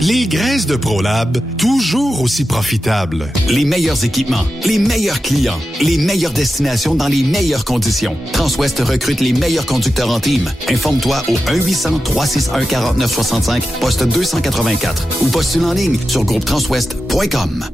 Les graisses de ProLab, toujours aussi profitables. Les meilleurs équipements, les meilleurs clients, les meilleures destinations dans les meilleures conditions. Transwest recrute les meilleurs conducteurs en team. Informe-toi au 1-800-361-4965, poste 284 ou postule en ligne sur groupetranswest.com.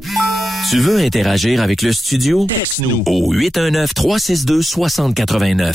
Tu veux interagir avec le studio? Texte-nous au 819-362-6089.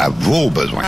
à vos besoins.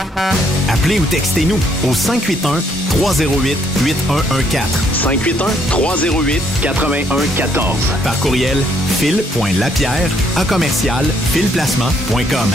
Appelez ou textez-nous au 581 308 8114. 581 308 8114. Par courriel fil.lapierre à commercial filplacement.com.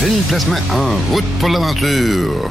Fil Placement en route pour l'aventure.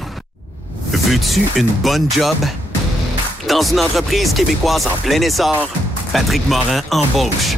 Veux-tu une bonne job? Dans une entreprise québécoise en plein essor, Patrick Morin embauche.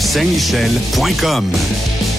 Saint-Michel.com.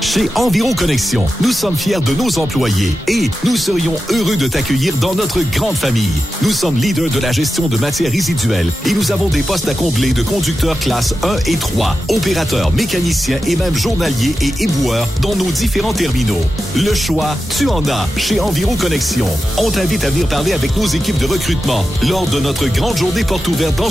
Chez Environ Connexion, nous sommes fiers de nos employés et nous serions heureux de t'accueillir dans notre grande famille. Nous sommes leaders de la gestion de matières résiduelles et nous avons des postes à combler de conducteurs classe 1 et 3, opérateurs, mécaniciens et même journaliers et éboueurs dans nos différents terminaux. Le choix, tu en as chez Environ Connexion. On t'invite à venir parler avec nos équipes de recrutement lors de notre grande journée porte ouverte dans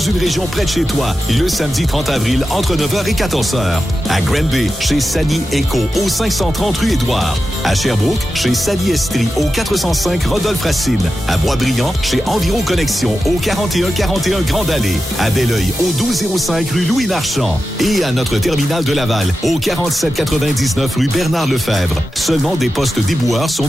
une région près de chez toi, le samedi 30 avril entre 9h et 14h. À Granby, chez Sani Eco au 530 rue Édouard. À Sherbrooke, chez Sally Estrie, au 405 Rodolphe Racine. À Boisbriand, chez Environ Connexion, au 4141 Grande Allée. À Belleuil, au 1205 rue Louis Marchand. Et à notre terminal de Laval, au 4799 rue Bernard Lefebvre. Seulement des postes déboueurs sont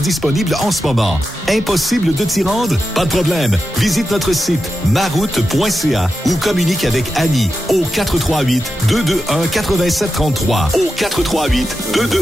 disponibles en ce moment. Impossible de t'y rendre? Pas de problème. Visite notre site maroute.ca ou communique avec Annie au 438 221 8733. Au 438 221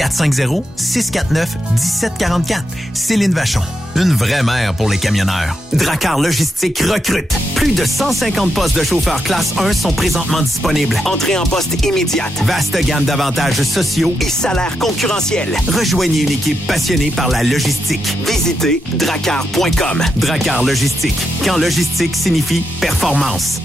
450-649-1744. Céline Vachon. Une vraie mère pour les camionneurs. Dracar Logistique recrute. Plus de 150 postes de chauffeurs classe 1 sont présentement disponibles. Entrée en poste immédiate. Vaste gamme d'avantages sociaux et salaires concurrentiels. Rejoignez une équipe passionnée par la logistique. Visitez dracar.com. Dracar Logistique. Quand logistique signifie performance.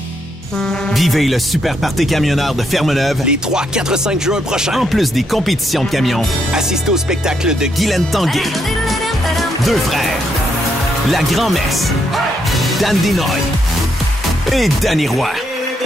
Vivez le super party camionneur de Ferme-Neuve les 3, 4, 5 juin prochains. En plus des compétitions de camions, assistez au spectacle de Guylaine Tanguay. Deux frères. La Grand-Messe. Dan Dinoy. Et Danny Roy.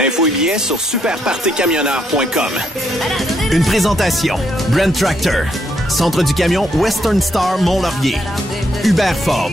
Info et billets sur superpartycamionneur.com. Une présentation. Brent Tractor. Centre du camion Western Star Mont-Laurier. Hubert Ford.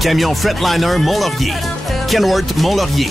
Camion Fretliner Mont-Laurier. Kenworth Mont-Laurier.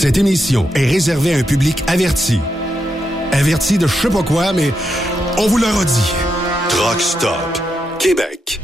Cette émission est réservée à un public averti. Averti de je sais pas quoi, mais on vous le redit. Truck Stop Québec.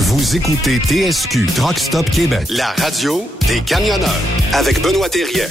Vous écoutez TSQ Truck Stop Québec, la radio des camionneurs avec Benoît Thérien.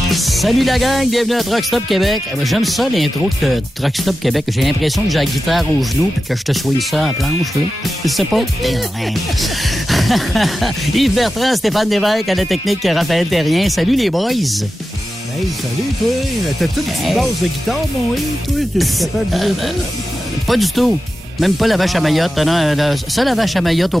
Salut la gang, bienvenue à Truck Stop Québec. Ben, J'aime ça l'intro de Truck Stop Québec. J'ai l'impression que j'ai la guitare au genou puis que je te soigne ça à la planche. Là. Je sais pas. Yves Bertrand, Stéphane Lévesque à la technique Raphaël Terrien. Salut les boys. Hey, salut, toi. T'as-tu une petite Hey. base de guitare, mon Yves, toi? T'es capable de jouer ça? Pas du tout. Même pas la vache à Mayotte. Non, la- ça, la vache à Mayotte au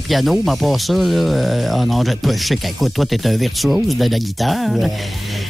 piano, mais pas ça. Là, euh, ah non, je, toi, je sais qu'écoute, toi, t'es un virtuose de la guitare. là.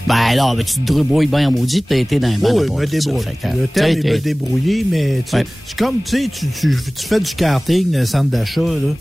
Ben non, mais tu te débrouilles bien en maudit, t'as été dans un Oui, oui, me ça. débrouille. Fait que, Le terme est me débrouiller, mais Ouais. c'est comme, tu sais, tu, tu, tu fais du karting dans le centre d'achat, là,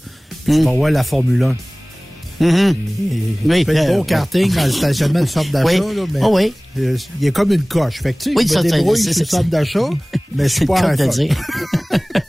puis Mm. tu vas voir la Formule 1. Mhm. Et- Oui, tu fais euh, du beau karting dans le stationnement du centre d'achat, Oui. là, mais Oh oui. euh, il y a comme une coche. Fait que, tu sais, Oui, je ça, me débrouille sur le centre d'achat, mais je C'est suis pas un.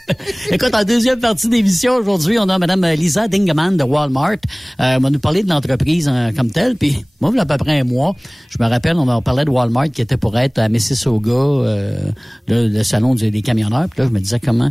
Écoute, en deuxième partie d'émission aujourd'hui, on a Mme Lisa Dingeman de Walmart. Euh, elle va nous parler de l'entreprise euh, comme telle. Puis moi, il y a à peu près un mois, je me rappelle, on en parlait de Walmart qui était pour être à Mississauga, euh, le, le salon des camionneurs. Puis là, je me disais comment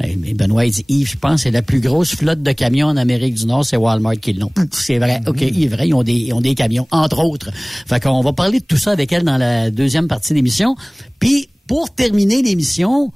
Mais Benoît il dit, Yves, je pense c'est la plus grosse flotte de camions en Amérique du Nord, c'est Walmart qui l'ont. C'est vrai. OK, il est vrai, ils ont, des, ils ont des camions, entre autres. Fait qu'on va parler de tout ça avec elle dans la deuxième partie de l'émission. Puis, pour terminer l'émission,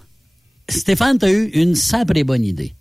Stéphane, t'as eu une sacrée bonne idée.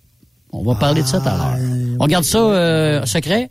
On va parler de ça tout à l'heure. On garde ça euh, secret?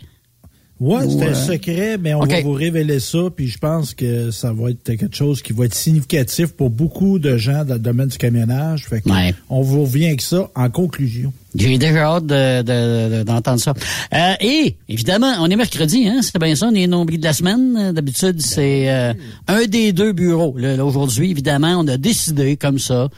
Ouais, c'est un secret, mais on va vous révéler ça, puis je pense que ça va être quelque chose qui va être significatif pour beaucoup de gens dans le domaine du camionnage. Fait que Ouais. on vous revient avec ça en conclusion. J'ai déjà hâte de- de- de- d'entendre ça. Euh, et, évidemment, on est mercredi, hein? C'était bien ça, on est nombril de la semaine. D'habitude, c'est euh, un des deux bureaux. Aujourd'hui, évidemment, on a décidé, comme ça,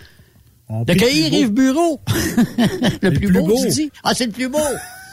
On de pique cueillir plus beau. Yves Bureau. le plus, plus beau, beau. tu dis? Ah, c'est le plus beau!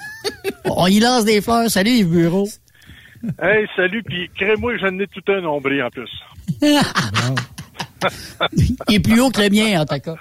on y lance des fleurs. Salut, Yves Bureau. Hey, salut, puis crée-moi, j'en ai tout un nombril en plus. Il est plus haut que le mien, en tout cas.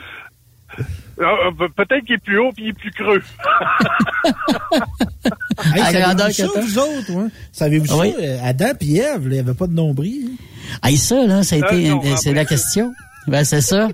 Ah, pe- Peut-être qu'il est plus haut puis il est plus creux. Hey, À savez-vous grandeur ça, vous autres? ouais? Savez-vous oui? ça? euh, Adam et Ève, là, il n'y avait pas de nombril. hein? Ah, ça, là, ça a été, non, c'est la question. Ben, c'est ça.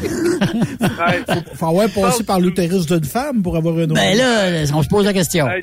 Hey, Faut avoir passé par l'utérus d'une femme pour avoir un nombril. Ben là, on se pose la question. hey,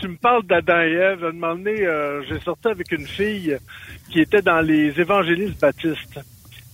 tu me parles d'Adam et Ève. À un moment donné, euh, j'ai sorti avec une fille qui était dans les évangélistes baptistes.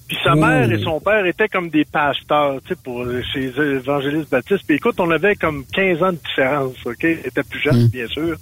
Puis sa Oh. mère et son père étaient comme des pasteurs, tu sais, pour chez les évangélistes baptistes. Puis écoute, on avait comme 15 ans de différence, OK? Elle était plus jeune, Mm. bien sûr.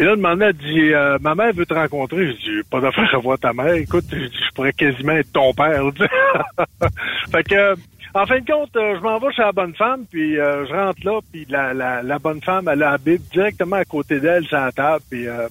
Et là, elle dit, euh, ma mère veut te rencontrer. Je dis, pas d'affaire à voir ta mère. Écoute, je, pourrais quasiment être ton père. fait que, en fin de compte, euh, je m'en vais chez la bonne femme, puis euh, je rentre là, puis la, la, la bonne femme, elle Bible directement à côté d'elle, sur la table, puis euh,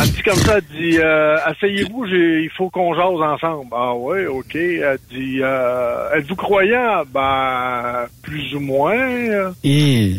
elle dit comme ça, elle dit, euh, asseyez-vous, il faut qu'on jase ensemble. Ah ouais, ok. Elle dit, euh, êtes-vous croyant? Ben, plus ou moins. Et,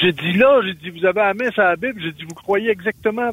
J'ai dit là, j'ai dit, vous avez la main sur la Bible, j'ai dit, vous croyez exactement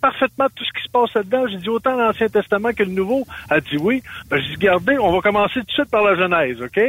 parfaitement tout ce qui se passe là-dedans? J'ai dit autant l'Ancien Testament que le Nouveau? Elle dit oui. Ben, j'ai dit, regardez, on va commencer tout de suite par la Genèse, OK?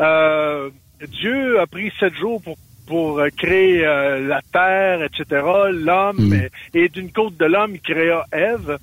Euh, Dieu a pris sept jours pour pour euh, créer euh, la terre, etc., l'homme, Mm. et, et d'une côte de l'homme, il créa Ève.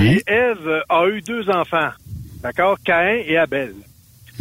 Et Ève a eu deux enfants, d'accord? Caïn et Abel.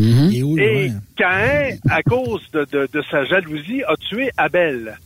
Mhm. Et où, Et? Caïn, à cause de, de, de sa jalousie, a tué Abel.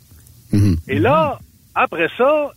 Mhm. Et là, après ça,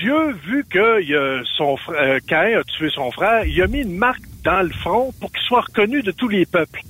Dieu, vu que a son frère, euh, Caïn a tué son frère, il a mis une marque dans le front pour qu'il soit reconnu de tous les peuples.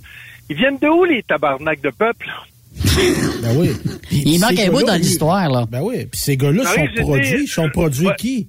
Ils viennent de où, les tabarnaks de peuples? Ben oui. Il manque un bout dans l'histoire, là. Ben oui. Puis ces gars-là sont produits. sont produits Ouais. qui?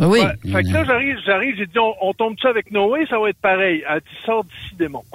Oui, oui. Ouais. Fait que là, j'arrive, j'arrive, j'ai dit, on, on tombe ça avec Noé, ça va être pareil. Elle dit, sors d'ici, démon.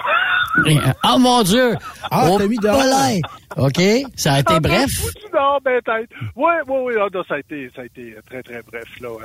Oh mon Dieu! Ah, oh, t'as mis dehors. palais. OK, ça a été Ah, bref. ben, dehors, ben, tête. Ouais, ouais, ouais, ah, non, ça a été, ça a été très, très bref, là. ouais.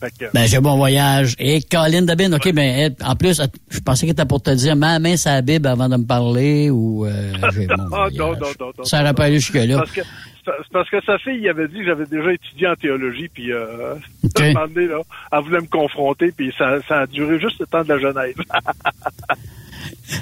Fait que, Ben, j'ai bon voyage. Et Colin Dabin, OK, ben, elle, en plus, je pensais que était pour te dire ma main sur la Bible avant de me parler ou euh, j'ai bon Ah, non, non, non, non, Ça non, aurait pas non. allé jusque-là. Parce que, c'est parce que sa fille il avait dit que j'avais déjà étudié en théologie, puis euh, OK. à un moment donné, là, elle voulait me confronter, puis ça, ça a duré juste le temps de la Genève.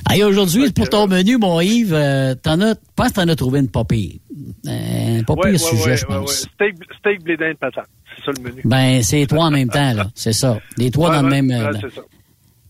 Hey, aujourd'hui, pour ton menu, mon Yves, euh, t'en as, pense que t'en as trouvé une pas pire. Euh, pas sujet, je pense. Steak, steak, blé d'Inde, patate. C'est ça le menu. Ben, c'est trois en même temps, là. C'est ça. Les trois dans le même. euh, c'est ça.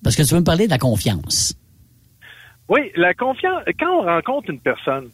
Parce que tu veux me parler de la confiance. Oui, la confiance. Quand on rencontre une personne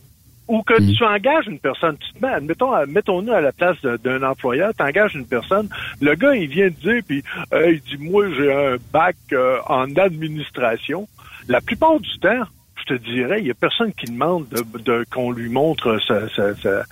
ou que Mm. tu engages une personne, tu te mets, admettons, à- mettons-nous à la place d'un employeur, tu engages une personne, le gars, il vient te dire, puis euh, il dit, moi, j'ai un bac euh, en administration. La plupart du temps, je te dirais, il y a personne qui demande de, de- qu'on lui montre sa- sa- sa-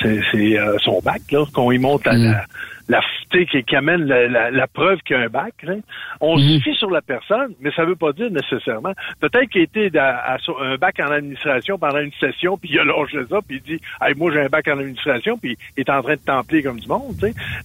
ses- ses, euh, son bac, qu'on lui montre la, Mm. la, la qui, qui amène la, la- la preuve qu'il y a un bac. là. On Mhm. se fie sur la personne, mais ça veut pas dire nécessairement. Peut-être qu'il a été à- un bac en administration pendant une session, puis il a lâché ça, puis il dit hey, moi j'ai un bac en administration, puis il est en train de templer comme du monde.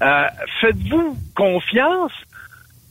Euh, Faites-vous confiance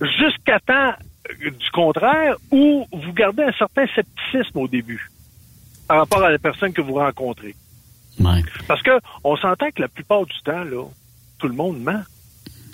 jusqu'à temps du contraire ou vous gardez un certain scepticisme au début par rapport à la personne que vous rencontrez. Ouais. Parce que on s'entend que la plupart du temps, là, tout le monde ment.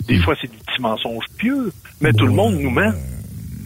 Des fois, c'est des petits mensonges pieux, mais tout le monde nous ment.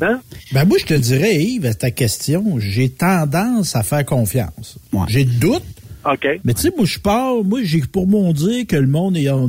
Hein? Ben moi, je te dirais, Yves, à ta question, j'ai tendance à faire confiance. Ouais. J'ai de doutes, OK. mais tu sais, moi, je pars, moi, j'ai pour mon dire que le monde est ils ont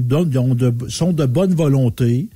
de- sont de bonne volonté,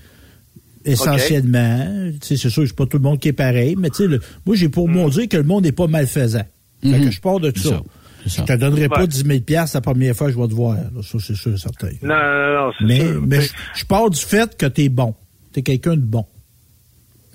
essentiellement. Tu sais, c'est sûr, c'est pas tout le monde qui est pareil, mais tu sais, moi, j'ai pour mon dire que le monde n'est pas malfaisant. Fait Mhm. que je pars de ça. ça. Je te donnerai pas 10 000 la première fois que je vais te voir. Ça, c'est sûr certain. Non, non, non, c'est Mais, sûr. mais je, je pars du fait que tu es bon. Tu es quelqu'un de bon.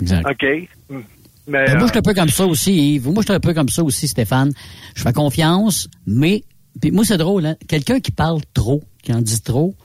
Exact. OK. Mais, Ben, moi, je euh, suis un peu comme ça aussi, Yves. Moi, je suis un peu comme ça aussi, Stéphane. Je fais confiance, mais puis moi, c'est drôle, hein? Quelqu'un qui parle trop, qui en dit trop,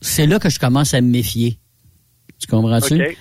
c'est là que je commence à me méfier. Tu comprends-tu? OK.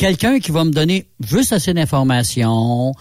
Quelqu'un qui va me donner juste assez d'informations,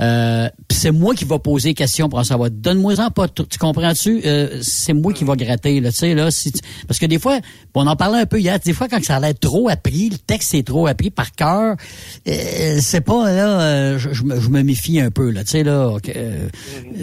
euh, c'est moi qui va poser des questions pour en savoir. Donne-moi-en pas tout. Tu comprends-tu? Euh, c'est moi qui va gratter, là, tu sais, là. Parce que des fois, on en parlait un peu hier, des fois, quand ça a l'air trop appris, le texte est trop appris par cœur, euh, c'est pas, là, euh, je, je me, méfie un peu, là, tu sais, là, euh,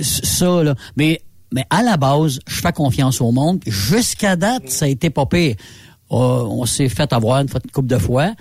ça, là. Mais, mais à la base, je fais confiance au monde. Jusqu'à date, ça a été pas pire. Euh, on s'est fait avoir une, fois- une couple de fois.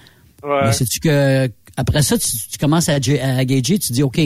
C'est-tu que après ça, tu, commences à, à gager, tu dis OK,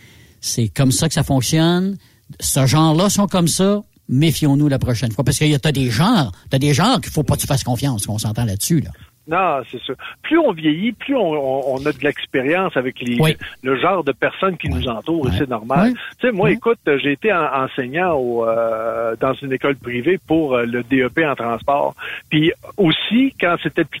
c'est comme ça que ça fonctionne. Ce genre-là sont comme ça. Méfions-nous la prochaine fois. Parce que y des genres, t'as des genres qu'il faut pas que tu fasses confiance, qu'on s'entend là-dessus, là. Non, c'est ça. Plus on vieillit, plus on, on- on a de l'expérience avec les, Oui. le genre de personnes qui nous entourent, et c'est normal. Tu sais, moi, écoute, j'ai été en- enseignant au, euh, dans une école privée pour euh, le DEP en transport. Puis aussi, quand c'était plus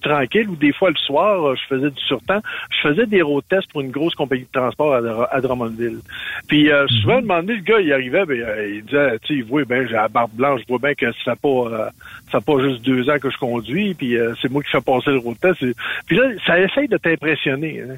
tranquille, ou des fois le soir, euh, je faisais du surtemps, je faisais des road tests pour une grosse compagnie de transport à, Dr- à Drummondville. Puis euh, souvent, à un moment donné, le gars, il arrivait, ben, il disait, tu sais, il voit ben, j'ai la barbe blanche, je vois bien que ça fait pas, ça fait pas juste deux ans que je conduis, puis euh, c'est moi qui fais passer le road test. Puis là, ça essaye de t'impressionner. hein.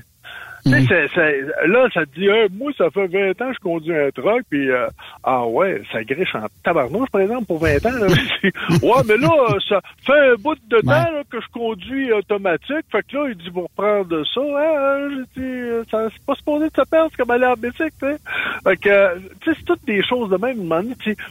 Tu sais, c'est- c'est- là, ça te dit, Hey, moi, ça fait 20 ans que je conduis un truck, puis euh, ah ouais, ça griche en tabarnouche, par exemple, pour 20 ans. Là. ouais, mais là, ça fait un bout de temps là, que je conduis automatique. Fait que là, il dit, pour prendre ça, hein, dit, euh, ça c'est pas supposé de se perdre, c'est comme aller en bicycle, tu sais. Fait que, euh, tu sais, c'est toutes des choses de même,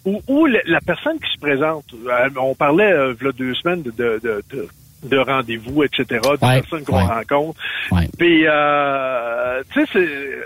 où, où la, la personne qui se présente, euh, on parlait, euh, il y a deux semaines, de, de, de, de- de rendez-vous, etc., de Ouais, personnes qu'on ouais. rencontre. Ouais. Puis, euh, tu sais, c'est... euh,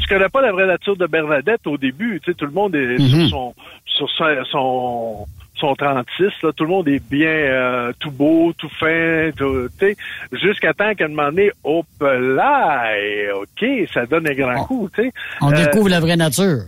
tu connais pas la vraie nature de Bernadette au début. Tu sais, tout le monde est Mhm. sur son sur son, son son 36, là, tout le monde est bien euh, tout beau, tout fin, tout, tu sais, jusqu'à temps qu'à un moment donné, hop là, et OK, ça donne un grand On- coup, tu sais. On Euh, découvre la vraie nature.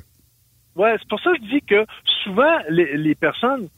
Ouais, c'est pour ça que je dis que souvent les, les personnes,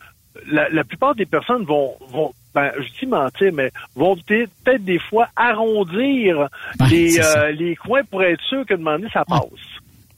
la, la plupart des personnes vont, vont ben, je dis mentir, mais vont peut- peut-être des fois arrondir les, euh, les coins pour être sûr qu'à un moment donné, ça passe.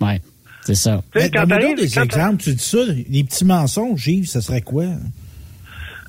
Ouais, c'est ça. Mais quand donc des quand exemples. Tu dis ça, les petits mensonges, Yves, ça serait quoi?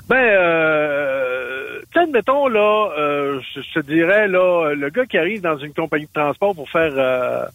Ben, euh, tu sais, admettons, là, euh, je, je te dirais, là, le gars qui arrive dans une compagnie de transport pour faire, euh,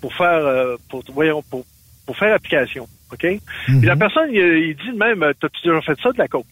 pour faire, euh, pour, voyons, pour, pour faire application, OK? Puis la personne, il, il dit de même, t'as-tu déjà fait ça de la côte?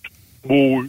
Bon,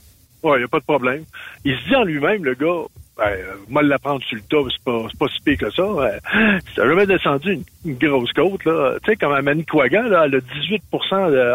oui. Ouais, y a pas de problème. Il se dit en lui-même, le gars, ben, euh, mal l'apprendre sur le tas, c'est pas, c'est pas si pire que ça. Euh, si t'as jamais descendu une, une grosse côte, là, tu sais, comme à Manicouagan, là, elle a 18 de,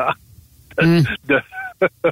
Hum. de,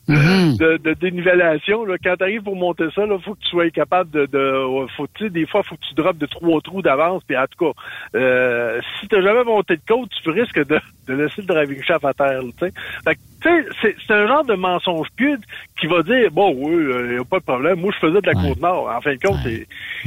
Mhm. de, de dénivellation. Là. Quand tu arrives pour monter ça, il faut que tu sois capable de... de faut, des fois, faut que tu droppes de trois trous d'avance. Puis en tout cas, euh, si tu jamais monté de côte, tu risques de, de laisser le driving shaft à terre. là, tu sais. Fait que, tu sais, c'est, c'est un genre de mensonge pieux qui va dire, bon, oui, il n'y a pas de problème. Moi, je faisais de la Ouais. Côte-Nord. En fin de compte, Ouais.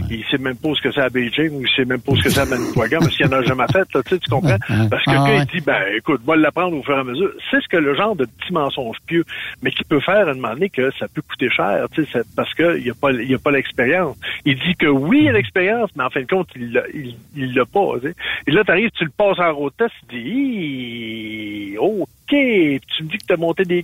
il, il sait même pas ce que c'est à Beijing ou il sait même pas ce que c'est à Manicouagan parce qu'il en a jamais fait. Là, tu sais, tu comprends? Parce que Ah, quand ouais. il dit, ben, écoute, moi, l'apprendre au fur et à mesure, c'est ce que le genre de petit mensonge pieux, mais qui peut faire à un moment donné que ça peut coûter cher, tu parce qu'il n'y a pas, il y a pas l'expérience. Il dit que oui, il y a l'expérience, mais en fin de compte, il l'a, il, il l'a pas, tu sais. Et là, t'arrives, tu le passes en road test, tu dis, OK, Puis tu me dis que t'as monté des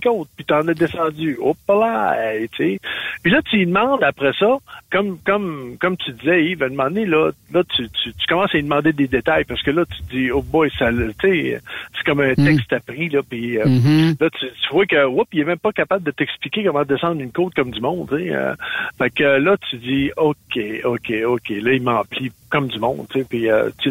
côtes, puis t'en as descendu. Hop là, tu sais. Puis là, tu lui demandes après ça, comme, comme, comme tu disais, Yves, à donné, là, là tu, tu, tu commences à lui demander des détails, parce que là, tu te dis, oh boy, ça, tu sais, c'est comme un texte appris, là, puis euh, Mhm. là, tu, tu vois que, oups, il est même pas capable de t'expliquer comment descendre une côte comme du monde, tu sais. euh. fait que là, tu dis, OK, OK, OK, là, il m'emplit comme du monde, tu sais, puis, euh, tu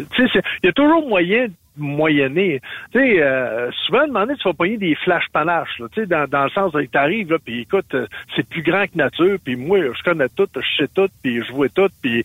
sais, il y a toujours moyen de moyenner. Tu sais, euh, souvent, à un moment donné, tu vas pogner des flash panaches, tu sais, dans, dans le sens où t'arrives, là, puis écoute, euh, c'est plus grand que nature, puis moi, je connais tout, je sais tout, puis je vois tout, puis...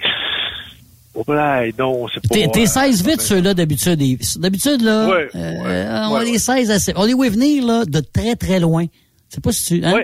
Oh, ben, non, c'est pas... T'es, t'es euh, 16 vite, ceux-là, d'habitude. D'habitude, là, Ouais, euh, ouais, on ouais, les ouais. 16 assez. On les voit venir, là, de très, très loin? C'est pas si tu, hein?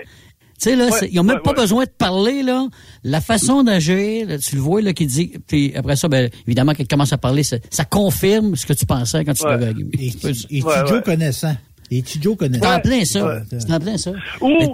Tu sais, là, Ouais, ils ont même ouais, pas ouais. besoin de parler, là. La façon d'agir, tu le vois, là, qui dit, puis après ça, ben, évidemment, quand il commence à parler, ça, ça confirme ce que tu pensais quand tu Ouais. l'avais Et, et tu Ouais, Joe ouais. connaissant. Et Tidjo connaît C'est en plein ça. Ouais. C'est en plein ça. Ou,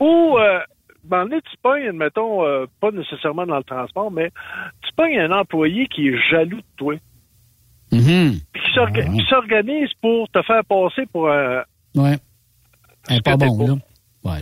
ou euh, ben, là, tu pognes, admettons, euh, pas nécessairement dans le transport, mais tu pognes un employé qui est jaloux de toi, Mhm. puis qui s'orga- qui s'organise pour te faire passer pour un, Ouais. Un pas bon, là.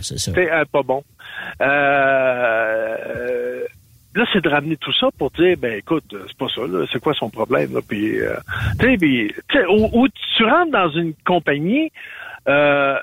C'est ça. un pas bon. Euh, là, c'est de ramener tout ça pour dire, ben écoute, c'est pas ça, c'est quoi son problème, là, puis, euh, tu où, tu rentres dans une compagnie, euh,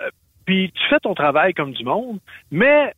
puis tu fais ton travail comme du monde, mais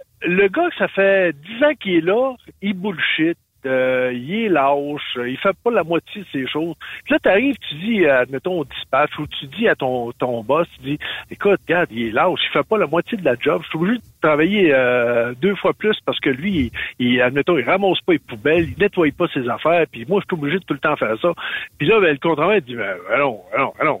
le gars, ça fait 10 ans qu'il est là, il bullshit, euh, il est lâche, il fait pas la moitié de ses choses. Puis là, tu arrives, tu dis, euh, admettons, au dispatch, ou tu dis à ton, ton boss, tu dis, écoute, regarde, il est lâche, il fait pas la moitié de la job, je suis obligé de travailler euh, deux fois plus parce que lui, il, il, admettons, il ramasse pas les poubelles, il nettoie pas ses affaires, puis moi, je suis obligé de tout le temps faire ça. Puis là, ben, le contrat, il dit, ben, allons, allons, allons,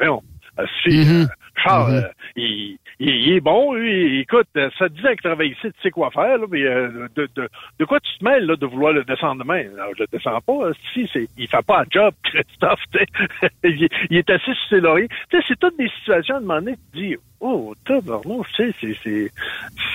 allons. Euh, si, Charles, euh, il, il, est bon, lui. Écoute, euh, ça te dit qu'il travaille ici, tu sais quoi faire, là, mais euh, de, de, de quoi tu te mêles là, de vouloir le descendre demain? Je le descends pas. euh, Si, c'est, il fait pas un job, Christophe. il, il est assis sur ses lauriers. C'est toutes des situations à un moment donné, tu dis, oh, tabarnouche, tu sais, c'est, c'est,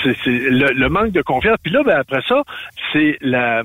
c'est, c'est le, le manque de confiance. Puis là, ben, après ça, c'est la,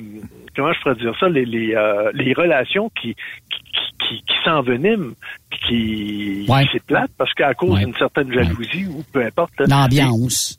comment je pourrais dire ça, les, les, euh, les relations qui, qui, qui, qui s'enveniment, puis qui, Ouais. c'est plate parce qu'à cause Ouais. d'une certaine jalousie ou peu importe. L'ambiance.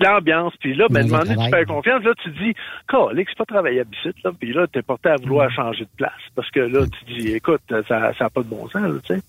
L'ambiance. Puis là, ben, demander, tu travail. fais confiance. Là, tu dis, Calique, c'est pas travaillable ici, là. Puis là, t'es porté à Mm. vouloir changer de place. Parce que là, tu dis, écoute, ça, ça a pas de bon sens, tu sais.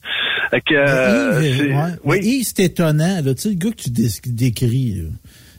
Fait que, euh, Yves, c'est- ouais. oui. C'est étonnant. Là, tu sais, le gars que tu dé- décris,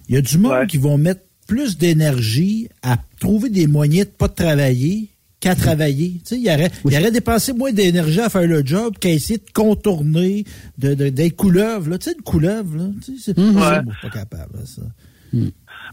il y a du monde Ouais. qui vont mettre plus d'énergie à trouver des moyens de pas travailler qu'à travailler. Tu sais, il aurait, il aurait dépensé moins d'énergie à faire le job qu'à essayer de contourner, de, de- d'être couleuvre. Là. Tu sais, une couleuvre, là. Tu sais, c'est Ouais. je suis pas capable de ça.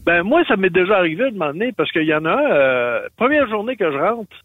Ben, moi, ça m'est déjà arrivé moment donné, parce qu'il y en a un, euh, première journée que je rentre,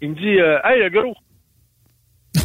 il me dit, euh, hey, le gros.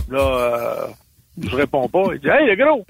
Là, euh, je réponds pas. Il dit, hey, le gros.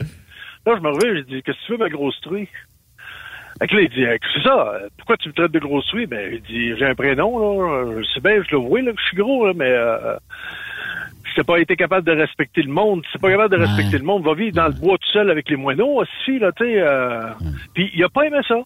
Là, je me réveille, je dis, qu'est-ce que tu veux, ma grosse truie? Fait que là, il dit, c'est ça, euh, pourquoi tu me traites de grosse truie? Ben, il dit, j'ai un prénom, là. Je sais bien, je le vois, là, que je suis gros, là, mais, euh, si t'as pas été capable de respecter le monde, si t'es pas capable de respecter le monde, va vivre dans le bois tout seul avec les moineaux, aussi, là, tu sais, euh, Puis, il a pas aimé ça.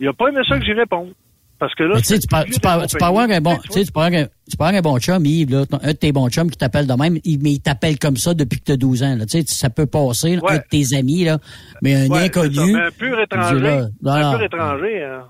Il a pas aimé ça que j'y réponde. Parce que là, tu sais, tu peux, tu de peux, tu peux avoir un bon, tu sais, tu peux avoir un, tu peux avoir un bon chum, Yves, là, un de tes bons chums qui t'appelle de même, mais il t'appelle comme ça depuis que tu as 12 ans, là. Tu sais, ça peut passer, là, Ouais. un de tes amis, là, mais un Ouais, inconnu. mais un pur étranger. là, non, un non. pur étranger, hein.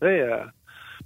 Tu sais, euh,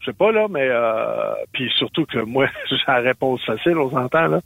je sais pas, là, mais euh, puis surtout que moi, j'ai la réponse facile, on s'entend, là.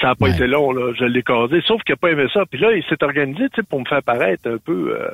Ça n'a pas Ouais. été long, là. Je l'ai casé. Sauf qu'il n'a pas aimé ça. Puis là, il s'est organisé, tu sais, pour me faire paraître un peu euh,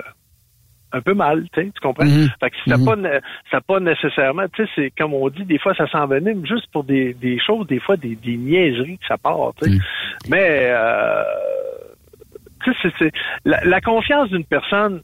un peu mal, tu tu comprends? Mhm. Fait que c'était Mhm. pas ça pas nécessairement, tu sais, c'est comme on dit, des fois ça s'envenime juste pour des, des choses, des fois des, des niaiseries que ça part, tu sais. Mhm. Mais euh, tu sais, c'est- la, la confiance d'une personne,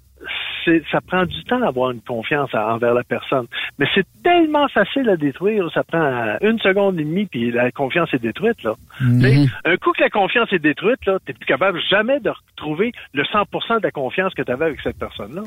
ça prend du temps d'avoir une confiance envers la personne. Mais c'est tellement facile à détruire, ça prend une seconde et demie puis la confiance est détruite là. Tu sais, Un coup que la confiance est détruite là, t'es plus capable jamais de retrouver le 100% de la confiance que tu avais avec cette personne là.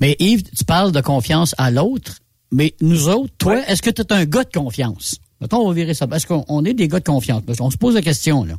Mais Yves, tu parles de confiance à l'autre, mais nous autres, toi, est-ce que tu es un gars de confiance? Mettons, on va virer ça. Est-ce qu'on on est des gars de confiance? Parce qu'on se pose la question, là.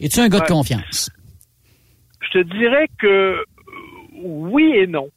Es-tu un gars Ouais. de confiance? Je te dirais que oui et non.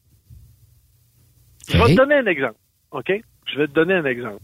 Je vais te donner un exemple, OK? Je vais te donner un exemple.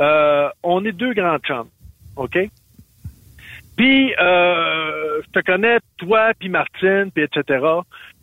Euh, on est deux grands chums, OK? Puis, euh, je te connais, toi, puis Martine, puis etc.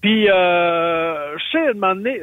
Puis, euh, je sais, à un moment donné,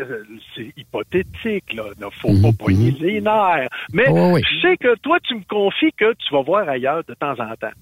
c'est hypothétique, là, il faut Mhm, pas poigner les nerfs. Mais Ouais, ouais. je sais que toi, tu me confies que tu vas voir ailleurs de temps en temps,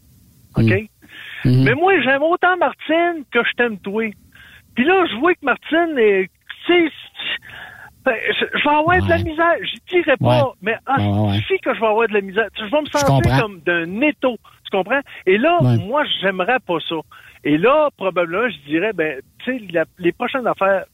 OK? Mhm. Mais moi, j'aime autant Martine que je t'aime toi. Puis là, je vois que Martine est... Tu sais, ben, je, vais avoir de la Ouais. misère. Je dirais pas, Ouais. mais ah, Ouais, ouais, ouais. que je vais avoir de la misère. Je vais me sentir comme d'un étau. Tu comprends? Et là, Ouais. moi, j'aimerais pas ça. Et là, probablement, je dirais, ben, tu sais, les prochaines affaires,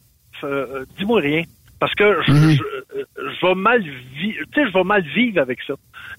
euh, euh, dis-moi rien. Parce que je, Mhm. je, euh, je vais mal vivre, tu sais, je vais mal vivre avec ça.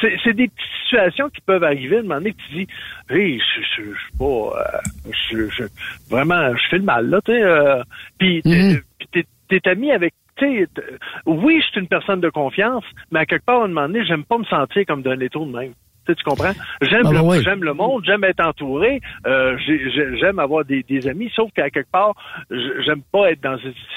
C'est des petites situations qui peuvent arriver. À un moment donné, que tu dis, hey, je, suis pas, euh, je, je, vraiment, je fais le mal là, tu sais. euh, puis t'es- Mhm. puis t'es t'es ami avec, tu sais, t- oui, je suis une personne de confiance, mais à quelque part, à un moment donné, j'aime pas me sentir comme d'un étau de même. Tu, comprends? J'aime Ah, le, oui. j'aime le monde, j'aime être entouré, euh, j'ai- j'ai- j'aime avoir des, des amis, sauf qu'à quelque part, j'aime pas être dans une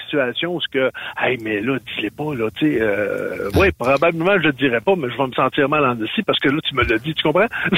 situation où ce que, hey, mais là, dis-les pas, là, tu sais, euh, oui, probablement, je le dirais pas, mais je vais me sentir mal en dessus parce que là, tu me l'as dit, tu comprends?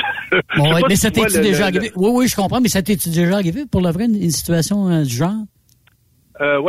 Bon, ouais, mais ça le- déjà le- arrivé? Oui, oui, je comprends, mais ça t'est-tu déjà arrivé pour le vrai, une, situation euh, du genre? Euh,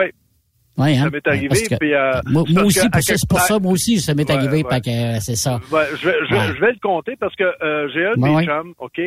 ouais. Oui, hein? Ça m'est arrivé, que- puis, euh, moi, moi parce aussi, ça, c'est pour ça, moi aussi, ça m'est Ouais, arrivé, ouais. euh, c'est ça. Je, vais, je, vais, Ouais. je vais le compter parce que euh, j'ai un de mes chums, OK,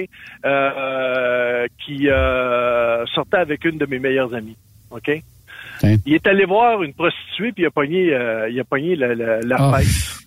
euh, qui euh, sortait avec une de mes meilleures amies, OK? Il est allé voir une prostituée puis il a pogné, il a pogné la, la, la Ah. fesse.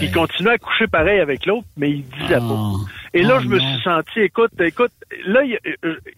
Il continuait à coucher pareil avec l'autre, mais il disait Ah. pas. Et là, Ah, je me non. suis senti, écoute, écoute, là, il,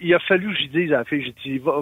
il a fallu que je dise à la fille, j'ai dit, va,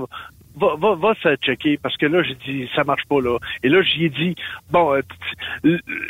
va, va, va se checker, parce que là, j'ai dit, ça marche pas, là. Et là, j'y ai dit, bon, euh,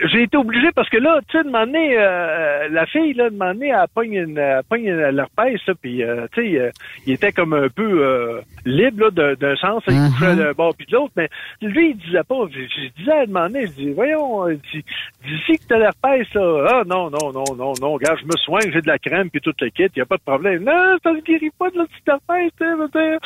j'ai été obligé, parce que là, tu sais, de donné, euh, la fille, là, de donné, elle pogne une, elle pogne l'herpès, là, puis, euh, tu sais, euh, il était comme un peu euh, libre, là, d'un- sens, il Mhm. couchait d'un bord puis de l'autre, mais lui, il disait pas, je, disais à donné, je dis, voyons, euh, dis- d'ici que t'as l'herpès, là, ah, non, non, non, non, non, regarde, je me soigne, j'ai de la crème, puis tout le kit, y a pas de problème. Non, ça ne guérit pas de la petite herpès, tu sais.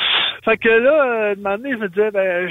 Fait que là, euh, un moment donné, je me disais, ben,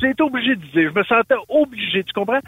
j'ai été obligé de dire. Je me sentais obligé, tu comprends?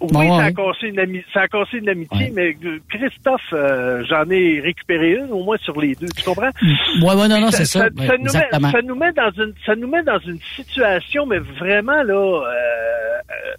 Oui, ça, a ouais. cassé une ça a cassé une amitié, Ouais. mais euh, Christophe, euh, j'en ai récupéré une, au moins sur les deux, tu comprends? Ouais, ouais, non, non, c'est ça. Ça, Ouais, ça nous met, exactement. ça nous met dans une, ça nous met dans une situation, mais vraiment là, euh, euh,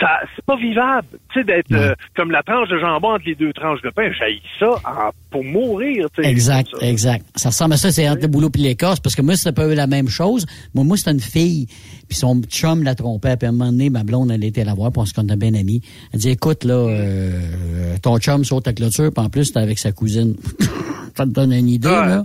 ça, c'est pas vivable. Tu sais, d'être euh, comme la tranche de jambon entre les deux tranches de pain, j'ai ça en- pour mourir. tu sais, Exact, exact. Ça ressemble à ça, c'est entre le boulot puis l'écorce, parce que moi, c'était pas eu la même chose. Moi, moi, c'était une fille, puis son chum la trompait, puis à un moment donné, ma blonde, elle était la voir, puis on se connaît bien amis. Elle dit, écoute, là, euh, ton chum saute à clôture, puis en plus, c'était avec sa cousine. ça te donne une idée, Ah,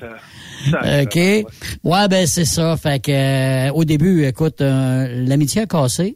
là? OK. ouais. Ben c'est ça. Fait que euh, au début, écoute, euh, l'amitié a cassé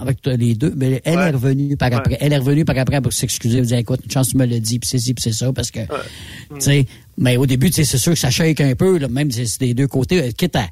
avec les deux, mais elle Ouais. est revenue par après. Ouais. Elle est revenue par après pour s'excuser, pour dire écoute, une chance tu me l'as dit, puis c'est ci, puis c'est ça, parce que tu sais, mais au début, c'est sûr que ça shake un peu, là, même si c'est des deux côtés, quitte à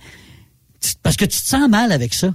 parce que tu te sens mal avec ça.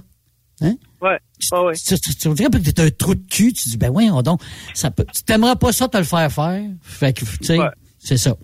Hein? Ouais. Tu, Ah ouais. tu, tu, tu dirais que t'es un trou de cul, tu dis ben ouais, donc, ça peut, tu t'aimerais pas ça te le faire faire. Fait que, tu sais, c'est ça.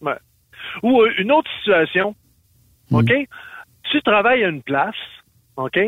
Ouais. Ou euh, une autre situation, Hmm. OK? Tu travailles à une place, OK?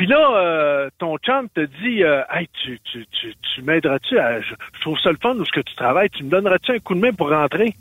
Puis là, euh, ton chum te dit, euh, hey, tu, tu, tu, tu m'aideras-tu à, je, je trouve ça le fun où ce que tu travailles, tu me donneras-tu un coup de main pour rentrer?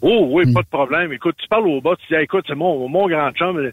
Oh oui, pas de problème. Écoute, tu parles au bas, tu dis, Hey, écoute, c'est mon, mon grand chum, euh,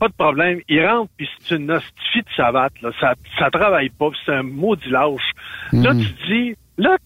pas de problème. Il rentre, puis c'est une hostifie de savate, là. Ça, ça travaille pas, c'est un maudit lâche. Là, tu dis, là,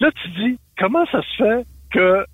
là, tu dis, comment ça se fait que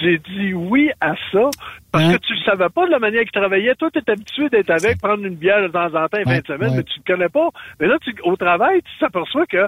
j'ai dit oui à ça parce Hein? que tu ne savais pas de la manière qu'il travaillait. Toi, tu es habitué d'être avec, prendre une bière de temps en temps, 20 Ouais, semaines, ouais. mais tu ne connais pas. Mais là, tu, au travail, tu t'aperçois que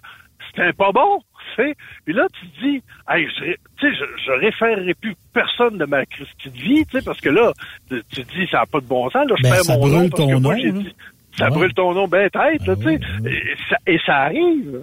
c'était pas bon. tu sais. Puis là, tu te dis, hey, je, je, référerai plus personne de ma de vie, parce que là, tu, tu te dis, ça n'a pas de bon sens, là, je Ben, perds ça mon nom brûle parce que ton moi, nom, là. dit, ça Ouais. brûle ton nom ben tête, là, Ah sais. oui, Et, ça, et ça arrive.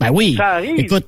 Ben oui. Ça arrive. Écoute,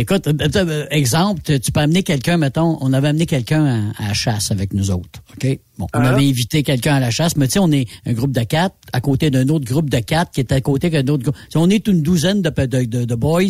écoute, euh, euh, exemple, tu peux amener quelqu'un, mettons, on avait amené quelqu'un à, à la chasse avec nous autres, OK? Bon, on Ah. avait invité quelqu'un à la chasse, mais tu sais, on est un groupe de quatre à côté d'un autre groupe de quatre qui est à côté d'un autre groupe. On est une douzaine de, de, de, de boys,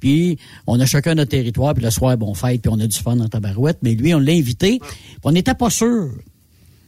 puis on a chacun notre territoire, puis le soir, bon, fête, puis on a du fun dans tabarouette, mais lui, on l'a invité, puis on n'était pas sûr.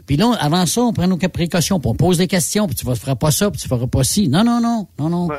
Puis là, avant ça, on prend nos précautions, puis on pose des questions, puis tu ne feras pas ça, puis tu feras pas ci. Non, non, non, non, non. Ouais.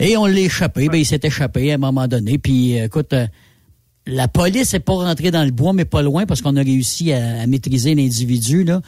Et on l'a échappé. Ben, il s'est échappé à un moment donné. Puis, euh, écoute, euh, la police n'est pas rentrée dans le bois, mais pas loin, parce qu'on a réussi à, à maîtriser l'individu, là.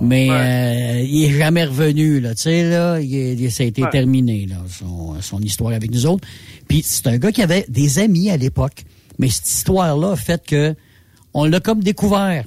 mais euh, il est jamais revenu, là. Tu sais, là, il il- ça a été Ouais. terminé, là, son, son histoire avec nous autres. Puis, c'est un gars qui avait des amis à l'époque. Mais cette histoire-là a fait que on l'a comme découvert.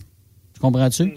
Tu comprends-tu?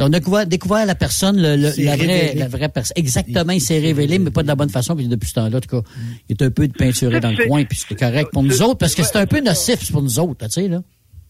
On a découvert, découvert la personne, le, la, vraie, la vraie personne. Exactement, il s'est révélé, mais pas de la bonne façon. Puis depuis ce temps-là, en tout cas, il est un peu de peinturé dans le coin, puis c'est correct pour nous autres, parce que c'est un peu nocif pour nous autres, tu sais, là.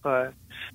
Ouais.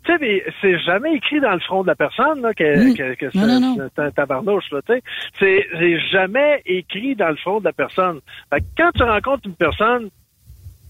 Tu sais, mais c'est jamais écrit dans le front de la personne là, que, Mm. que, c'est un tabarnouche. Là, tu sais. c'est, c'est jamais écrit dans le front de la personne. Fait que quand tu rencontres une personne,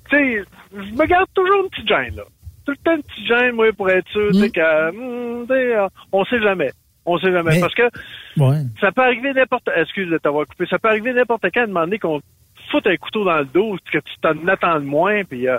tu sais, je me garde toujours une petite gêne. Là. Tout le temps une petite gêne, moi, pour être sûr tu sais, Mm. que, hum, euh, on sait jamais. On sait jamais. Mais- Parce que Ouais. ça peut arriver n'importe... Excuse de t'avoir coupé. Ça peut arriver n'importe quand à demander qu'on te foute un couteau dans le dos, que tu t'en attends le moins, puis euh,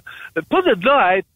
pas de là à être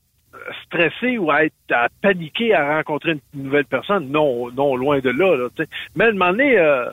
stressé ou à être à paniquer à rencontrer une nouvelle personne. Non, non, loin de là. là tu sais. Mais à un moment donné, euh,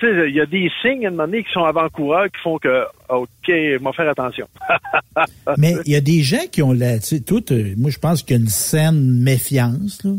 tu sais, il y a des signes à un moment donné qui sont avant-coureurs qui font que OK, je vais faire attention. Mais il y a des gens qui ont la. Tu sais, tout, euh, moi, je pense qu'il y a une saine méfiance, là.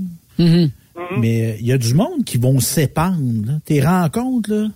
Mhm. Mais euh, il y a du monde qui vont s'épandre. là. Tes rencontres, là.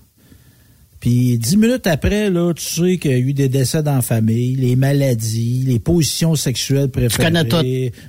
Puis dix minutes après, là, tu sais qu'il y a eu des décès dans la famille, les maladies, les positions sexuelles préférées. connais tout.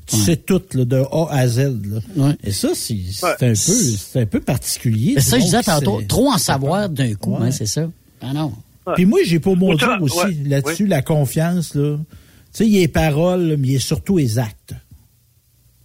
Tu sais tout, là, de A à Z. Là. Ouais. Et ça, c'est c'est un, peu, c'est un peu particulier. Mais ça, je disais tantôt, trop en savoir d'un coup, Ouais. hein, c'est ça. Ah non. Puis moi, j'ai pour mon dire aussi ouais, là-dessus la confiance. là. Tu sais, il y a les paroles, là, mais il y a surtout les actes.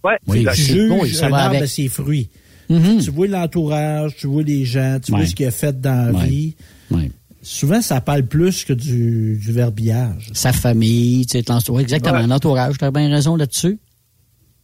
Ouais, Oui. Tu juges un va arbre avec. à ses fruits. Mhm. Tu vois l'entourage, tu vois les gens, tu Ouais. vois ce qu'il a fait dans la Ouais. vie. Ouais. Souvent, ça parle plus que du, du verbillage. Sa famille, tu sais, l'entourage. Exactement, Ouais. l'entourage. Tu as bien raison là-dessus.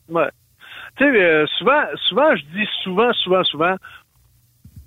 Ouais. Tu sais, euh, souvent, souvent, je dis souvent, souvent, souvent,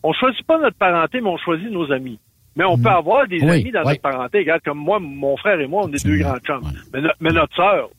on choisit pas notre parenté, mais on choisit nos amis. Mais on peut avoir des Oui, amis dans oui. notre parenté. Regarde, comme moi, mon frère et moi, on est deux grands chums. Ouais. Mais, no- mais notre sœur,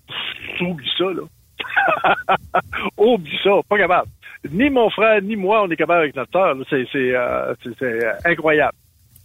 oublie ça, là. oublie ça, pas capable. Ni mon frère, ni moi, on est capable avec notre sœur. C'est c'est, euh, c'est- c'est, euh, incroyable.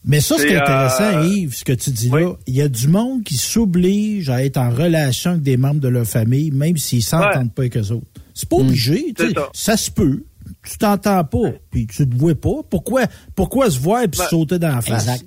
Mais ça, c'est C'est, intéressant, euh, Yves, ce que tu dis oui. là. Il y a du monde qui s'oblige à être en relation avec des membres de leur famille, même s'ils s'entendent pas avec eux autres. C'est pas obligé, C'est sais. ça. Ça se peut. Tu t'entends pas, puis tu te vois pas. Pourquoi, pourquoi se voir et puis Ben, sauter dans la face? Exact.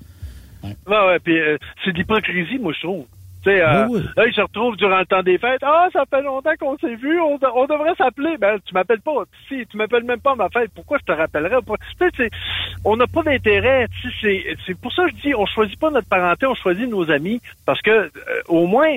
Ouais, ouais, puis euh, c'est de l'hypocrisie, moi, je trouve. Euh, Oui, oui. là, ils se retrouvent durant le temps des fêtes. Ah, ça fait longtemps qu'on s'est vu, on, de- on devrait s'appeler. Ben, tu m'appelles pas. Si, tu m'appelles même pas à ma fête, pourquoi je te rappellerais? On n'a pas d'intérêt. Tu sais, c'est- c'est pour ça que je dis, on choisit pas notre parenté, on choisit nos amis. Parce que, euh, au moins,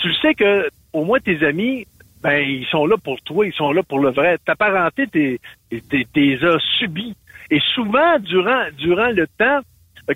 tu le sais que, au moins, tes amis, ben, ils sont là pour toi, ils sont là pour le vrai. Ta parenté, t'es, t'es, t'es subis. Et souvent, durant, durant le temps,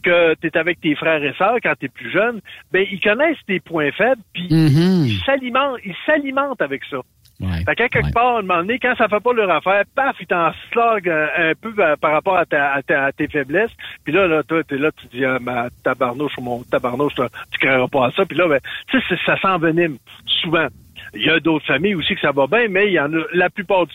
que tu es avec tes frères et sœurs quand tu es plus jeune, ben ils connaissent tes points faibles puis Mhm. ils s'alimentent, ils s'alimentent avec ça. Ouais. Fait qu'à quelque Ouais. part, à un moment donné, quand ça fait pas leur affaire, paf, ils t'en sloguent un, un peu euh, par rapport à, ta- à ta- à tes faiblesses. Puis là, là, toi, t'es là, tu dis, ah, ma tabarnouche ou mon tabarnouche, tu créeras pas à ça. Puis là, ben, tu sais, ça s'envenime souvent. Il y a d'autres familles aussi que ça va bien, mais il y en a, la plupart du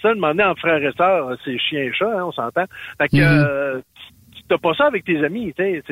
temps, demander en frères et sœurs, c'est chien et chat, hein, on s'entend. Fait que, Mhm. euh, t'as pas ça avec tes amis, c'est,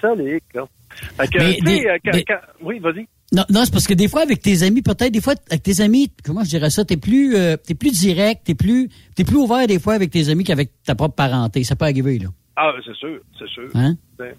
ça, les hicks, là. Fait que, Mais tu sais, des- euh, quand- oui, vas-y. Non, non c'est parce que des fois, avec tes amis, peut-être, des fois, avec tes amis, comment je dirais ça, t'es plus, euh, t'es plus direct, t'es plus, t'es plus ouvert des fois avec tes amis qu'avec ta propre parenté. Ça peut arriver, là. Ah, c'est sûr, c'est sûr. Hein? C'est-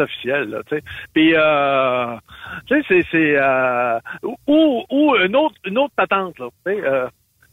officiel, là, tu sais. Puis, euh, tu sais, c'est, c'est, euh, ou, ou une autre, une autre patente, là, euh,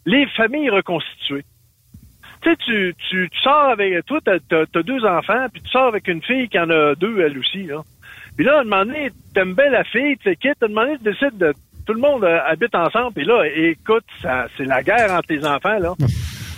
les familles reconstituées. Tu sais, tu, tu, tu sors avec, toi, t'as, deux enfants, puis tu sors avec une fille qui en a deux, elle aussi, là. Puis là, à un moment donné, t'aimes bien la fille, tu sais, quitte, à un moment donné, tu décides de, tout le monde euh, habite ensemble, puis là, écoute, ça, c'est la guerre entre les enfants, là.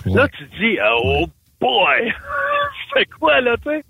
Là, tu te dis, oh boy! c'est quoi, là, tu sais?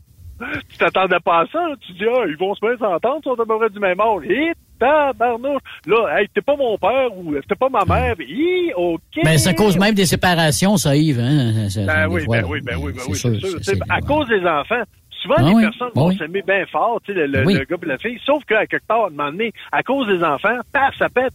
Tu t'attendais pas à ça, là. Tu dis, ah, ils vont se bien s'entendre, ils sont à peu près du même âge. Et tabarnouche! Là, hey, t'es pas mon père ou t'es pas ma mère. Hi, OK! Mais ça cause même des séparations, ça, Yves. Hein? Ça- Ben des oui, fois, ben oui, ben oui, ben oui, sûr, c'est sûr. à cause des enfants. Souvent, Ah les oui, personnes vont oui. s'aimer bien fort, tu sais, le, le- gars et la fille, sauf qu'à quelque part, à un moment donné, à cause des enfants, paf, ça pète.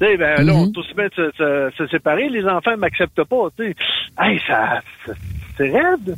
Tu sais, ben là, on Mhm. est aussi bien de se, se- se séparer, les enfants m'acceptent pas, tu sais. Hey, ça- c'est raide.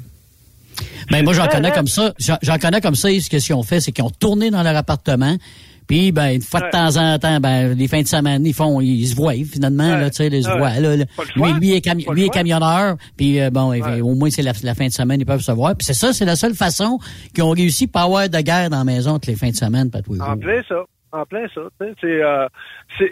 Ben, moi, j'en connais comme ça. J'en connais comme ça. Ce qu'ils ont fait, c'est qu'ils ont tourné dans leur appartement. Puis, ben, une fois de Ouais. temps en temps, ben, les fins de semaine, ils font, ils se voient, finalement, Ouais. là, tu sais, ils se Ouais. voient, là. Lui, lui est, cami- lui est camionneur. Puis, euh, bon, au moins, c'est la, la fin de semaine, ils peuvent se voir. Puis c'est ça, c'est la seule façon qu'ils ont réussi pas avoir de guerre dans la maison toutes les fins de semaine, pas tous les En plein ça. En plein ça. C'est, euh,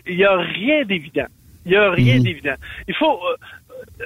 il y a rien d'évident. Il y a rien Mhm. d'évident. Il faut, euh,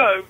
euh,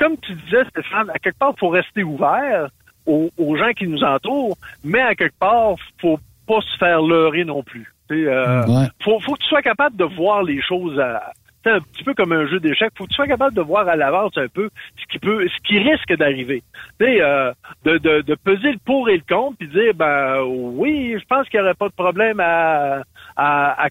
comme tu disais, Stéphane, à quelque part, faut rester ouvert aux, aux gens qui nous entourent, mais à quelque part, faut pas se faire leurrer non plus. Sais, euh, Ouais. faut, faut que tu sois capable de voir les choses à, c'est un petit peu comme un jeu d'échecs. Faut que tu sois capable de voir à l'avance un peu ce qui peut, ce qui risque d'arriver. Euh, de, de, de peser le pour et le contre, puis dire, ben oui, je pense qu'il n'y aurait pas de problème à, à, à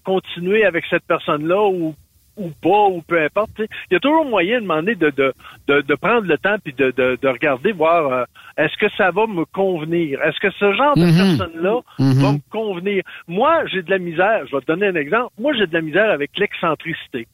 continuer avec cette personne-là ou ou pas, ou peu importe. Il y a toujours moyen de demander de, de, de, de prendre le temps puis de, de, de regarder, voir euh, est-ce que ça va me convenir? Est-ce que ce genre de Mhm. personne-là Mhm. va me convenir? Moi, j'ai de la misère. Je vais te donner un exemple. Moi, j'ai de la misère avec l'excentricité.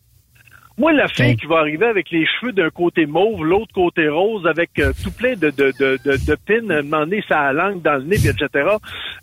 Moi, la fille qui va arriver avec les cheveux d'un côté mauve, l'autre côté rose, avec euh, tout plein de, de, de, de, de pins, demander sa langue dans le nez, etc.,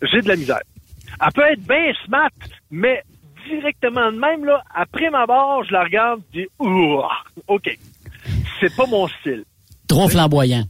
j'ai de la misère. Elle peut être bien smart, mais directement de même, là, après ma barre, je la regarde, je dis, ouh, OK. C'est pas mon style. Trop flamboyant.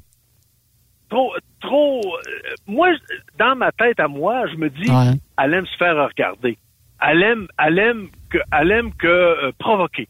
Trop, trop. euh, moi, dans ma tête à moi, je me dis, Ouais. elle aime se faire regarder. Elle aime, elle aime que, elle aime que euh, provoquer.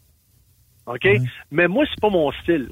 OK? Mais moi, c'est pas mon style.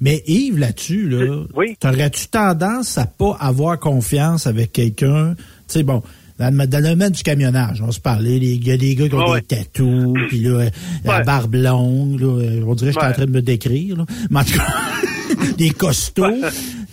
Mais Yves, là-dessus, là, Oui. t'aurais-tu tendance à pas avoir confiance avec quelqu'un? Tu sais, bon, dans le, dans le domaine du camionnage, on se parlait, les gars, des gars qui ont Ouais. des tatous, puis là, la Ouais. barbe longue, là, euh, on dirait que je suis en train de me décrire, là. Mais en tout cas, des costauds.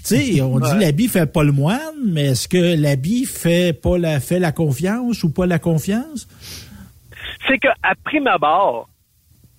Tu sais, on dit l'habit fait pas le moine, mais est-ce que l'habit fait pas la, fait la confiance ou pas la confiance? c'est que à prime abord,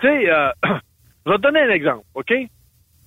tu sais, euh, je vais te donner un exemple, OK?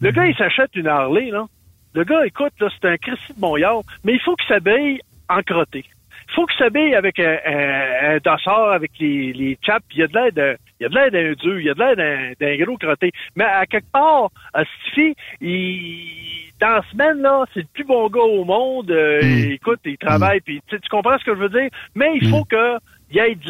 Le gars, il s'achète une Harley, là. Le gars, écoute, là, c'est un Christy de Montréal, mais il faut qu'il s'habille en crotté. Il faut qu'il s'habille avec un, un, un dossard, avec les, les chaps. Il y a de l'air d'un, il y a de l'air d'un dur, il y a de l'air d'un, d'un gros crotté. Mais à quelque part, à Stiffy, il, dans la semaine, là, c'est le plus bon gars au monde. Euh, Mm. Écoute, il travaille, puis tu comprends ce que je veux dire? Mais il faut que il y ait de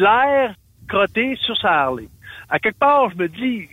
l'air crotté sur sa Harley. À quelque part, je me dis,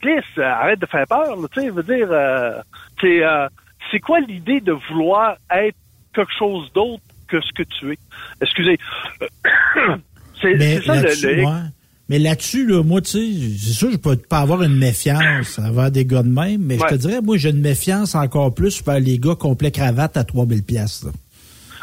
Chris, euh, arrête de faire peur, là, tu sais, je veux dire, euh, euh, c'est quoi l'idée de vouloir être quelque chose d'autre que ce que tu es? Excusez. c'est, ça le, là-dessus, le- ouais. Mais là-dessus, là, moi, tu sais, c'est sûr, je peux pas avoir une méfiance envers des gars de même, mais je te dirais, moi, j'ai une méfiance encore plus vers les gars complet cravate à 3000 pièces.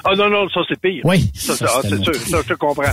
Ah non, non, ça c'est pire. Oui, Ça, ça, ah, c'est sûr, ça je te comprends.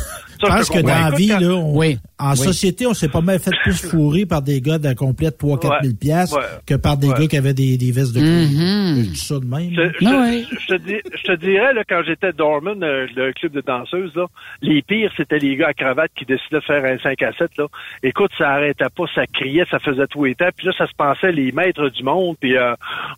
Je Ça, pense que comprends. dans la vie, là, on- Oui. en Oui. société, on s'est pas mal fait plus fourrer par des gars d'un complet de 3-4 000 pièces Ouais. que par des Ouais. gars qui avaient des, des vestes de cuir. Mhm. Je dis ça de même. Je, là. je- Ah ouais. je te dis- je te dirais, là, quand j'étais Dorman, euh, le club de danseuses, là, les pires, c'était les gars à cravate qui décidaient de faire un 5 à 7. Là. Écoute, ça arrêtait pas, ça criait, ça faisait tout et temps. Puis là, ça se pensait les maîtres du monde. Puis, euh,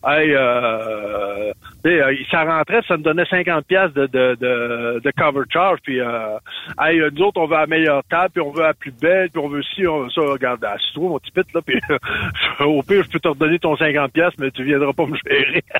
hey, euh, sais, euh, ça rentrait, ça me donnait 50 pièces de, de, de, de cover charge. Puis, euh, hey, nous autres, on veut la meilleure table, puis on veut la plus belle, puis on veut ci, on veut ça. Regarde, assis-toi, mon petit pit, là. Puis, au pire, je peux te redonner ton 50 pièces, mais tu viendras pas me gérer.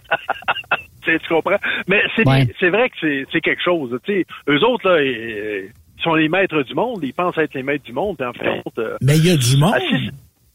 Tu tu comprends? Mais c'est Ouais. vrai que c'est c'est quelque chose. Tu sais, eux autres, là, ils, ils sont les maîtres du monde. Ils pensent être les maîtres du monde. Puis en fin de compte, euh, Mais il y a du monde. Ah, si,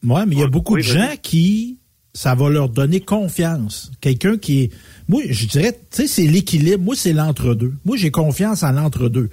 Ouais, mais il y a beaucoup oui, de gens qui, ça va leur donner confiance. Quelqu'un qui est, moi, je dirais, tu sais, c'est l'équilibre. Moi, c'est l'entre-deux. Moi, j'ai confiance en l'entre-deux.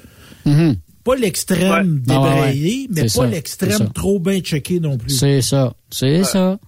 Mhm. Pas l'extrême Ah ouais, débrayé, ouais. mais pas l'extrême trop bien checké non plus. C'est ça. C'est ça.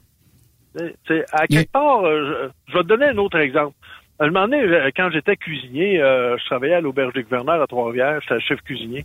à quelque part, euh, je, je vais te donner un autre exemple. Un moment donné, quand j'étais cuisinier, euh, je travaillais à l'auberge du gouverneur à Trois-Rivières, j'étais chef cuisinier.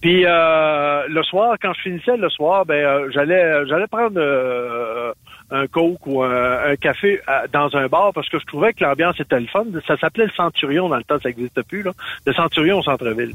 Puis euh, le soir, quand je finissais le soir, ben euh, j'allais j'allais prendre euh, un coke ou un, un café à- dans un bar parce que je trouvais que l'ambiance était le fun. Ça s'appelait le Centurion dans le temps, ça n'existe plus là. Le Centurion au centre-ville.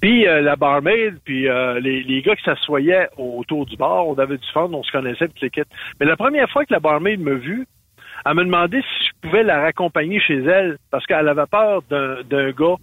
Puis euh, la barmaid, puis euh, les, les gars qui s'assoyaient autour du bar, on avait du fun, on se connaissait, puis les kits. Mais la première fois que la barmaid m'a vu, elle me demandé si je pouvais la raccompagner chez elle parce qu'elle avait peur d'un gars.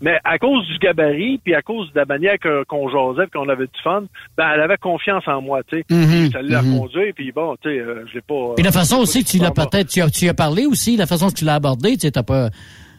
Mais à cause du gabarit, puis à cause de la manière qu'on jasait, qu'on avait du fun, ben elle avait confiance en moi, tu sais. Mhm, Ça l'a mhm. conduit, puis bon, tu sais, euh, je l'ai pas. Puis la euh, façon aussi que tu l'as peut-être, tu as, tu as parlé aussi, la façon que tu l'as abordé, tu sais, t'as pas,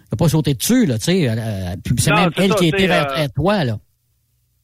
t'as pas sauté dessus, là, tu sais. euh, euh, c'est même elle ça, qui était vers euh, vers toi, là.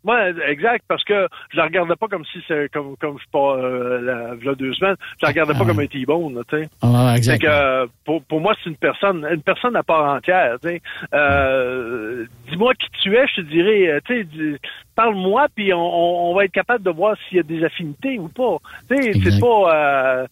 Ouais, exact, parce que je la regardais pas comme si c'est comme comme je pas euh, la, deux semaines, je la regardais pas Ah. comme un T-bone, là, tu sais. Ah, C'est que euh, pour, pour moi, c'est une personne, une personne à part entière. tu sais. Euh, Dis-moi qui tu es, je te dirais, euh, tu sais, parle-moi, puis on, on- on va être capable de voir s'il y a des affinités ou pas. Tu sais, c'est pas. euh,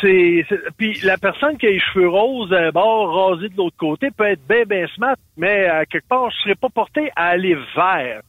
c'est, c'est- puis la personne qui a les cheveux roses d'un bord, rasés de l'autre côté, peut être bien, bien smart, mais à quelque part, je serais pas porté à aller vers.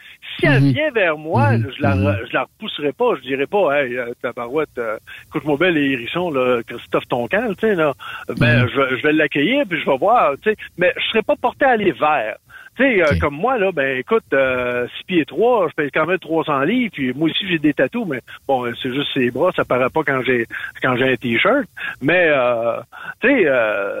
Si elle Mhm. vient vers moi, Mhm. je la Mhm. je la repousserai pas, je dirais pas, hey, euh, tabarouette, euh, écoute mon bel hérisson, là, Christophe Toncal, tu sais, là, ben, je, vais- je vais l'accueillir, puis je vais voir, tu sais, mais je serais pas porté à aller vers. Tu sais, euh, comme moi, là, ben, écoute, euh, 6 pieds 3, je paye quand même 300 livres, puis moi aussi, j'ai des tatous, mais bon, euh, c'est juste ses bras, ça paraît pas quand j'ai quand j'ai un T-shirt, mais, euh, tu sais, euh,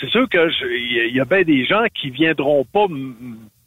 c'est sûr que je- il y a- il y a bien des gens qui viendront pas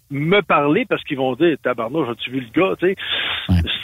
me parler parce qu'ils vont dire tabarnouche, as-tu vu le gars, tu sais?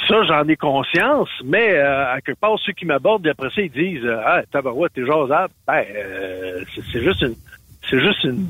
ça, j'en ai conscience, mais euh, à quelque part, ceux qui m'abordent, après ça, ils disent Ah, tabarouette, t'es jasable. Ben, euh, c'est- c'est juste une c'est juste une,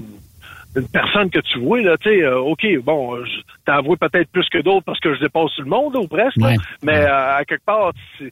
une personne que tu vois, là, tu sais, euh, OK, bon, je- t'en vois peut-être plus que d'autres parce que je dépasse tout le monde, ou presque, là. Ouais. mais euh, à quelque part, si,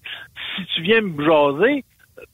si tu viens me jaser,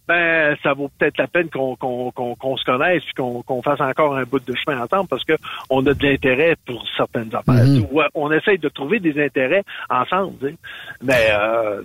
ben ça vaut peut-être la peine qu'on qu'on qu'on se connaisse puis qu'on qu'on fasse encore un bout de chemin ensemble parce que on a de l'intérêt pour certaines affaires. Mhm. Vois, on essaye de trouver des intérêts ensemble. Mais euh,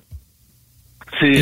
c'est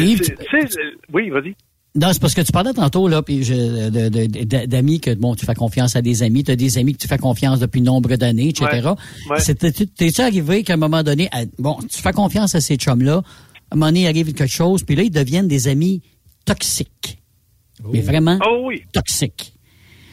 c'est- oui, vas-y. Non, c'est parce que tu parlais tantôt, là, puis d'amis que, bon, tu fais confiance à des amis, tu as des amis que tu fais confiance depuis nombre d'années, etc. Ouais, ouais. T'es-tu arrivé qu'à un moment donné, à- bon, tu fais confiance à ces chums-là, à un moment donné, il arrive quelque chose, puis là, ils deviennent des amis toxiques. Mais vraiment Oh oui. toxiques.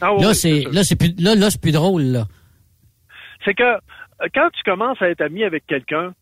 Ah oui, là, c'est là, c'est plus là, là, c'est plus drôle, là. c'est que euh, quand tu commences à être ami avec quelqu'un,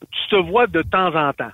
tu te vois de temps en temps.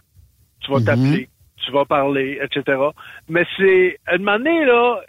Tu vas Mhm. t'appeler, tu vas parler, etc. Mais c'est, à un moment donné, là,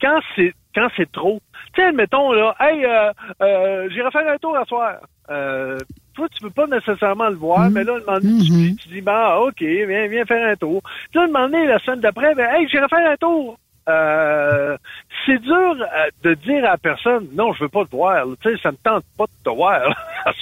quand c'est, quand c'est trop, tu sais, admettons, là, hey, euh, euh, j'irai faire un tour à soir. Euh, toi, tu peux pas nécessairement le voir, mais là, à un moment donné, tu, tu dis, bah, OK, viens, viens faire un tour. Puis là, à un moment donné, la semaine d'après, ben, hey, j'irai faire un tour. Euh, c'est dur euh, de dire à la personne, non, je veux pas te voir. Tu sais, ça me tente pas de te voir. À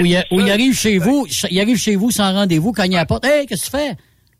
Ou il, arrive chez vous, il arrive chez vous sans rendez-vous, quand il apporte, hey, qu'est-ce que tu fais?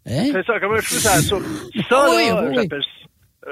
Hein? C'est ça, comme un cheveu sur la soupe. Ça, Oui, là, oui. j'appelle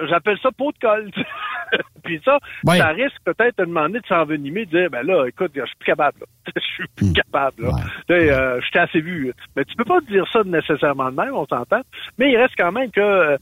j'appelle ça pot de colle. Puis ça, Ouais. ça risque peut-être de demander de s'envenimer, de dire, ben là, écoute, je suis plus capable. là. Je suis plus capable. Là. Hmm. Ouais. Sais, euh, je t'ai assez vu. Mais tu peux pas dire ça nécessairement de même, on s'entend. Mais il reste quand même que euh,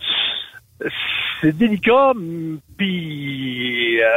c'est délicat, puis euh,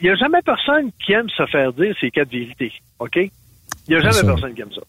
il y a jamais personne qui aime se faire dire ces quatre vérités, OK? Il y a jamais personne qui aime ça.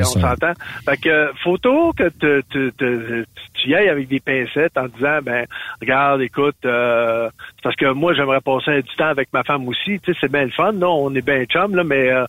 On s'entend. Fait que euh, photo que te- te- te- tu y ailles avec des pincettes en disant ben regarde, écoute, euh, parce que moi j'aimerais passer du temps avec ma femme aussi. Tu sais, c'est bien le fun, là, on est bien chum, là, mais euh,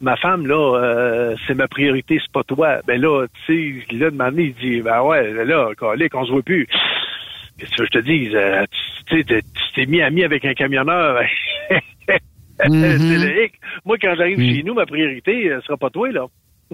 ma femme, là, euh, c'est ma priorité, c'est pas toi. Ben là, tu sais, là, de m'amener, il dit Ben ouais, là, calique, on se voit plus. Qu'est-ce que je te dis? euh, tu sais, t'es- tu t'es mis ami avec un camionneur. hic. Moi, quand j'arrive chez nous, ma priorité euh, sera pas toi, là.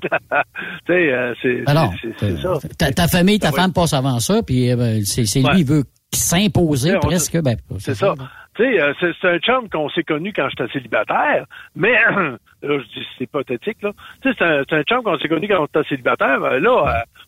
euh, c'est ça. ta, ta famille, ta Ah femme passe avant ça, puis euh, ben, c'est Ouais. lui, il veut s'imposer on- presque. Ben, C'est ça. Euh, c'est un chum qu'on s'est connu quand j'étais célibataire, mais là, je dis c'est pathétique, là. C'est un, un chum qu'on s'est connu quand on était célibataire. Ben, là,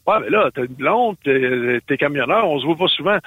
euh, ouais, mais là, t'as une blonde, t'es t'es camionneur, on se voit pas souvent.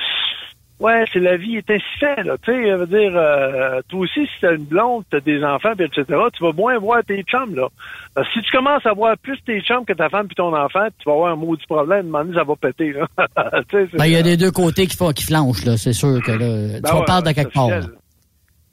Ouais, c'est la vie est ainsi fait, là. Tu sais, veut dire, euh, toi aussi, si t'as une blonde, t'as des enfants, etc., tu vas moins voir tes chums, là. Parce que si tu commences à voir plus tes chums que ta femme puis ton enfant, tu vas avoir un maudit problème, donné, ça va péter, là. Tu Ben, il y a des deux côtés qui, font, qui flanchent, là. C'est sûr que là, tu Ben vas ouais, parler de quelque part. officiel.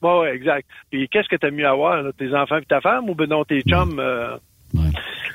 Ouais, ouais, exact. Puis qu'est-ce que t'as mieux à voir, là, tes enfants et ta femme, ou ben non, tes chums, euh,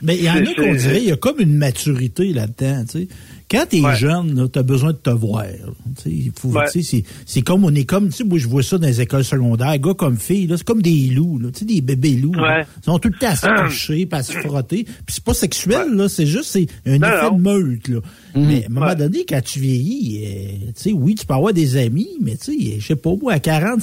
Mais il y en a qu'on dirait, il y a comme une maturité là-dedans, tu sais. Quand t'es Ouais. jeune, tu as besoin de te voir. là. Tu sais, il faut, Ouais. c'est, c'est comme, on est comme, tu sais, moi, je vois ça dans les écoles secondaires, gars comme filles, là, c'est comme des loups, là, tu sais, des bébés loups. là. Ouais. Ils sont tout le temps à se toucher, à se frotter. Puis c'est pas sexuel, là, c'est juste, c'est un Non, effet non. de meute, là. Mais à un moment Ouais. donné, quand tu vieillis, euh, tu sais, oui, tu peux avoir des amis, mais tu sais, je sais pas, moi, à 40,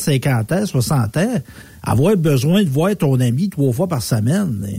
50 ans, 60 ans, avoir besoin de voir ton ami trois fois par semaine, euh,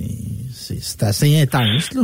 c'est, c'est assez intense, là.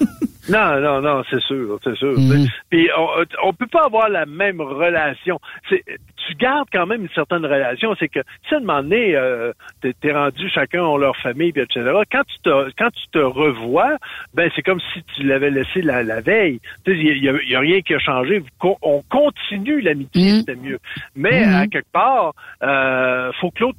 Non, non, non, c'est sûr, c'est sûr. Mhm. Puis on, on peut pas avoir la même relation. C'est, tu gardes quand même une certaine relation. C'est que si à un moment donné, euh, t'es, t'es rendu chacun ont leur famille, puis etc. Quand tu te, quand tu te revois, ben c'est comme si tu l'avais laissé la, la veille. Il y a, rien qui a changé. On continue l'amitié, Mhm. c'était mieux. Mais Mhm. à quelque part, euh, faut que l'autre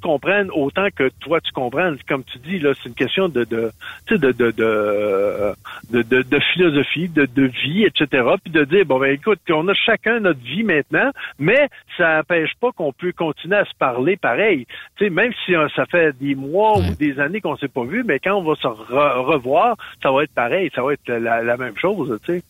comprenne autant que toi tu comprennes. Comme tu dis là, c'est une question de, de, de, de, de, de, de philosophie, de, de vie, etc. Puis de dire bon ben écoute, on a chacun notre vie maintenant, mais ça n'empêche pas qu'on peut continuer à se parler pareil. Tu sais, même si euh, ça fait des mois ou des années qu'on s'est pas vu, mais quand on va se re- revoir, ça va être pareil, ça va être la, la même chose, tu sais.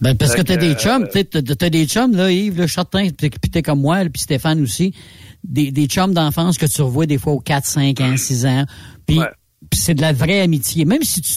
Ben, parce que t'as des euh, chums, tu t'as des chums, là, Yves, le Chartin, puis t'es comme moi, puis Stéphane aussi, des, des chums d'enfance que tu revois des fois aux 4, 5 ans, 6 ans, puis Ouais. puis c'est de la vraie amitié. Même si tu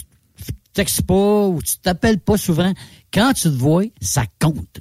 textes pas ou tu t'appelles pas souvent, quand tu te vois, ça compte.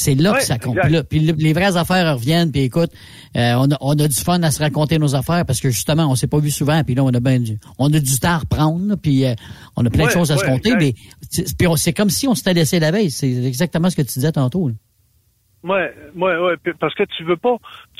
C'est là Ouais, que ça compte. là, puis le- les vraies affaires reviennent. Puis écoute, euh, on, a, on a du fun à se raconter nos affaires parce que justement, on s'est pas vu souvent. Puis là, on a ben du, on a du temps à reprendre. Puis euh, on a plein de choses à se compter. Mais c'est- puis on- c'est comme si on s'était laissé la veille. C'est exactement ce que tu disais tantôt. là. Ouais, ouais, ouais, parce que tu veux pas,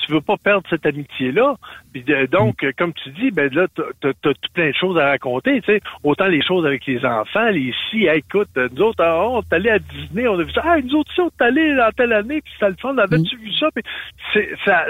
tu veux pas perdre cette amitié-là. De- donc, euh, comme tu dis, ben là, t'as tout plein de choses à raconter, tu sais. Autant les choses avec les enfants, les si, hey, écoute, euh, nous autres, ah, on est allés à Disney, on a vu ça. Ah, nous autres, si, on est allés dans telle année, puis c'était le fun, avais-tu vu ça? Puis c'est, ça,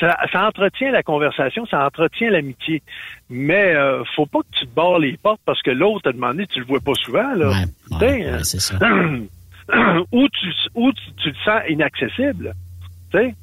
ça, ça entretient la conversation, ça entretient l'amitié. Mais euh, faut pas que tu te barres les portes parce que l'autre a demandé, tu le vois pas souvent, là. Ouais, Tu sais, ouais, hein. ouais, c'est ça. ou tu, ou tu, tu te sens inaccessible. Tu sais?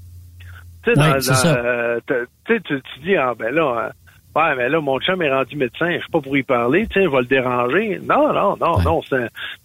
Tu Ouais, dans- dans, euh, tu tu dis, ah, ben là, euh, ouais, mais là, mon chum est rendu médecin, je suis pas pour y parler, tu sais, vais le déranger. Non, non, non, non, tu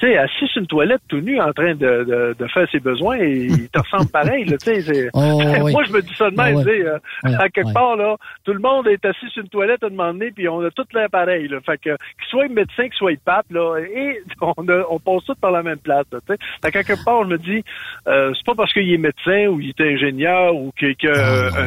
sais, assis sur une toilette tout nu en train de, de, de faire ses besoins, il te ressemble pareil, là, tu sais, c'est- Oh, oui. moi, je me dis ça de même, Ah, tu sais, euh, à quelque ouais. part, là, tout le monde est assis sur une toilette à un moment donné, puis on a tout l'air pareil, là. Fait que, qu'il soit médecin, qu'il soit pape, là, et on, a- on passe tous par la même place, là, tu sais. Fait qu'à quelque part, je me dis, euh, c'est pas parce qu'il est médecin ou il est ingénieur ou qu'il a Ah,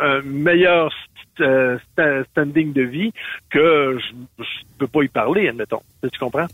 un, un meilleur euh, sta- standing de vie que je, je peux pas y parler, admettons. Tu comprends?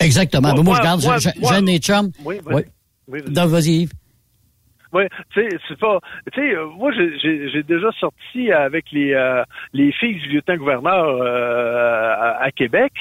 Exactement. Moi, Moi, je garde, moi, j'ai un des chums. Oui, vas-y. Ouais. Oui, vas-y. Donc, vas-y, Yves. Oui, tu sais, c'est pas. Tu sais, euh, moi, j'ai- déjà sorti avec les euh, les filles du lieutenant-gouverneur euh, à, à Québec,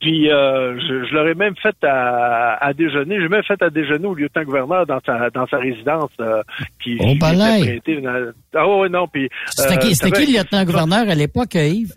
puis je, je leur ai même fait à, à déjeuner. J'ai même fait à déjeuner au lieutenant-gouverneur dans sa dans sa résidence qui, Oh, prêtée. Une- Ah ouais, non, puis. C'était qui, qui le lieutenant-gouverneur à l'époque, Yves?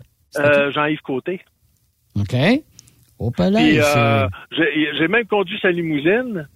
Jean-Yves Côté. OK. Au palais. J'ai même conduit sa limousine.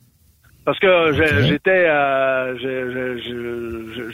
Parce que j'ai- Ok. j'étais, euh,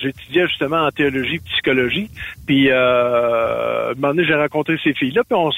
j'étudiais justement en théologie, psychologie. Puis, euh, un moment donné, j'ai rencontré ces filles-là, puis on,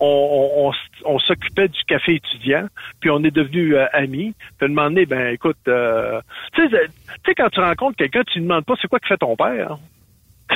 on, s'occupait du café étudiant, puis on est devenus euh, amis. Puis, un moment donné, ben, écoute, euh, tu sais, sais, quand tu rencontres quelqu'un, tu ne demandes pas c'est quoi que fait ton père?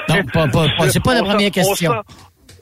Non, pas, pas, pas- c'est pas la première on question.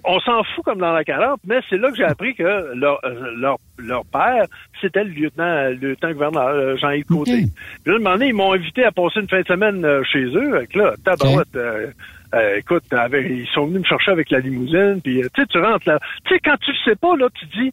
On s'en fout comme dans la 40, mais c'est là que j'ai appris que leur, euh, leur, leur père, c'était le lieutenant, le lieutenant-gouverneur euh, Jean-Yves Côté. Ok. Puis là, un moment donné, ils m'ont invité à passer une fin de semaine euh, chez eux. Que là, tabarouette, euh, euh, écoute, avec- ils sont venus me chercher avec la limousine, puis tu sais, tu rentres là. Tu sais, quand tu sais pas, là, tu dis,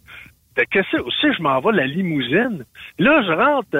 qu'est-ce que c'est? Je m'en vais la limousine. Là, je rentre, euh,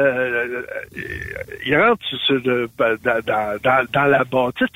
euh, il rentre sur le- ben, dans, dans, dans, la bâtisse,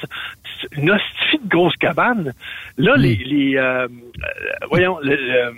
une hostie de grosse cabane. Là, les, les euh, euh, voyons, le, le-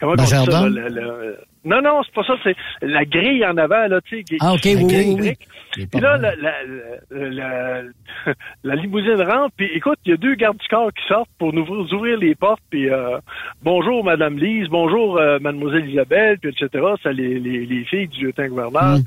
comment on dit ça? le- le- non, non, c'est pas ça, c'est la grille en avant, là, tu sais. qui- Ah, OK, oui, grille oui, oui. Puis là, la, la, la, limousine rentre, puis écoute, il y a deux gardes du corps qui sortent pour nous ouvrir, les portes, puis euh, bonjour Madame Lise, bonjour euh, Mademoiselle Isabelle, puis etc. C'est les, les, les filles du lieutenant-gouverneur. Mm.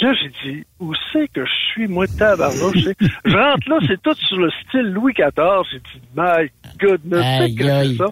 Là, j'ai dit, où c'est que je suis, moi, tabarnouche? Je rentre là, c'est tout sur le style Louis XIV. J'ai dit, my goodness, c'est que c'est ça?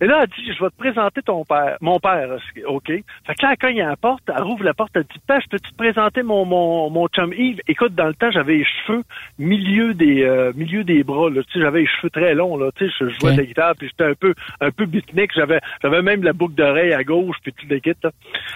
Et là, elle dit, je vais te présenter ton père. Mon père, OK? Fait que là, elle cogne à la porte, elle rouvre la porte, elle dit, Père, je peux te présenter mon, mon, mon chum Yves? Écoute, dans le temps, j'avais les cheveux milieu des, euh, milieu des bras, là. Tu sais, j'avais les cheveux très longs, là. Tu sais, je jouais de la guitare, puis j'étais un peu, un peu beatnik. J'avais, j'avais même la boucle d'oreille à gauche, puis tout le kit, là.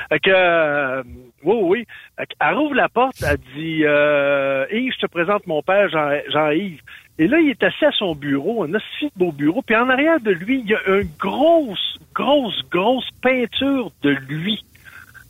Fait que, euh, oui, oui. Fait qu'elle rouvre la porte, elle dit, euh, Yves, je te présente mon père, Jean- Jean-Yves. Et là, il est assis à son bureau, un assez beau bureau. Puis en arrière de lui, il y a une grosse, grosse, grosse peinture de lui.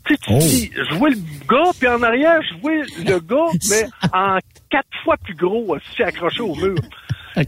Tu sais, tu Oh. dis, je vois le gars, puis en arrière, je vois le gars, mais en quatre fois plus gros, assis accroché au mur.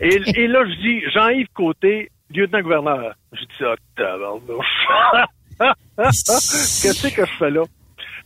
Et, et là, je dis, Jean-Yves Côté, lieutenant-gouverneur. Je dis, ah, tabarnouche. Qu'est-ce que je fais là?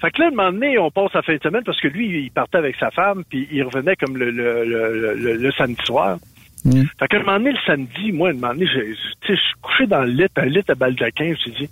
Fait que là, un moment donné, on passe la fin de semaine parce que lui, il partait avec sa femme, puis il revenait comme le, le, le, le samedi soir. Mm. Fait qu'à un moment donné, le samedi, moi, un moment donné, je suis couché dans le lit, un lit à baldaquin, je me suis dit,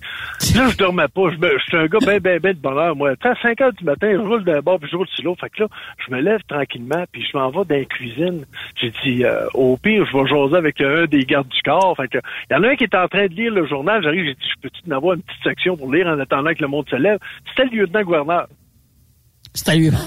là, je dormais pas, je, suis un gars ben, ben, ben de bonheur, moi. À 5 heures du matin, je roule d'un bord, puis je roule sur l'autre. Fait que là, je me lève tranquillement, puis je m'en vais dans la cuisine. J'ai dit, euh, au pire, je vais jaser avec un des gardes du corps. Fait que, il y en a un qui est en train de lire le journal, j'arrive, j'ai dit, je peux-tu en avoir une petite section pour lire en attendant que le monde se lève? C'était le lieutenant-gouverneur.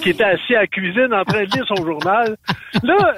Qui était assis à la cuisine en train de lire son journal. Là,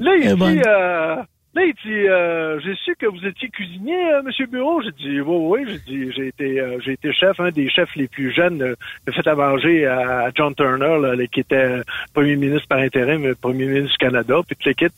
là il Eh dit, ben. euh, Là, il dit, euh, j'ai su que vous étiez cuisinier, euh, Monsieur Bureau. J'ai dit, oui, oui. J'ai dit, j'ai été, euh, j'ai été chef, un des chefs les plus jeunes. J'ai fait à manger à, John Turner, là, qui était premier ministre par intérim, premier ministre du Canada, puis toute l'équipe.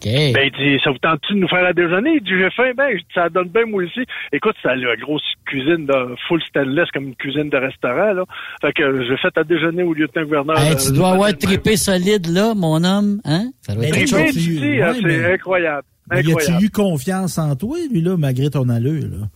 Okay. Ben, il dit, ça vous tente-tu de nous faire à déjeuner? Il dit, j'ai faim, ben, ça donne bien moi aussi. Écoute, c'est la grosse cuisine de full stainless, comme une cuisine de restaurant, là. Fait que j'ai fait à déjeuner au lieutenant-gouverneur. Hey, tu dois avoir trippé solide, là, mon homme, hein? Ça doit être trippé, tu dis, ouais, c'est incroyable. Mais y a-tu eu confiance en toi, lui, là, malgré ton allure, là?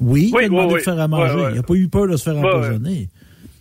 Oui, il a demandé de faire à manger. Il n'a pas eu peur de se faire empoisonner.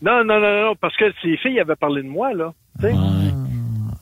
Non, non, non, non, parce que ses filles avaient parlé de moi, là.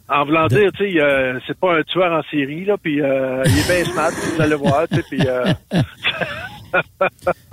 En voulant dire, tu sais, euh, c'est pas un tueur en série, là, puis euh, il est bien smart, vous allez voir, tu sais, puis... Euh...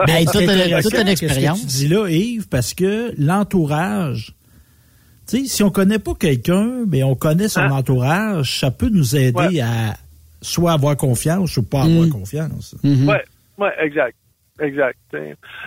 ben, toute, une, toute une expérience. Ce que tu dis là, Yves, parce que l'entourage, tu sais, si on connaît pas quelqu'un, mais on connaît son ah. entourage, ça peut nous aider à soit avoir confiance ou pas avoir mm. confiance. Mm Ouais, ouais, exact. Exact.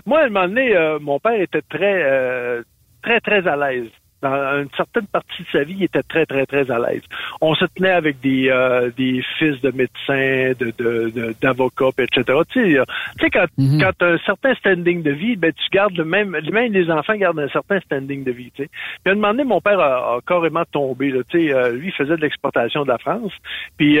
Moi, à un moment donné, euh, mon père était très, euh, très, très à l'aise dans une certaine partie de sa vie, il était très, très, très à l'aise. On se tenait avec des, euh, des fils de médecins, de, d'avocats, etc. Tu sais, euh, tu sais quand, mm quand tu as un certain standing de vie, ben, tu gardes le même, même les enfants gardent un certain standing de vie, tu sais. Puis à un moment donné, mon père a, carrément tombé, là, tu sais, euh, lui, il faisait de l'exportation de la France. Puis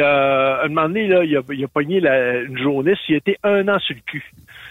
à un moment donné, là, il a, il a pogné la, une journée, il était un an sur le cul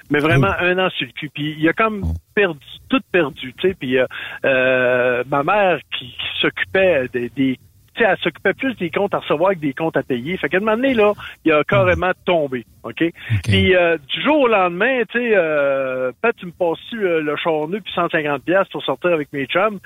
mais vraiment un an sur le cul. Puis il a comme perdu, tout perdu, tu sais. Puis euh, euh ma mère qui, s'occupait des, des tu sais, elle s'occupait plus des comptes à recevoir que des comptes à payer. Fait qu'à un moment donné, là, il a carrément tombé, OK? Puis euh, du jour au lendemain, tu sais, euh, peut-être tu me passes-tu euh, le charneux puis 150 pièces pour sortir avec mes chums,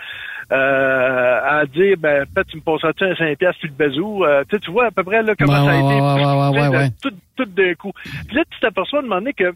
euh, à dire, ben, peut-être tu me passeras-tu un 5 pièces puis le bazou? Euh, tu vois à peu près là comment ça a été. tout, tout d'un coup. Puis là, tu t'aperçois de demander que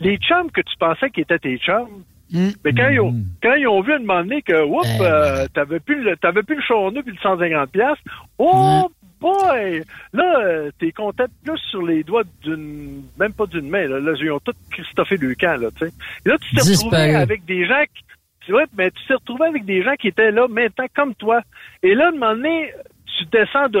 les chums que tu pensais qu'ils étaient tes chums, mais quand, ils ont, hmm. quand ils ont vu à un moment donné que, oups, eh euh, t'avais plus le, t'avais plus le puis le 150 pièces, oh boy! Là, euh, t'es compté plus sur les doigts d'une, même pas d'une main, là. Là, ils ont tout Christophé le camp, là, tu sais. Et là, tu t'es retrouvé avec des gens qui, vrai, mais tu t'es retrouvé avec des gens qui étaient là maintenant comme toi. Et là, à un moment donné, tu descends de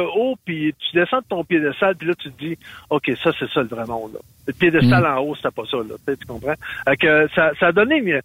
haut, puis tu descends de ton piédestal, puis là, tu te dis, OK, ça, c'est ça le vrai monde. Là. Le piédestal mm. en haut, c'était pas ça. Là. Tu comprends? que ça, ça a donné... Euh,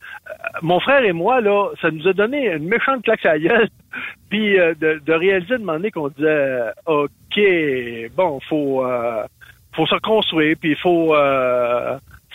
mon frère et moi, là, ça nous a donné une méchante claque à la gueule, puis euh, de, de, réaliser de moment donné qu'on disait, OK, bon, faut... Euh, faut se construire, puis il faut...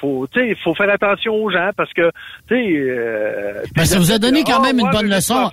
faut il faut faire attention aux gens parce que tu sais ben, ça vous a donné quand même une bonne leçon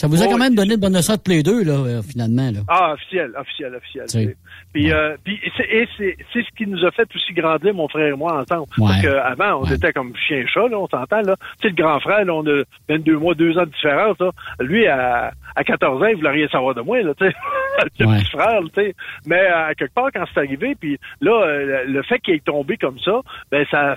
ça vous a quand même donné de bonne tous les deux, là, euh, finalement. Là. Ah, officiel, officiel, officiel. Puis, euh, puis c'est, ce qui nous a fait aussi grandir, mon frère et moi, ensemble. Parce qu'avant, on était comme chien-chat, là, on s'entend, là. Tu sais, le grand frère, là, on a 22 mois, 2 ans de différence, là. Lui, à, à 14 ans, il voulait rien savoir de moi, là, tu sais. le petit frère, tu sais. Mais à quelque part, quand c'est arrivé, puis là, euh, le fait qu'il est tombé comme ça, ben, ça a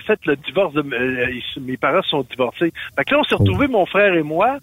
fait le divorce de... mes parents sont divorcés. Fait que là, on s'est retrouvés, mon frère et moi,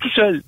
tout seuls.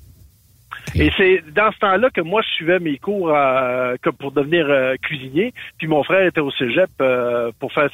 Et c'est dans ce temps-là que moi, je suivais mes cours euh, comme pour devenir euh, cuisinier. Puis mon frère était au cégep euh, pour faire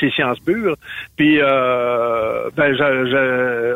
ses sciences pures. Puis ben,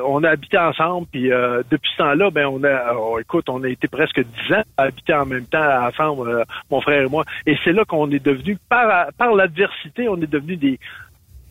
on a habité ensemble. Puis depuis ce temps-là, ben on a, oh, écoute, on a été presque dix ans à habiter en même temps ensemble, mon frère et moi. Et c'est là qu'on est devenu, par, par l'adversité, on est devenu des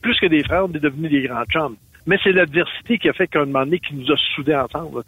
plus que des frères, on est devenu des grands chums. Mais c'est l'adversité qui a fait qu'à un moment donné, qui nous a soudés ensemble.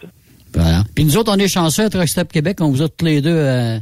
Voilà. Puis nous autres, on est chanceux à Truck Stop Québec, on vous a tous les deux euh,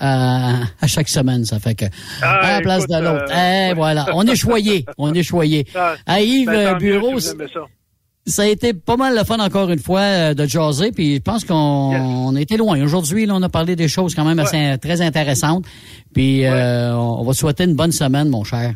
à, à, chaque semaine. Ça fait que ah, à la place de l'autre. Euh, eh, voilà. On est choyés. on est choyés. Ah, à Yves ben, Bureau. Ça. a été pas mal le fun encore une fois euh, de jaser, puis je pense qu'on a été loin. Aujourd'hui, on a parlé des choses quand même assez très intéressantes. Puis on, va souhaiter une bonne semaine, mon cher.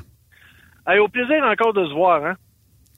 au plaisir encore de se voir, hein?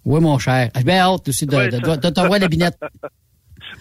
Oui, mon cher. J'ai bien hâte aussi de, de, de, de t'envoyer la binette.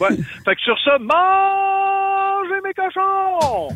Ouais. fait que sur ça, mangez mes cochons!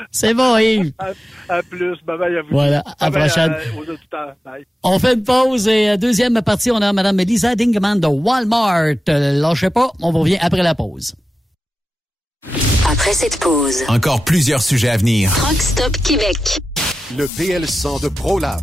C'est bon, Yves. À, plus. Bye bye à vous. Voilà. À la prochaine. bye. On fait une pause et euh, deuxième partie, on a Mme Lisa Dingeman de Walmart. Euh, lâchez pas, on revient après la pause. Après cette pause, encore plusieurs sujets à venir. Rockstop Québec. Le PL100 de ProLab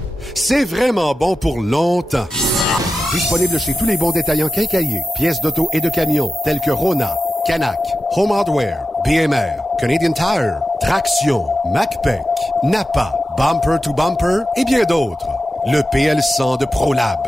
c'est vraiment bon pour longtemps. Disponible chez tous les bons détaillants quincaillés, pièces d'auto et de camions, tels que Rona, Canac, Home Hardware, BMR, Canadian Tire, Traction, MacPac, Napa, Bumper to Bumper et bien d'autres. Le PL100 de ProLab.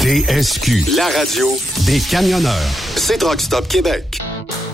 TSQ. La radio des camionneurs. C'est Truck Stop Québec.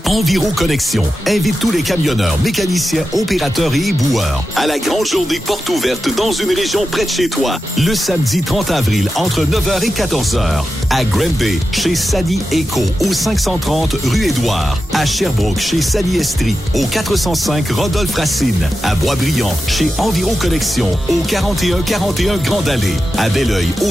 Enviro Connexion invite tous les camionneurs, mécaniciens, opérateurs et éboueurs à la grande journée porte ouverte dans une région près de chez toi. Le samedi 30 avril entre 9h et 14h à Granby chez Sani Eco au 530 rue Édouard, à Sherbrooke chez Sani Estrie au 405 Rodolphe Racine, à Boisbriand chez Enviro Connexion au 4141 Grande Allée, à Belleuil au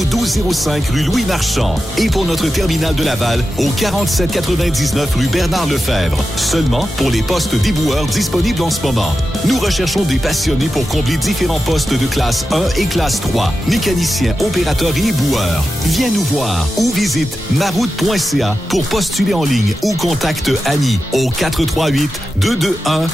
1205 rue Louis Marchand et pour notre terminal de Laval au 4799 rue Bernard Lefebvre. Seulement pour les postes d'éboueurs disponibles en ce moment. Nous recherchons des passionnés pour combler différents postes de classe 1 et classe 3. Mécaniciens, opérateurs et éboueurs. Viens nous voir ou visite maroute.ca pour postuler en ligne ou contacte Annie au 438 221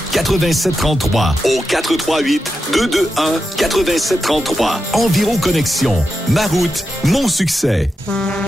8733 au 438 221 8733. Environ Connexion. Maroute, mon succès.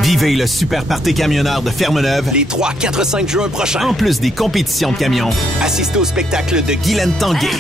Vivez le super party camionneur de Fermeneuve les 3, 4, 5 juin prochains. En plus des compétitions de camions, assistez au spectacle de Guylaine Tanguay.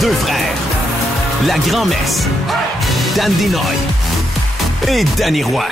Deux frères. La Grand-Messe. Dan Dinoy. Et Danny Roy.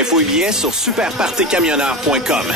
Info et billets sur superpartycamionneur.com.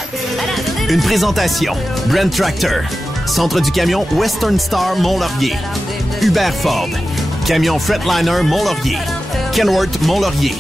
Une présentation. Brand Tractor. Centre du camion Western Star Mont-Laurier. Hubert Ford. Camion Fretliner Mont-Laurier. Kenworth Mont-Laurier.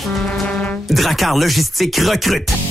Dracar Logistique recrute.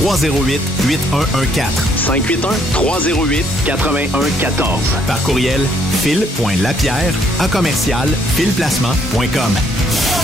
308 8114. 581 308 8114. Par courriel fil.lapierre à commercial filplacement.com.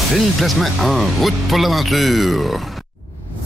Fil Placement en route pour l'aventure.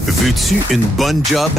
Veux-tu une bonne job?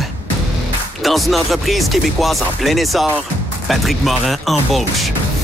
Dans une entreprise québécoise en plein essor, Patrick Morin embauche.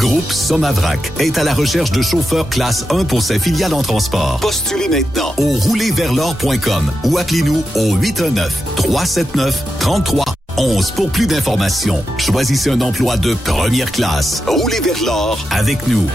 Groupe Somavrac est à la recherche de chauffeurs classe 1 pour ses filiales en transport. Postulez maintenant au roulerversl'or.com ou appelez-nous au 819-379-3311 pour plus d'informations. Choisissez un emploi de première classe. Roulez vers l'or avec nous.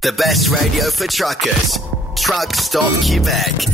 The best radio for truckers. Truck Stop Québec.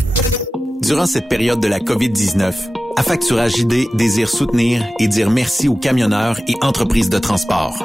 Durant cette période de la COVID-19, Affacturage ID désire soutenir et dire merci aux camionneurs et entreprises de transport.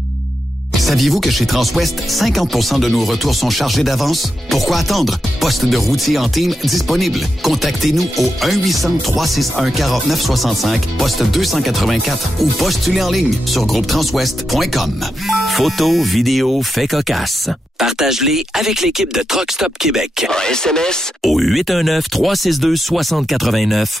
Saviez-vous que chez Transwest, 50% de nos retours sont chargés d'avance? Pourquoi attendre? Poste de routier en team disponible. Contactez-nous au 1-800-361-4965, poste 284 ou postulez en ligne sur groupetranswest.com. Photos, vidéos, faits cocasse. Partage-les avec l'équipe de Truck Stop Québec. En SMS au 819-362-6089,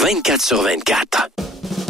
24 sur 24.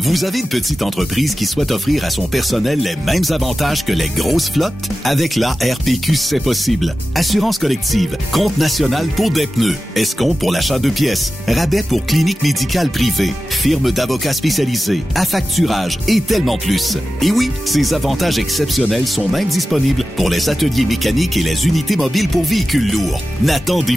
Vous avez une petite entreprise qui souhaite offrir à son personnel les mêmes avantages que les grosses flottes? Avec la RPQ, c'est possible. Assurance collective, compte national pour des pneus, escompte pour l'achat de pièces, rabais pour clinique médicale privée, firme d'avocats spécialisés, affacturage et tellement plus. Et oui, ces avantages exceptionnels sont même disponibles pour les ateliers mécaniques et les unités mobiles pour véhicules lourds. N'attendez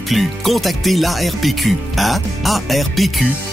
plus. Contactez l'ARPQ à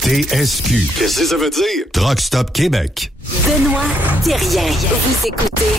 TSQ. Qu'est-ce que ça veut dire? Truck Stop Québec. Benoît Thérien. Vous écoutez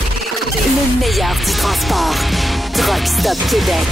le meilleur du transport. Truck Stop Québec.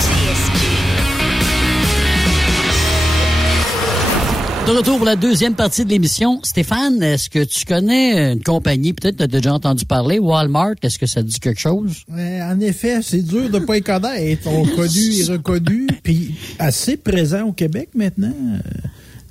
De retour pour la deuxième partie de l'émission. Stéphane, est-ce que tu connais une compagnie, peut-être tu as déjà entendu parler, Walmart, est-ce que ça te dit quelque chose? En effet, c'est dur de pas y connaître. On connu et reconnu, puis assez présent au Québec maintenant.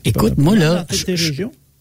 Écoute, moi là.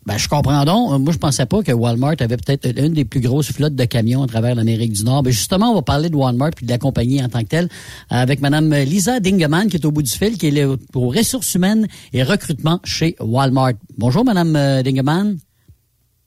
Ben, je comprends donc. Moi, je pensais pas que Walmart avait peut-être une des plus grosses flottes de camions à travers l'Amérique du Nord. Ben, justement, on va parler de Walmart puis de la compagnie en tant que telle avec Madame Lisa Dingeman qui est au bout du fil, qui est aux ressources humaines et recrutement chez Walmart. Bonjour, Madame euh, Dingeman.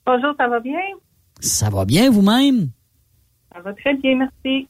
Bonjour, ça va bien? Ça va bien vous-même? Ça va très bien, merci.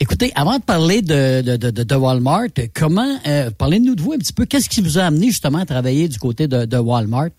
Écoutez, avant de parler de, de, de, de- Walmart, comment, euh, parlez-nous de vous un petit peu. Qu'est-ce qui vous a amené justement à travailler du côté de, de Walmart?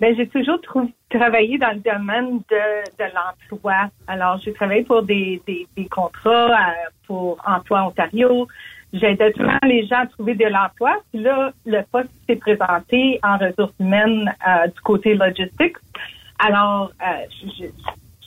Ben, j'ai toujours travaillé dans le domaine de, l'emploi. Alors, j'ai travaillé pour des, des, contrats euh, pour Emploi Ontario. J'aidais souvent les gens à trouver de l'emploi. Puis là, le poste s'est présenté en ressources humaines euh, du côté logistique. Alors, euh,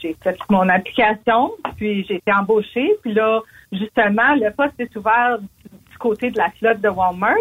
j'ai fait mon application, puis j'ai été embauchée. Puis là, justement, le poste est ouvert du côté de la flotte de Walmart.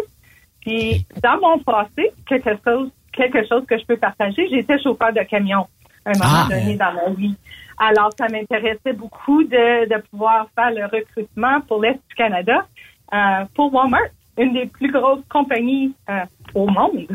Puis, dans mon passé, quelque chose, quelque chose que je peux partager, j'étais chauffeur de camion à un moment Ah. donné dans ma vie. Alors, ça m'intéressait beaucoup de, de pouvoir faire le recrutement pour l'Est du Canada euh, pour Walmart, une des plus grosses compagnies euh, au monde.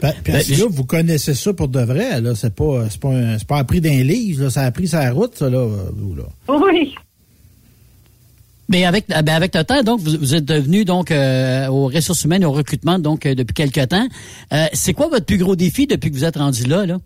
Ben, puis Ben, là, vous connaissez ça pour de vrai, là. C'est pas, c'est pas, un- c'est pas appris d'un livre, là. Ça a pris sa route, ça, là, vous, là. Oui. Mais avec, euh, ben avec le temps, donc, vous, vous êtes devenu donc euh, aux ressources humaines et au recrutement donc euh, depuis quelque temps. Euh, c'est quoi votre plus gros défi depuis que vous êtes rendu là, là?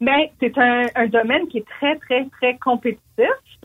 Mais c'est un, un domaine qui est très, très, très compétitif.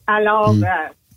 Alors, Mm. euh,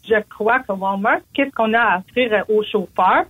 je crois que Walmart, qu'est-ce qu'on a à offrir aux chauffeurs?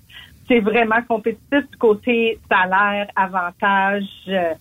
C'est vraiment compétitif du côté salaire, avantages, euh,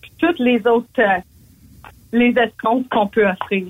puis toutes les autres euh, les escomptes qu'on peut offrir.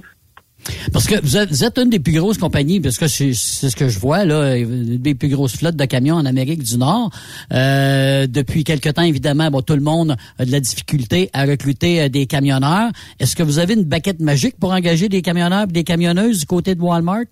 Parce que vous êtes, vous êtes une des plus grosses compagnies, parce que c'est c'est ce que je vois, là, une des plus grosses flottes de camions en Amérique du Nord. Euh, depuis quelque temps, évidemment, bon, tout le monde a de la difficulté à recruter euh, des camionneurs. Est-ce que vous avez une baquette magique pour engager des camionneurs et des camionneuses du côté de Walmart?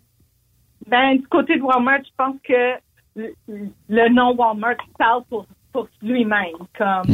Ben, du côté de Walmart, je pense que le, le nom Walmart parle pour, pour lui-même. Comme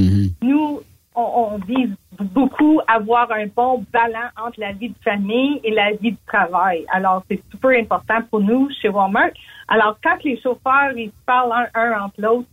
nous, on, on vise beaucoup avoir un bon balance entre la vie de famille et la vie de travail. Alors, c'est super important pour nous chez Walmart. Alors, quand les chauffeurs, ils parlent un, un entre l'autre,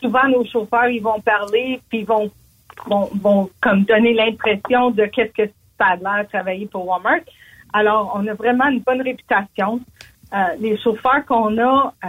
souvent nos chauffeurs, ils vont parler, puis ils vont, vont, vont comme donner l'impression de qu'est-ce que ça a l'air de travailler pour Walmart. Alors, on a vraiment une bonne réputation. Euh, les chauffeurs qu'on a, euh,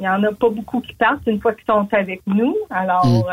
il y en a pas beaucoup qui partent une fois qu'ils sont avec nous. Alors, Mm. euh,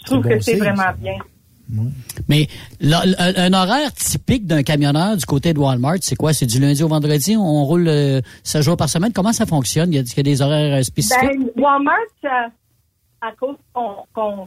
je trouve que bon c'est vraiment ça. bien. Mais là, un, horaire typique d'un camionneur du côté de Walmart, c'est quoi? C'est du lundi au vendredi? On roule euh, 7 jours par semaine? Comment ça fonctionne? Il y a, il y a des horaires euh, spécifiques? Ben, Walmart, euh, à cause qu'on qu'on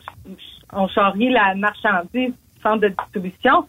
on charrie la marchandise du centre de distribution,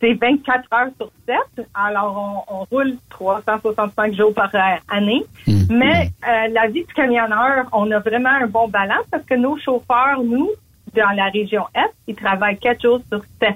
c'est 24 heures sur 7. Alors, on, on roule 365 jours par euh, année. Mais euh, la vie du camionneur, on a vraiment un bon balance parce que nos chauffeurs, nous, dans la région Est, ils travaillent 4 jours sur 7.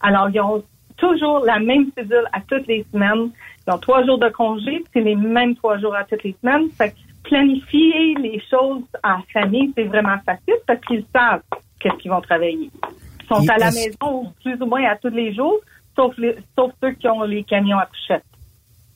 Alors, ils ont toujours la même cédule à toutes les semaines. Ils ont trois jours de congé, c'est les mêmes trois jours à toutes les semaines. Fait que planifier les choses en famille, c'est vraiment facile parce qu'ils savent qu'est-ce qu'ils vont travailler. Sont Et à la maison plus ou moins à tous les jours, sauf, les- sauf ceux qui ont les camions à couchette.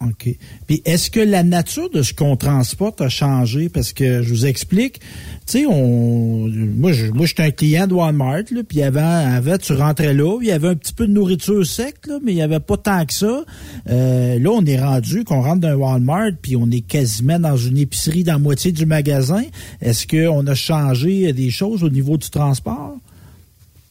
OK. Puis est-ce que la nature de ce qu'on transporte a changé? Parce que je vous explique, tu sais, on moi je moi j'étais un client de Walmart, là, puis avant, avant, tu rentrais là, il y avait un petit peu de nourriture sec, là, mais il n'y avait pas tant que ça. Euh, là, on est rendu qu'on rentre dans un Walmart, puis on est quasiment dans une épicerie dans la moitié du magasin. Est-ce qu'on a changé des choses au niveau du transport?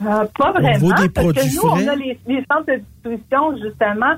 Euh, pas vraiment, des parce que nous, on a les, les centres de distribution, justement,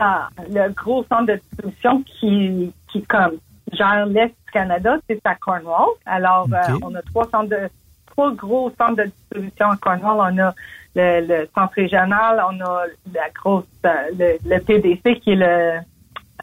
euh, le gros centre de distribution qui, qui comme, gère l'Est du Canada, c'est à Cornwall. Alors, euh, on a trois centres de, trois gros centres de distribution à Cornwall. On a le, le centre régional, on a la grosse, euh, le, le PDC qui est le,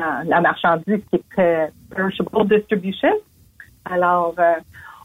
euh, la marchandise qui est euh, Perishable Distribution. Alors, euh,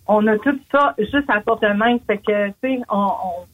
on a tout ça juste à porte de main. Fait que, tu sais, on, on,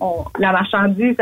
on- la marchandise,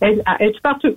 elle, est partout.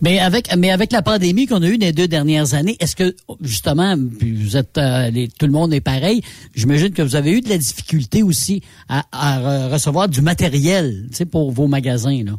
Mais avec mais avec la pandémie qu'on a eue les deux dernières années, est-ce que justement puis vous êtes euh, les- tout le monde est pareil, j'imagine que vous avez eu de la difficulté aussi à, à re- recevoir du matériel, tu sais pour vos magasins là?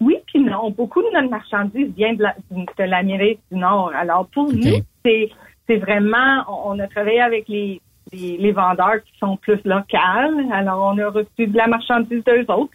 Oui, puis non. Beaucoup de notre marchandise vient de la- de l'Amérique du Nord. Alors, pour nous, c'est c'est vraiment, on, on a travaillé avec les, les, vendeurs qui sont plus locales. Alors, on a reçu de la marchandise d'eux autres.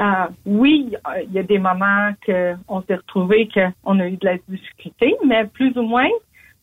Euh, oui, il y a des moments que on s'est retrouvé qu'on a eu de la difficulté, mais plus ou moins,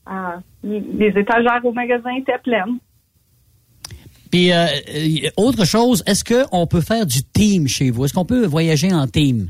euh, les étagères au magasin étaient pleines. Puis euh, autre chose, est-ce que on peut faire du team chez vous? Est-ce qu'on peut voyager en team?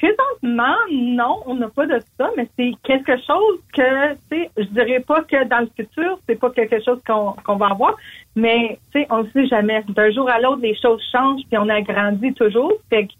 Présentement, non, on n'a pas de ça, mais c'est quelque chose que, tu sais, je dirais pas que dans le futur, c'est pas quelque chose qu'on va avoir, mais, tu sais, on ne sait jamais. D'un jour à l'autre, les choses changent, puis on agrandit toujours. Fait que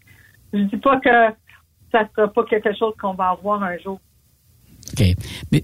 je dis pas que ça sera pas quelque chose qu'on va avoir un jour. OK. Mais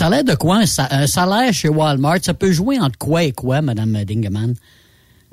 a l'air de quoi un, sa- un salaire chez Walmart? Ça peut jouer entre quoi et quoi, Madame Dingeman?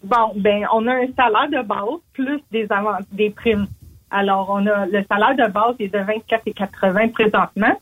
Bon, ben, on a un salaire de base plus des des primes. Alors, on a le salaire de base est de 24,80 présentement.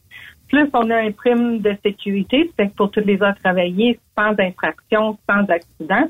Plus, on a une prime de sécurité, c'est pour tous les heures travaillées, sans infraction, sans accident.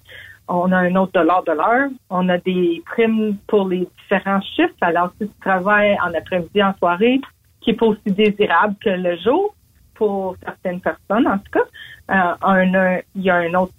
On a un autre dollar de l'heure. On a des primes pour les différents chiffres. Alors, si tu travailles en après-midi, en soirée, qui est pas aussi désirable que le jour pour certaines personnes, en tout cas, euh, il y a un autre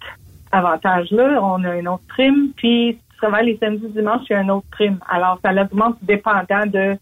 avantage là. On a une autre prime. Puis, les samedis, dimanches, il y a un autre prime. Alors, ça augmente dépendant de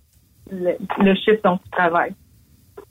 le, le chiffre dont tu travailles.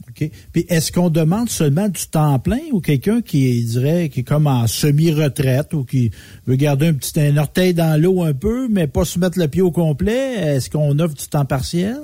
OK. Puis est-ce qu'on demande seulement du temps plein ou quelqu'un qui dirait qui est comme en semi-retraite ou qui veut garder un petit un orteil dans l'eau un peu, mais pas se mettre le pied au complet? Est-ce qu'on offre du temps partiel?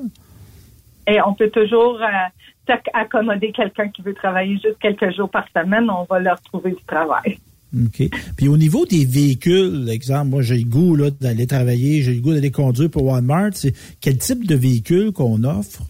Et on peut toujours euh, accommoder quelqu'un qui veut travailler juste quelques jours par semaine. On va leur trouver du travail. OK. Puis au niveau des véhicules, exemple, moi j'ai le goût d'aller travailler, j'ai le goût d'aller conduire pour Walmart. Quel type de véhicule qu'on offre?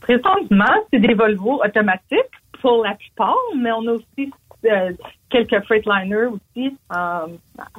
Présentement, c'est des Volvo automatiques pour la plupart, mais on a aussi euh, quelques Freightliner aussi euh,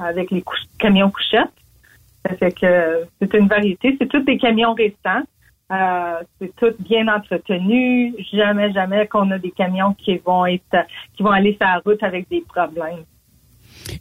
avec les camions couchettes. Ça fait que c'est une variété. C'est tous des camions récents. Euh, c'est tout bien entretenu. Jamais, jamais qu'on a des camions qui vont être, qui vont aller sur la route avec des problèmes.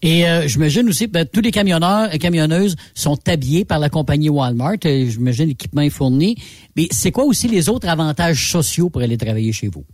Et euh, j'imagine aussi, ben, tous les camionneurs et camionneuses sont habillés par la compagnie Walmart. J'imagine l'équipement est fourni. Mais c'est quoi aussi les autres avantages sociaux pour aller travailler chez vous?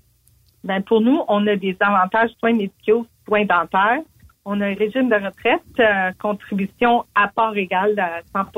Ben, pour nous, on a des avantages soins médicaux, soins dentaires. On a un régime de retraite, euh, contribution à part égale à 100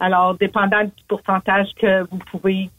Alors, dépendant du pourcentage que vous pouvez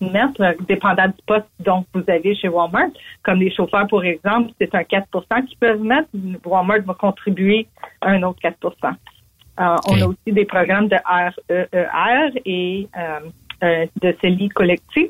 mettre, euh, dépendant du poste dont vous avez chez Walmart, comme les chauffeurs, par exemple, c'est un 4% qu'ils peuvent mettre. Walmart va contribuer à un autre 4% euh, On a aussi des programmes de REER e et de CELI collectif.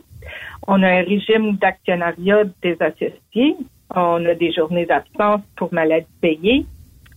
On a un régime d'actionnariat des associés. On a des journées d'absence pour maladie payée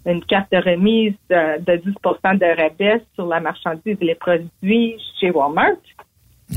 une carte de remise de, 10% de rabais sur la marchandise et les produits chez Walmart.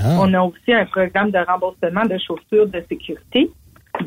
Ah. On a aussi un programme de remboursement de chaussures de sécurité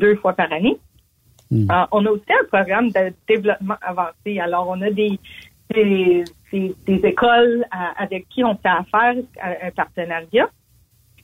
deux fois par année. Hmm. Euh, on a aussi un programme de développement avancé. Alors, on a des, des, écoles avec qui on fait affaire, un partenariat.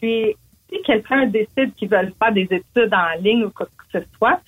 Puis, si quelqu'un décide qu'il veut faire des études en ligne ou quoi que ce soit,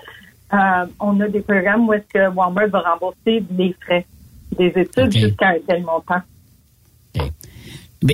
euh, on a des programmes où est-ce que Walmart va rembourser les frais des études jusqu'à un tel montant.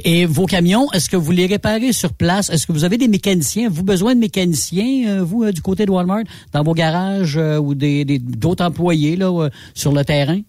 Et vos camions, est-ce que vous les réparez sur place? Est-ce que vous avez des mécaniciens? Vous besoin de mécaniciens, euh, vous, euh, du côté de Walmart, dans vos garages ou des, d'autres employés là, sur le terrain?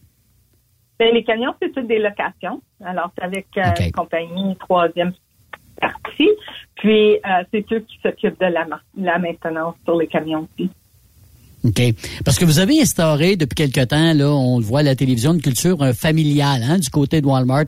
Bien, les camions, c'est toutes des locations. Alors, c'est avec la compagnie troisième partie. Puis, c'est eux qui s'occupent de la, la maintenance sur les camions aussi. OK? Parce que vous avez instauré depuis quelque temps, là, on le voit à la télévision, une culture euh, familiale hein, du côté de Walmart.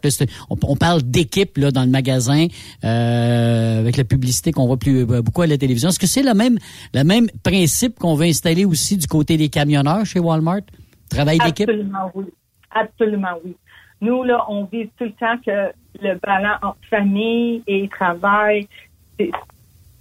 on, parle d'équipe là, dans le magasin euh, avec la publicité qu'on voit plus euh, beaucoup à la télévision. Est-ce que c'est le même, le même principe qu'on veut installer aussi du côté des camionneurs chez Walmart? Travail d'équipe? Absolument oui. Absolument oui. Nous, là, on vise tout le temps que le balance entre famille et travail,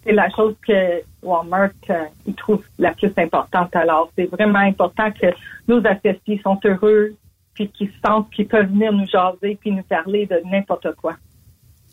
c'est la chose que Walmart euh, il trouve la plus importante. Alors, c'est vraiment important que nos associés sont heureux, puis qu'ils sentent qu'ils peuvent venir nous jaser, puis nous parler de n'importe quoi.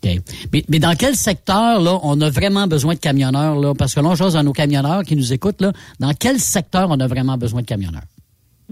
Okay. Mais, mais, dans quel secteur, là, on a vraiment besoin de camionneurs, là? Parce que là, on chose à nos camionneurs qui nous écoutent, là. Dans quel secteur on a vraiment besoin de camionneurs?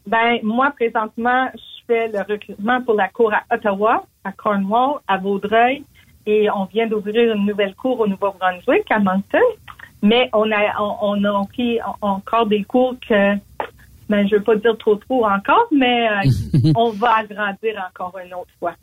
Ben, moi, présentement, je fais le recrutement pour la cour à Ottawa, à Cornwall, à Vaudreuil, et on vient d'ouvrir une nouvelle cour au Nouveau-Brunswick, à Moncton. Mais on a, on, a pris encore des cours que, ben, je veux pas dire trop trop encore, mais euh, on va agrandir encore une autre fois.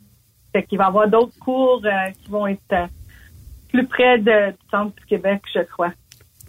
Fait qu'il va y avoir d'autres cours euh, qui vont être euh, plus près de, du centre du Québec, je crois.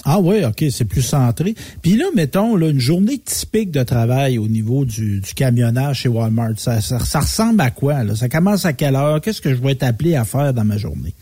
Ah oui, OK, c'est plus centré. Puis là, mettons, une journée typique de travail au niveau du, camionnage chez Walmart, ça, ressemble à quoi? Là? Ça commence à quelle heure? Qu'est-ce que je vais être appelé à faire dans ma journée?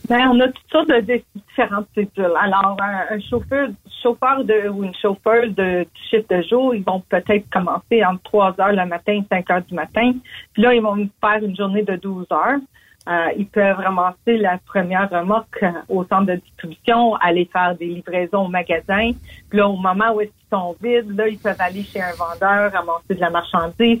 Ben, on a toutes sortes de différentes cédules. Alors, un, chauffeur, chauffeur de, ou une chauffeur de chiffre de jour, ils vont peut-être commencer entre 3 heures le matin et 5 heures du matin. Puis là, ils vont faire une journée de 12 heures. Euh, ils peuvent ramasser la première remorque euh, au centre de distribution, aller faire des livraisons au magasin. Puis là, au moment où ils sont vides, là, ils peuvent aller chez un vendeur, ramasser de la marchandise,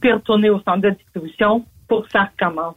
puis retourner au centre de distribution pour faire recommence.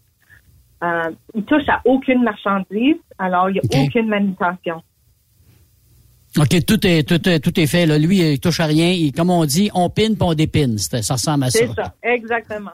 Euh, ils touchent à aucune marchandise, alors il n'y a aucune manutention. OK, tout est, tout, est, tout est fait. Là. Lui, il touche à rien. comme on dit, on pine puis on dépine. Ça ressemble à ça. C'est ça, exactement.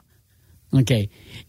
OK.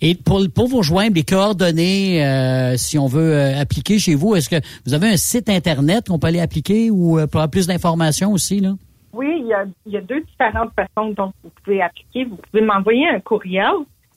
Et pour, pour vous joindre, les coordonnées, euh, si on veut euh, appliquer chez vous, est-ce que vous avez un site Internet qu'on peut aller appliquer ou euh, pour avoir plus d'informations aussi? Là? Oui, il y, a, deux différentes façons dont vous pouvez appliquer. Vous pouvez m'envoyer un courriel.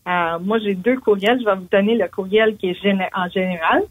moi, j'ai deux courriels. Je vais vous donner le courriel qui est en général.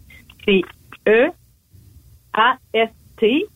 C'est E A S T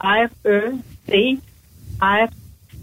R E C R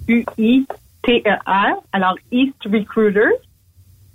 U I T E R. Alors East Recruiters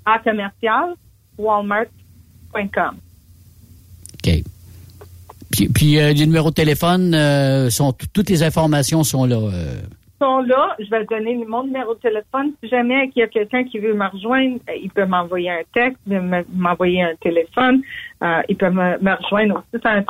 à commercial walmart.com. OK. Puis, puis euh, du numéro de téléphone, euh, sont, toutes les informations sont là. Euh. sont là. Je vais donner mon numéro de téléphone. Si jamais il y a quelqu'un qui veut me rejoindre, euh, il peut m'envoyer un texte, me- m'envoyer un téléphone. Euh, il peut me, me rejoindre au 613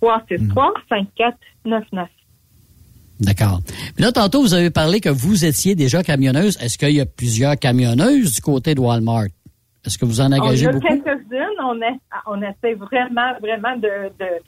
363 5499. D'accord. Puis là, tantôt, vous avez parlé que vous étiez déjà camionneuse. Est-ce qu'il y a plusieurs camionneuses du côté de Walmart? Est-ce que vous en engagez on a beaucoup? quelques-unes. On, est, on essaie vraiment, vraiment de, de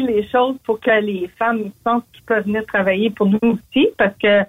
les choses pour que les femmes sentent qu'ils peuvent venir travailler pour nous aussi, parce que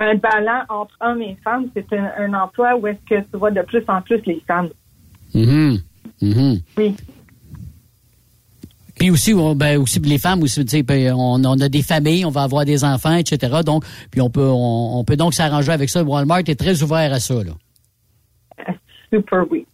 un ballon entre hommes et femmes, c'est un, un emploi où est-ce que tu vois de plus en plus les femmes. Mhm. Mhm. Oui. Puis aussi, on- ben, aussi les femmes aussi, tu sais, ben, on, on a des familles, on va avoir des enfants, etc. Donc, puis on peut, on, on peut donc s'arranger avec ça. Walmart est très ouvert à ça, là. Super, oui.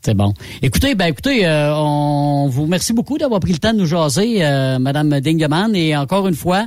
C'est bon. Écoutez, ben écoutez, euh, on vous remercie beaucoup d'avoir pris le temps de nous jaser, euh, Madame Dingeman, et encore une fois,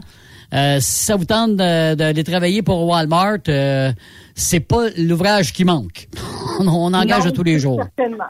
euh, si ça vous tente de- d'aller travailler pour Walmart, euh, c'est pas l'ouvrage qui manque. on, on engage Non, à tous les jours. Certainement.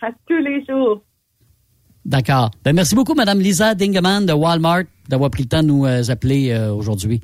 À tous les jours. D'accord. Ben merci beaucoup, Madame Lisa Dingeman de Walmart, d'avoir pris le temps de nous euh, appeler euh, aujourd'hui.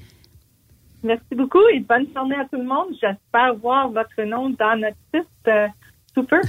Merci beaucoup et bonne journée à tout le monde. J'espère voir votre nom dans notre site. euh, super.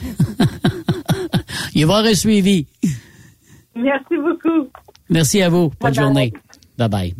Il va y avoir un suivi. Merci beaucoup. Merci à vous. Bonne journée. Bye bye.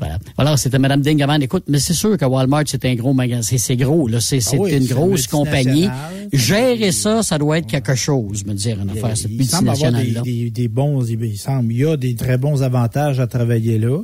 Voilà. Alors, c'était Mme Dingaman. Écoute, mais c'est sûr que Walmart, c'est un gros magasin. C'est- gros, là. C'est Ah oui, une grosse compagnie. Gérer ça, ça doit être quelque chose, me dire, une affaire, cette Il semble avoir des, multinationale-là. des, des bons, il semble, il y a des très bons avantages à travailler là.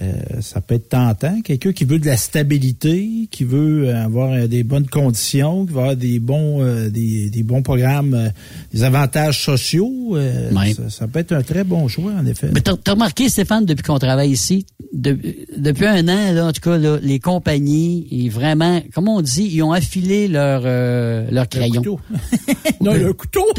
Euh, ça peut être tentant. Quelqu'un qui veut de la stabilité, qui veut avoir euh, des bonnes conditions, qui veut avoir des bons, euh, des, des bons programmes, euh, des avantages sociaux, euh, Ouais. ça, ça peut être un très bon choix, en effet. Mais t'as remarqué, Stéphane, depuis qu'on travaille ici, de- depuis un an, là, en tout cas, là, les compagnies, ils vraiment, comme on dit, ils ont affilé leur, euh, leur crayon. couteau. non, le couteau!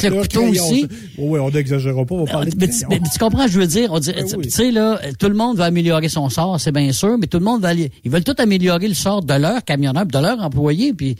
Le Leur couteau crayon, aussi. oui, on n'exagérera pas, on va parler de Mais tu, crayon. mais tu comprends, je veux dire, on dit, Ben oui. tu sais là, tout le monde va améliorer son sort, c'est bien sûr, mais tout le monde va, aller- ils veulent tout améliorer le sort de leurs camionneurs, de leurs employés, puis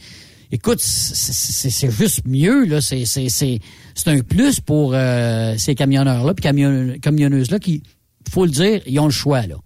écoute, c'est- juste mieux là, c'est c'est c'est c'est un plus pour euh, ces camionneurs là, puis camion, camionneuses là qui, faut le dire, ils ont le choix là.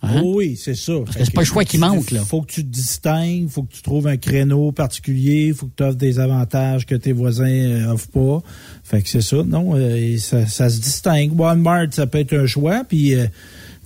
Hein? Oh oui, c'est ça. que c'est pas le choix qui manque, là. faut que tu te distingues, faut que tu trouves un créneau particulier, faut que tu offres des avantages que tes voisins euh, offrent pas. Fait que c'est ça, non, euh, et ça, ça se distingue. Walmart, ça peut être un choix, puis euh,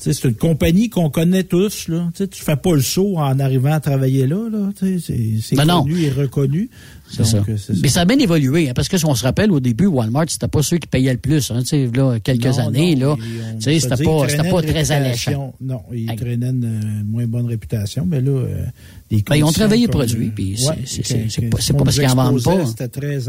c'est une compagnie qu'on connaît tous, là. Tu sais, tu fais pas le saut en arrivant à travailler là, c'est- Ben non. connu et reconnu. Ça. Euh, c'est Mais ça a bien évolué, hein, parce que si on se rappelle, au début, Walmart, c'était pas ceux qui payaient le plus. Hein, là, quelques Non, années, non, là, ça c'était pas, pas très alléchant. Non, ils traînaient une euh, moins bonne réputation, mais là, euh, Ben, ils ont travaillé comme, produit, puis c'est- pas- parce qu'ils en vendent pas. C'était très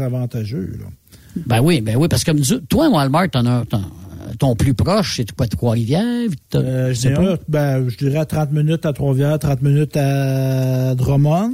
avantageux, là. Ben oui, ben oui, parce que toi, Walmart, t'en as, ton plus proche, c'est quoi, Trois-Rivières? T'as- Euh, je dirais, pas. ben, je dirais à 30 minutes à Trois-Rivières, 30 minutes à Drummond.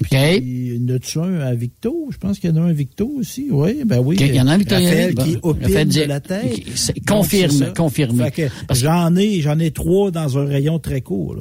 Puis, il y en a-tu un à Victo? Je pense qu'il y en a un à Victo aussi. Oui, ben oui. Il y en a un. Raphaël qui Bon, opine de la tête. Confirme, confirme. J'en ai, j'en ai trois dans un rayon très court.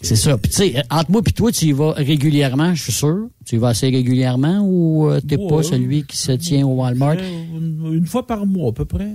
C'est ça. Puis tu sais, entre moi et toi, tu y vas régulièrement, je suis sûr. Tu y vas assez régulièrement ou euh, t'es Ouais. pas celui qui se tient au Walmart? Une, une fois par mois, à peu près.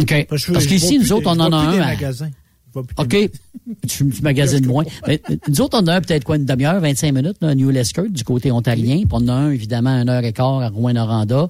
OK. Parce, que Parce je qu'ici, nous autres, on en a un. à- magasins. Plus OK. tu, tu magasines moins. Mais, euh, nous autres, on en a un peut-être quoi, une demi-heure, 25 minutes, là, à New Lescott, du côté ontarien. Puis on en a un, évidemment, une heure et quart à Rouen-Noranda.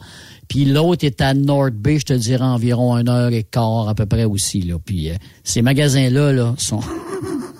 Puis l'autre est à North Bay, je te dirais environ une heure et quart à peu près aussi. Là. Puis euh, ces magasins-là là, sont...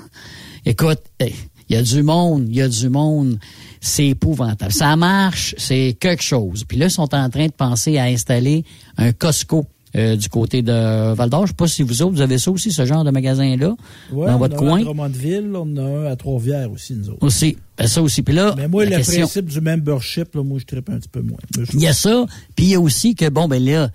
Écoute, il y a du monde, il y a du monde. C'est épouvantable. Ça marche, c'est quelque chose. Puis là, ils sont en train de penser à installer un Costco. Euh, du côté de Val d'Or. Je sais pas si vous autres, vous avez ça aussi, ce genre de magasin-là, Ouais, dans on votre en a un coin. à Drummondville, on en a un à Trois-Rivières aussi, nous autres. Aussi. Ben, ça aussi. Puis là, Mais moi, le question- principe du membership, là, moi, je tripe un petit peu moins. Il y a ça, puis il y a aussi que, bon, ben là,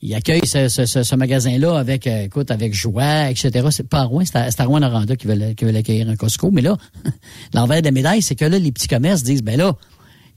il accueille ce, ce, ce, ce magasin-là avec, euh, écoute, avec joie, etc. C'est pas à Rouen, c'est à, à Rouen-Noranda qui veulent, qui veulent accueillir un Costco. Mais là, l'envers de la médaille, c'est que là, les petits commerces disent, ben là,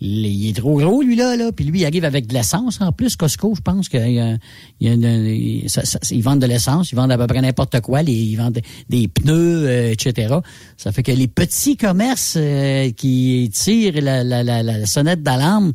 il est trop gros, lui, là. Puis lui, il arrive avec de l'essence en plus. Costco, je pense qu'il y a, de l'essence, ils vendent à peu près n'importe quoi, ils vendent des, pneus, euh, etc. Ça fait que les petits commerces euh, qui tirent la, sonnette d'alarme,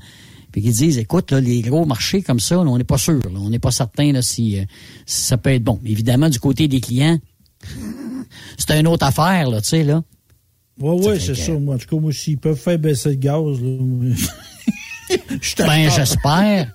puis qui disent, écoute, les gros marchés comme ça, on n'est pas sûr, on n'est pas certain si, euh, si ça peut être bon. Évidemment, du côté des clients, c'est une autre affaire, là, tu sais, là. Ouais, ouais, c'est ça. Moi, en tout cas, moi, s'ils peuvent faire baisser le gaz, là. je Ben, j'espère.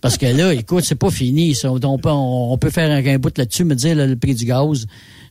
Parce que là, écoute, c'est pas fini. ça. On peut, on, on peut faire un, un bout là-dessus, me dire là, le prix du gaz.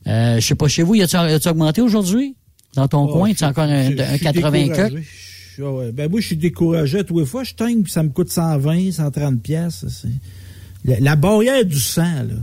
Euh, je sais pas, chez vous, y a-tu augmenté aujourd'hui? Dans ton Oh, coin, tu encore un, je- je un suis 80 découragé. que? Je- ah ouais. Ben moi, je suis découragé. Tous les fois, je teigne, puis ça me coûte 120, 130 pièces. La, la barrière du sang, là.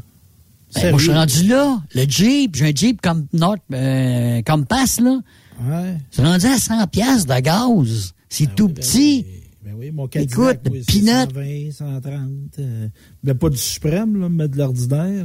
Ben, moi, je suis rendu là. Le Jeep, j'ai un Jeep comme North, euh, comme passe, là. Ouais. C'est rendu à 100 pièces de gaz. C'est tout petit. Ben oui, mon Écoute, Cadillac, oui, c'est peanut. 120, 130. euh, ben pas du suprême, là, mais de l'ordinaire.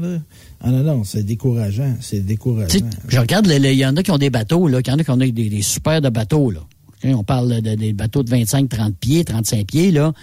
Ah non, non, c'est décourageant. C'est décourageant. je regarde, il y en a qui ont des bateaux, là. Il y en a qui ont des, des super de bateaux, là. On parle de, des bateaux de 25, 30 pieds, 35 pieds, là.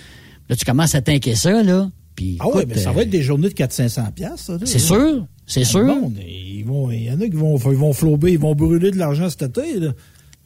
Là, tu commences à t'inquiéter ça, là. Puis, Ah écoute, mais ça euh, va être des journées de 400-500 piastres. C'est sûr, c'est Ah, sûr. ils vont, il y en a qui vont, ils vont flober, ils vont brûler de l'argent cet été, là.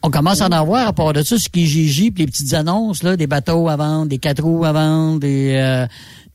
On commence à en avoir, à part de ça, ce qui est Gigi, puis les petites annonces, là, des bateaux à vendre, des quatre roues à vendre, des, euh,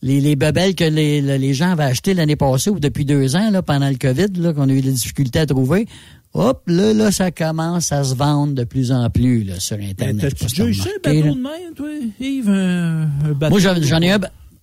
les, les bebelles que les, le- les gens avaient achetées l'année passée ou depuis deux ans, là, pendant le COVID, là, qu'on a eu des difficultés à trouver. Hop, là, là, ça commence à se vendre de plus en plus, là, sur Ben, Internet. T'as-tu Je sais pas déjà eu ça, un bateau là. de même, toi, Yves? Un, un bateau Moi, j'en ai un.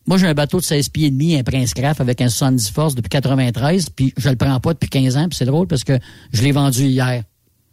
Moi, j'ai un bateau de 16 pieds et demi, un Prince Craft avec un 70 forces depuis 93, puis je le prends pas depuis 15 ans, puis c'est drôle parce que je l'ai vendu hier.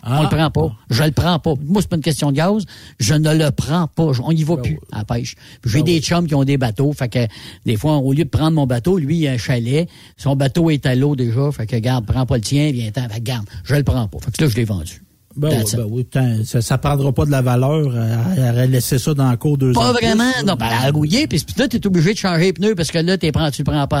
Ah. On le prend pas. Je le prends pas. Moi, c'est pas une question de gaz. Je ne le prends pas. On y Ben va plus à la pêche. J'ai des chums qui ont des bateaux. Fait que des fois, au lieu de prendre mon bateau, lui, il a un chalet. Son bateau est à l'eau déjà. Fait que garde, prends pas le tien, viens ten Fait que garde, je le prends pas. Fait que là, je l'ai vendu. Ben, That's oui, ben oui, tant- ça, ça prendra pas de la valeur. Elle, elle aurait laissé ça dans le cours deux ans. Pas de plus, vraiment. Non, ben, a rouillé, puis là, t'es obligé de changer les pneus parce que là, t'es prends, tu le prends pas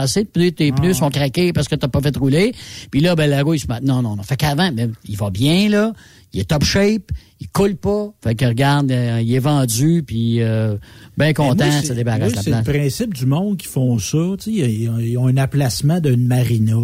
assez, puis tes Ah. pneus sont craqués parce que t'as pas fait rouler. Puis là, ben, la rouille se met. Non, non, non. Fait qu'avant, ben, il va bien, là. Il est top shape. Il coule pas. Fait que regarde, euh, il est vendu, puis euh, bien Ben, content, moi, ça débarrasse moi, la C'est le place. principe du monde qui font ça. Tu sais, ils, ont- ils ont un emplacement d'une marina.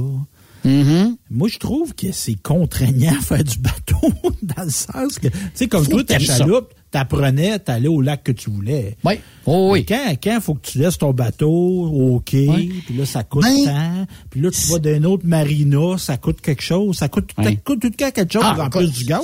Mm-hmm. Moi, je trouve que c'est contraignant à faire du bateau, dans le sens que, tu sais, comme toi, ta chaloupe, t'apprenais, t'allais au lac que tu voulais. Oui. Oh, oui. Mais Quand, quand faut que tu laisses ton bateau au quai, puis là, ça coûte Ben, tant, puis là, tu vas d'un autre marina, ça coûte quelque chose, ça coûte, ça coûte tout le temps quelque chose Ah, en plus du gaz.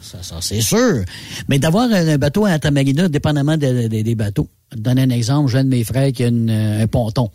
Ça, ça c'est sûr. Mais d'avoir un, bateau à ta marina, dépendamment de- de- des bateaux. Je te donner un exemple. J'ai un de mes frères qui a une, euh, un ponton.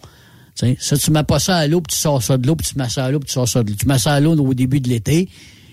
Tu sais, ça, tu mets pas ça à l'eau, puis tu sors ça de l'eau, puis tu mets ça à l'eau, puis tu sors ça de l'eau. Tu mets ça à l'eau au début de l'été,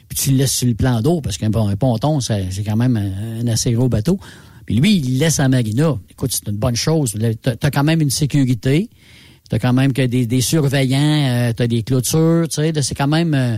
puis tu le laisses sur le plan d'eau, parce qu'un pon- un ponton, c'est quand même un, un assez gros bateau. Puis lui, il laisse à marina. Écoute, c'est une bonne chose. Tu as quand même une sécurité. Tu as quand même que des, surveillants, tu as des clôtures, tu sais, c'est quand même... euh,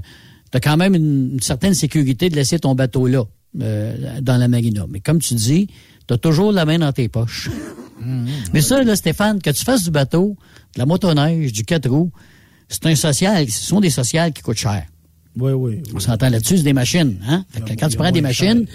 tu as quand même une, une certaine sécurité de laisser ton bateau là, euh, dans la marina. Mais comme tu dis, tu as toujours la main dans tes poches. Mais ça, là, Stéphane, que tu fasses du bateau, de la motoneige, du quatre roues, c'est un social, ce sont des sociales qui coûtent cher. Oui, oui. On s'entend là-dessus, c'est des machines. Hein? Fait que quand tu prends des machines,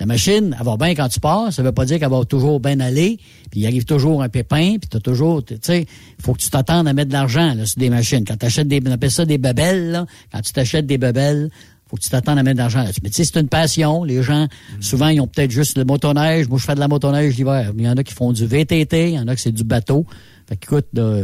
la machine, elle va bien quand tu pars. Ça veut pas dire qu'elle va toujours bien aller. Puis il arrive toujours un pépin. Puis t'as toujours, tu sais, faut que tu t'attendes à mettre de l'argent là, sur des machines. Quand tu achètes des, on appelle ça des bebelles, là. Quand tu t'achètes des bebelles, faut que tu t'attendes à mettre de l'argent là-dessus. Mais tu sais, c'est une passion. Les gens, souvent, ils ont peut-être juste le motoneige. Moi, je fais de la motoneige l'hiver. Il y en a qui font du VTT. Il y en a qui c'est du bateau. Fait qu'écoute, là,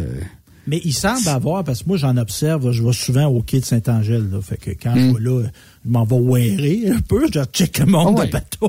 Mais il semble avoir, parce que moi j'en observe, je vais souvent au quai de Saint-Angèle. Là, fait que quand je vais là, je m'en vais wearer un peu, je check le monde ouais. de bateau.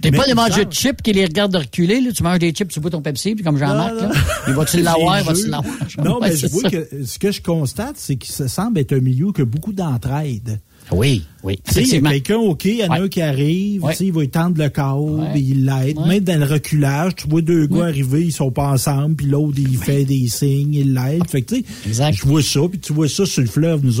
T'es pas il manger de chips qui les regardent de reculer, là? Tu manges des chips, tu bois ton Pepsi, puis comme Jean-Marc, là. Il va-tu l'avoir, va-tu l'avoir? Non, mais je vois que ce que je constate, c'est que ça semble être un milieu qui a beaucoup d'entraide. Oui, oui. Tu sais, il y a quelqu'un quai, il y en a Ouais. un qui arrive, Ouais. il va étendre le câble, Ouais. il l'aide. Même dans le reculage, tu vois deux gars arriver, ils sont pas ensemble, puis l'autre, il fait des signes, il l'aide. Fait que, tu sais, je vois ça, puis tu vois ça sur le fleuve, nous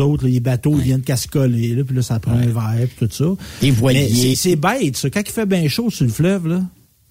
autres, les bateaux, ils viennent cascoler, là, puis là, ça prend un verre, puis tout ça. Des voiliers. C'est- bête, ça. Quand il fait bien chaud sur le fleuve, là,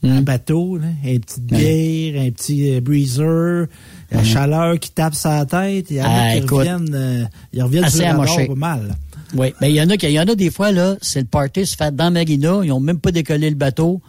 Hmm. un bateau, là, une petite bière, un petit euh, breezer, la chaleur qui tape sa tête, il y en a. Ah, qui écoute, reviennent, euh, ils reviennent sur amoché. pas mal. Oui. Ben, il y en a il y en a des fois, là, c'est le party se fait dans Marina. Ils ont même pas décollé le bateau.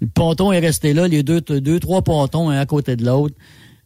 Le ponton est resté là, les deux, deux, trois pontons, un à côté de l'autre.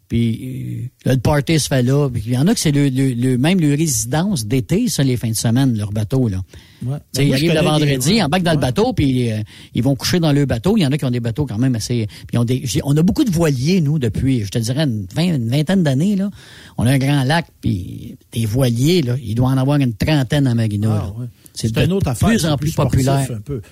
Puis euh, le party se fait là. Puis il y en a que c'est le, le, le- même le résidence d'été, ça, les fins de semaine, leur bateau, là. Ouais. Sais, ils arrivent le vendredi, ouais. embarquent dans le bateau, puis euh, ils vont coucher dans le bateau. Il y en a qui ont des bateaux quand même assez... Puis ils des, on a beaucoup de voiliers, nous, depuis, je te dirais, une, vingt- une vingtaine d'années. là. On a un grand lac, puis des voiliers, là, il doit en avoir une trentaine à Marina. là. Ah, ouais. C'est C'est une de autre affaire. plus en plus populaire. Un peu.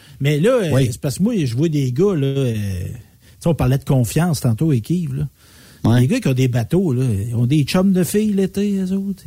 Mais là, euh, Oui. c'est parce que moi, je vois des gars, là, euh, tu sais, on parlait de confiance tantôt Yves, là. Ouais. Les gars qui ont des bateaux, là, ils ont des chums de filles l'été, eux autres.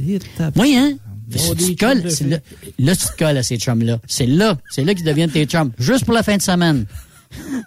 Oui, hein? Tu te colles, là, là, tu te colles à ces chums-là. C'est là, c'est là qu'ils deviennent tes chums. Juste pour la fin de semaine.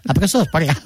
Après ça, c'est pas grave.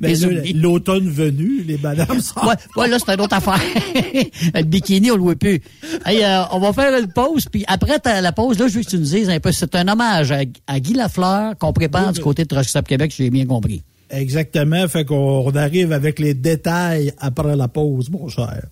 Mais oublie. l'automne venu, les madames sortent. Ouais, ouais, là, c'est une autre affaire. le bikini, on le voit plus. Hey, euh, on va faire une pause, puis après la pause, là, je veux que tu nous dises un peu, c'est un hommage à, à Guy Lafleur qu'on prépare du côté de Truck Stop Québec, si j'ai bien compris. Exactement. Fait qu'on on arrive avec les détails après la pause, mon cher.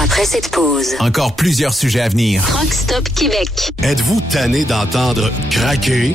Après cette pause, Encore plusieurs sujets à venir. Truck Stop Québec. Êtes-vous tanné d'entendre craquer,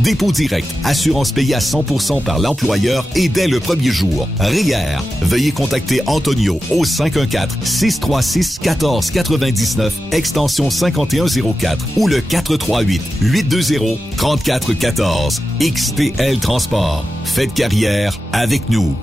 dépôt direct, assurance payée à 100% par l'employeur et dès le premier jour. RIER. Veuillez contacter Antonio au 514-636-1499, extension 5104 ou le 438-820-3414. XTL Transport. Faites carrière avec nous.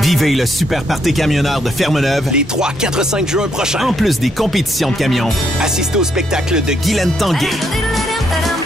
Vivez le super party camionneur de Fermeneuve les 3, 4, 5 juin prochains. En plus des compétitions de camions, assistez au spectacle de Guylaine Tanguay.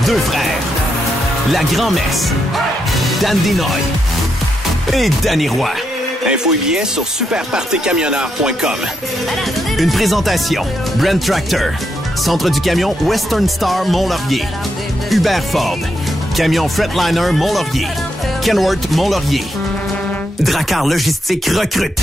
Deux frères. La Grand-Messe. Dan Dinoy. Et Danny Roy. Info et billets sur superpartycamionneur.com. Une présentation. Brand Tractor. Centre du camion Western Star Mont-Laurier. Hubert Ford. Camion Fretliner Mont-Laurier. Kenworth Mont-Laurier. Dracar Logistique recrute.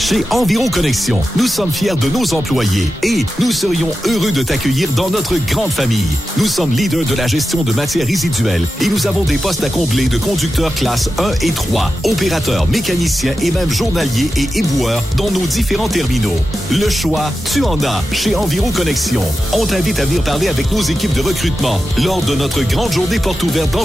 Chez Environ Connexion, nous sommes fiers de nos employés et nous serions heureux de t'accueillir dans notre grande famille. Nous sommes leaders de la gestion de matières résiduelles et nous avons des postes à combler de conducteurs classe 1 et 3, opérateurs, mécaniciens et même journaliers et éboueurs dans nos différents terminaux. Le choix, tu en as chez Environ Connexion. On t'invite à venir parler avec nos équipes de recrutement lors de notre grande journée porte ouverte dans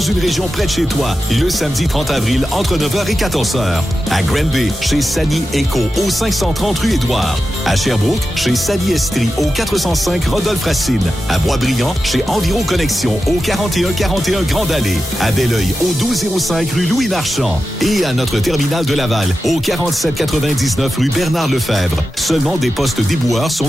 une région près de chez toi, le samedi 30 avril entre 9h et 14h. À Granby, chez Sani Eco au 530 rue Édouard. À Sherbrooke, chez Sani Estrie au 405 Rodolphe Racine. À Boisbriand, chez Environ Connexion au 4141 Grande Allée. À Belleuil au 1205 rue Louis Marchand. Et à notre terminal de Laval au 4799 rue Bernard Lefebvre. Seulement des postes déboueurs sont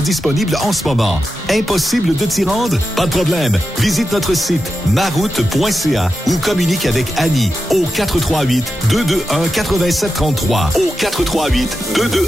disponibles en ce moment. Impossible de t'y rendre? Pas de problème. Visite notre site maroute.ca ou communique avec Annie au 438 221 8733 au 438 221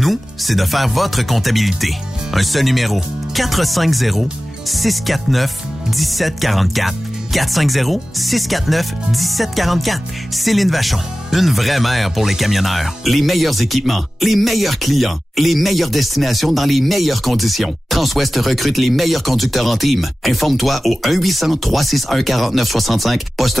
Nous, c'est de faire votre comptabilité. Un seul numéro. 450 649 1744. 450-649-1744. Céline Vachon. Une vraie mère pour les camionneurs. Les meilleurs équipements, les meilleurs clients, les meilleures destinations dans les meilleures conditions. Transwest recrute les meilleurs conducteurs en team. Informe-toi au 1-800-361-4965, poste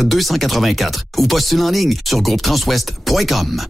284 ou postule en ligne sur groupetranswest.com.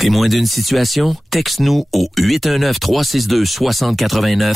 Témoin d'une situation? Texte-nous au 819-362-6089,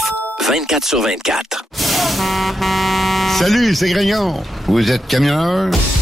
24 sur 24. Salut, c'est Grignon. Vous êtes camionneur?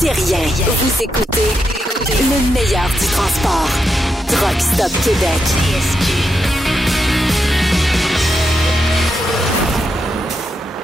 Thérien. Vous écoutez le meilleur du transport. Truck Stop Québec.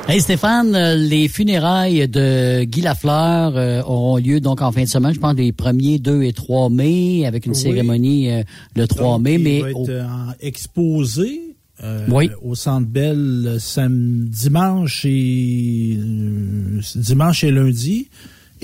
Hey Stéphane, euh, les funérailles de Guy Lafleur euh, auront lieu donc en fin de semaine, je pense les premiers 2 et 3 mai, avec une Oui. cérémonie euh, le 3 mai, il mais va être euh, exposé euh, Oui. au Centre Bell euh, sam- dimanche et euh, dimanche et lundi.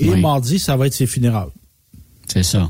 Et Oui. mardi, ça va être ses funérailles. c'est ça.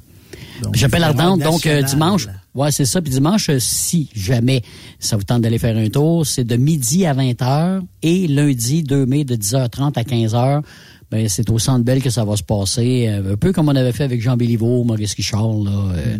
J'appelle Ardente, donc euh, dimanche. Ouais, c'est ça. Puis dimanche, euh, si jamais ça vous tente d'aller faire un tour, c'est de midi à 20h et lundi 2 mai de 10h30 à 15h. Ben, c'est au Centre Bell que ça va se passer, euh, un peu comme on avait fait avec Jean Béliveau, Maurice Richard, là, Mm-hmm.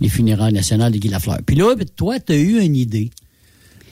les funérailles nationales de Guy Lafleur. Puis là, toi, tu as eu une idée.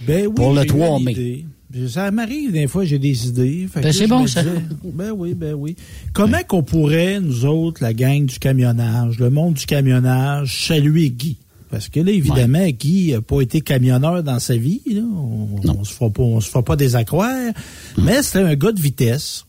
Ben oui, Pour le j'ai 3 une mai. idée. Ça m'arrive des fois, j'ai des idées. Ben, c'est bon, ça. ben oui, ben oui. Comment qu'on pourrait, nous autres, la gang du camionnage, le monde du camionnage, saluer Guy? Parce que là, évidemment, Guy n'a pas été camionneur dans sa vie. Là. On, on se fera pas, on se fera pas désaccroire. Mais c'était un gars de vitesse.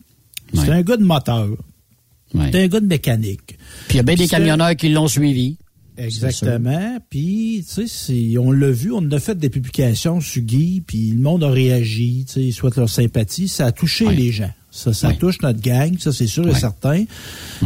C'était Ouais. un gars de moteur. Ouais. C'était un gars de mécanique. Puis il y a bien des camionneurs qui l'ont suivi. Exactement. Puis, tu sais, on l'a vu, on a fait des publications sur Guy, puis le monde a réagi, tu sais, ils souhaitent leur sympathie. Ça a touché Ouais. les gens. Ça, ça Ouais. touche notre gang, ça, c'est sûr et certain.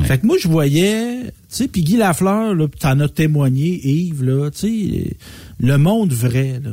Fait que moi, je voyais, tu sais, puis Guy Lafleur, là, t'en as témoigné, Yves, là, tu sais, le monde vrai, là.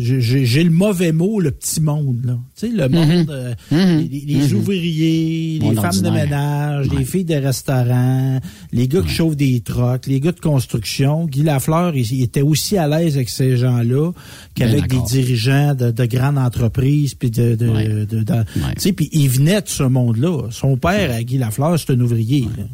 J'ai- le mauvais mot, le petit monde, là. Tu sais, le monde, euh, Mhm. les, Mhm. ouvriers, les femmes de ménage, Ouais. les filles de restaurants, les gars qui chauffent des trucks, les gars de construction. Guy Lafleur, il, il était aussi à l'aise avec ces gens-là qu'avec des dirigeants de, de grandes entreprises, puis de, de, Ouais. de- tu sais, puis il venait de ce monde-là. Son père, à Guy Lafleur, c'est un ouvrier. là.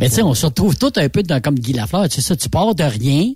Mais tu sais, on se retrouve tous un peu dans, comme Guy Lafleur. Tu sais ça, tu pars de rien,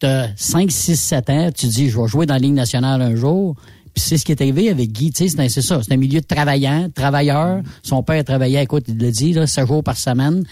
t'as 5, 6, 7 ans, tu dis, je vais jouer dans la Ligue nationale un jour. Puis c'est ce qui est arrivé avec Guy, tu sais, c'est c'est ça, c'est un milieu de travaillant, travailleur. Son père travaillait, écoute, il l'a dit, là, 7 jours par semaine.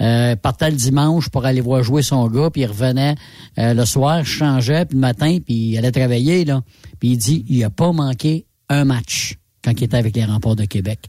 Euh, partait le dimanche pour aller voir jouer son gars, puis il revenait euh, le soir, changeait, puis le matin, puis il allait travailler, là. Puis il dit, il a pas manqué un match quand il était avec les remparts de Québec.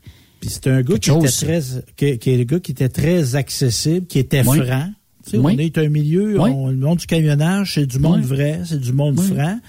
Puis c'était un gars qui était, très, qui, qui est le gars qui était très accessible, qui était Oui. franc. Oui. On est un milieu, Oui. on- le monde du camionnage, c'est du monde Oui. vrai, c'est du monde franc.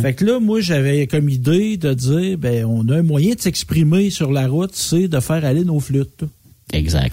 Fait que là, moi, j'avais comme idée de dire, ben, on a un moyen de s'exprimer sur la route, c'est de faire aller nos flûtes. Exact.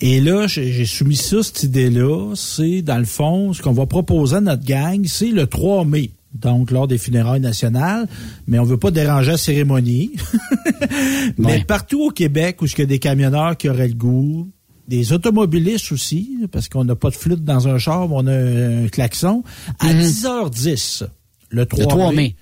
Et là, j'ai j'ai soumis ça, cette idée-là. C'est, dans le fond, ce qu'on va proposer à notre gang, c'est le 3 mai. Donc, lors des funérailles nationales. Mais on veut pas déranger la cérémonie. mais Ouais. partout au Québec où il y a des camionneurs qui auraient le goût, des automobilistes aussi, parce qu'on n'a pas de flûte dans un char, mais on a un, klaxon. À Mhm. 10h10, le 3, Le 3 mai, mai.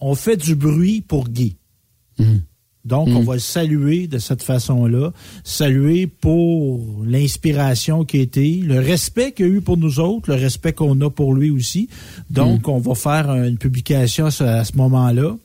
on fait du bruit pour Guy. Mhm. Donc, on va le saluer de cette façon-là. Saluer pour l'inspiration qui a été, le respect qu'il a eu pour nous autres, le respect qu'on a pour lui aussi. Donc, on va faire une publication à ce moment-là.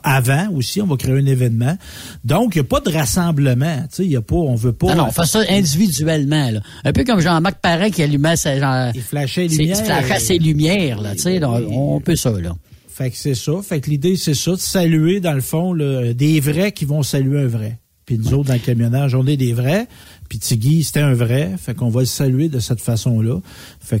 Avant aussi, on va créer un événement. Donc, il n'y a pas de rassemblement. Tu sais, il y a pas, on veut pas. Non, non, on fait ça individuellement. Là. Un peu comme Jean-Marc Parent qui allumait sa, genre, Il flashait les ses, lumières. flashait ses lumières. Là, tu sais, on peut ça. Là. Fait que c'est ça. Fait que l'idée, c'est ça, de saluer, dans le fond, là, des vrais qui vont saluer un vrai. Puis nous autres, dans le camionnage, on est des vrais. Puis Tigui, c'était un vrai. Fait qu'on va le saluer de cette façon-là. Fait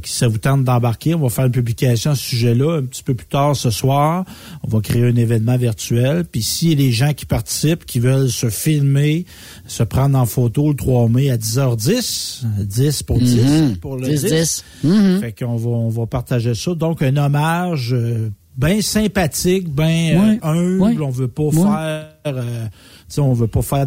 que si ça vous tente d'embarquer, on va faire une publication à ce sujet-là un petit peu plus tard ce soir. On va créer un événement virtuel. Puis a des gens qui participent, qui veulent se filmer, se prendre en photo le 3 mai à 10h10, 10 pour 10, Mhm. pour le 10, 10. 10. Mhm. Fait qu'on va, on va partager ça. Donc, un hommage euh, bien sympathique, bien Ouais. humble. Ouais. On veut pas faire... euh, sais, on veut pas faire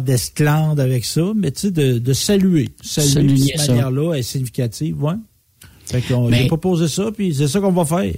d'esclande avec ça, mais tu sais, de, de saluer. Saluer de cette manière-là est significative, ouais. Fait qu'on j'ai proposé ça, puis c'est ça qu'on va faire.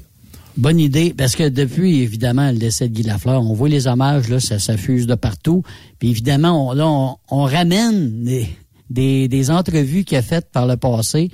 Bonne idée, parce que depuis, évidemment, le décès de Guy Lafleur, on voit les hommages, là, ça s'affuse de partout. Puis évidemment, on, là, on, on ramène des, des entrevues qu'il a faites par le passé.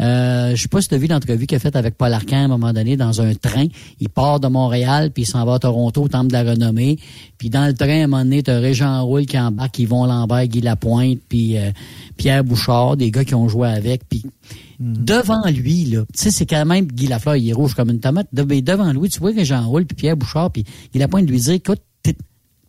Euh, je sais pas si tu as vu l'entrevue qu'il a faite avec Paul Arcand à un moment donné dans un train. Il part de Montréal, puis il s'en va à Toronto, au Temple de la Renommée. Puis dans le train, à un moment donné, tu as Régent Roule qui embarque, Yvon Lambert, Guy Lapointe, puis euh, Pierre Bouchard, des gars qui ont joué avec. Puis devant lui, là, tu sais, c'est quand même Guy Lafleur, il est rouge comme une tomate. De- mais devant lui, tu vois Régent Roule, puis Pierre Bouchard, puis Guy Lapointe lui dit, écoute,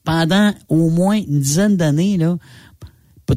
pendant au moins une dizaine d'années, là,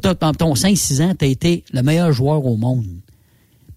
peut-être dans ton 5-6 ans, tu as été le meilleur joueur au monde.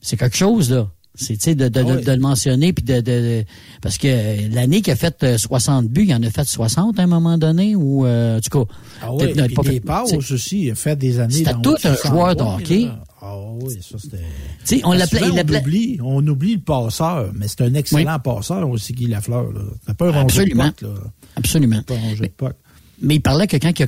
C'est quelque chose, là. C'est, tu sais, de, de, de- Ah oui. de le mentionner, puis de, de, de- Parce que euh, l'année qu'il a fait euh, 60 buts, il en a fait 60 à un moment donné, ou... Euh, en tout cas... Ah oui, peut-être puis pas des passes aussi. Il a fait des années C'était tout un de 100 joueur de hockey. Ah oui, ça c'était. On On oublie, on oublie le passeur, mais c'est un excellent passeur aussi, Guy Lafleur. là. T'as pas un rongé de Absolument. pote, là. Absolument. Pas un rongé de pote. Mais il parlait que quand il a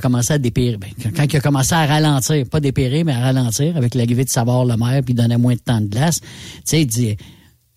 commencé à dépérir, ben, quand il a commencé à ralentir, pas dépérir, mais à ralentir avec l'arrivée de Savard le maire, puis il donnait moins de temps de glace, tu sais, il dit,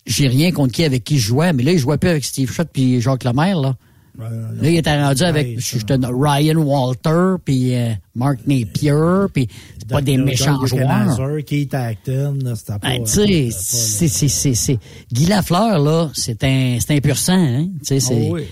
j'ai rien contre qui avec qui je jouais, mais là, il jouait plus avec Steve Schott puis Jacques Lemaire, là. Là, il était rendu avec je, je te donne Ryan Walter, puis euh, Mark Napier, puis c'est pas des méchants joueurs. Keith Acton, là, c'était pas. Ben, tu sais, c'est, c'est, c'est, c'est, Guy Lafleur, là, c'est un, c'est un pur sang, hein. Tu sais, c'est, Ah oui.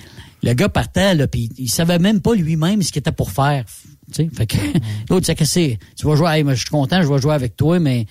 Le gars partait, là, puis il savait même pas lui-même ce qu'il était pour faire. Tu sais, fait que, l'autre, c'est que c'est, tu vas jouer, hey, je suis content, je vais jouer avec toi, mais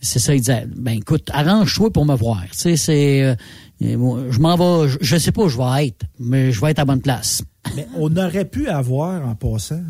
c'est ça, il disait, ben, écoute, arrange-toi pour me voir. Tu sais, c'est, euh, je m'en vais, je, je sais pas où je vais être, mais je vais être à bonne place. Mais on aurait pu avoir, en passant,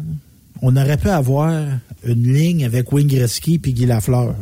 on aurait pu avoir une ligne avec Wayne Gretzky puis Guy Lafleur.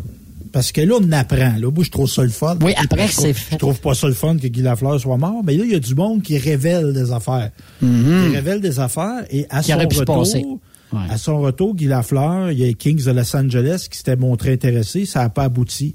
Parce que là, on apprend. Là, moi, je trouve ça le fun. Oui, après, c'est fait. Je trouve pas ça le fun que Guy Lafleur soit mort. Mais là, il y a du monde qui révèle des affaires. Qui révèle des affaires. Et à Qui son aurait pu se passer. retour, Ouais. à son retour, Guy Lafleur, il y a les Kings de Los Angeles qui s'étaient montrés intéressés. Ça n'a pas abouti.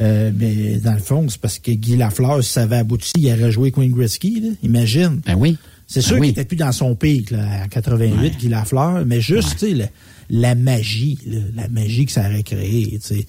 Euh, mais dans le fond, c'est parce que Guy Lafleur, si ça avait abouti, il aurait joué Wayne Gretzky. là. Imagine. Ben oui. C'est Ben sûr oui. qu'il était plus dans son pic là, à 88, Guy Lafleur, mais juste, tu sais, la magie, là, la magie que ça aurait créé, tu sais.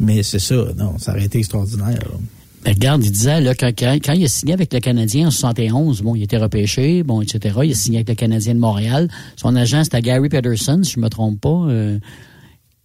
Mais c'est ça, non, ça aurait été extraordinaire. là. Ben, regarde, il disait, là, quand, quand, quand il a signé avec le Canadien en 71, bon, il était repêché, bon, etc. Il a signé avec le Canadien de Montréal. Son agent, c'était Gary Peterson, si je me trompe pas. euh,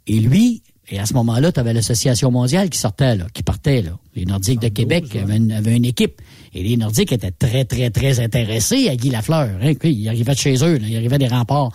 et lui, et à ce moment-là, tu avais l'Association mondiale qui sortait, là, qui partait, là. Les Nordiques de Québec avaient, une, avaient une équipe. Et les Nordiques étaient très, très, très intéressés à Guy Lafleur. Hein. Puis, Il arrivait de chez eux, là, il arrivait des remparts.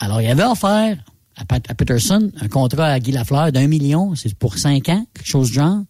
Alors, il avait offert à, Pat- à Peterson un contrat à Guy Lafleur d'un million, c'est pour cinq ans, quelque chose du genre.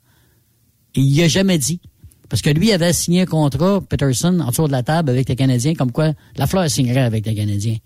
Et il a jamais dit. Parce que lui avait signé un contrat, Peterson, en dessous de la table avec les Canadiens, comme quoi Lafleur signerait avec les Canadiens.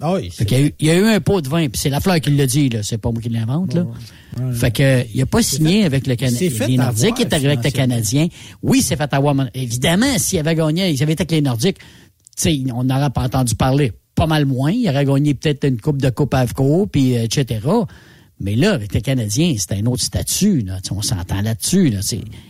Ah oui, Fait qu'il y a eu- il y, a eu un pot de vin, puis c'est Lafleur qui l'a dit, là. C'est pas moi qui l'invente, là. Fait que, il a pas signé avec le il Canadien. Les Nordiques, il est arrivé avec les. Canadiens. Oui, c'est fait avoir. Évidemment, s'il avait gagné, il avait été avec les Nordiques, tu sais, on n'aurait pas entendu parler. Pas mal moins. Il aurait gagné peut-être une coupe de Coupe Avco, puis euh, etc. Mais là, avec les Canadiens, c'était un autre statut. Là. On s'entend là-dessus. Là.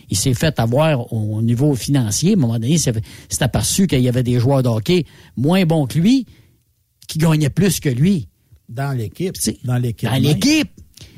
Il s'est fait avoir au niveau financier. À un moment donné, il s'est aperçu qu'il y avait des joueurs de hockey moins bons que lui qui gagnaient plus que lui. Dans l'équipe. Dans l'équipe. Dans l'équipe.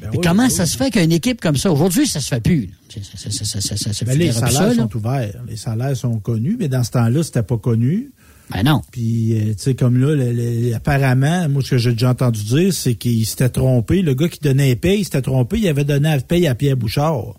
Ben oui, comment ben ça se fait qu'une équipe comme ça, aujourd'hui, ça se fait plus. là? Ça, ça, ça, ça, ça, ça, ça Ben, fait les plus salaires ça, sont ouverts. Les salaires sont connus, mais dans ce temps-là, c'était pas connu. Ben non. Puis, euh, tu sais, comme là, le- le- apparemment, moi, ce que j'ai déjà entendu dire, c'est qu'il s'était trompé. Le gars qui donnait les payes, il s'était trompé. Il avait donné paye à Pierre Bouchard.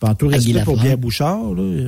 Puis, en tout respect pour. Pierre Bouchard,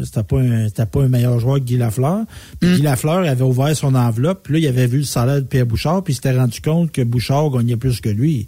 c'était pas, un, c'était pas un meilleur joueur que Guy Lafleur. Puis, Hmm. Guy Lafleur avait ouvert son enveloppe. Puis là, il avait vu le salaire de Pierre Bouchard. Puis, il s'était rendu compte que Bouchard gagnait plus que lui.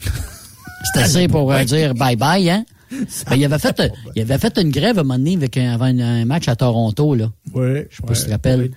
C'est assez pour euh, dire bye-bye, hein? Ben, il, avait fait, il avait fait une grève à un moment donné avec un, avant un, match à Toronto, là. Oui. Je sais pas si tu te rappelles.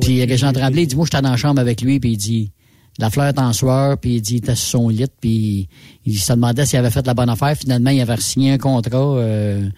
Puis Régent Tremblay, il dit, moi, j'étais dans la chambre avec lui, puis il dit, la fleur est en sueur, puis il dit, il était sur son lit, puis il se demandait s'il avait fait la bonne affaire. Finalement, il avait signé un contrat euh,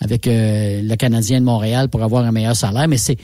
avec euh, le Canadien de Montréal pour avoir un meilleur salaire. Mais c'est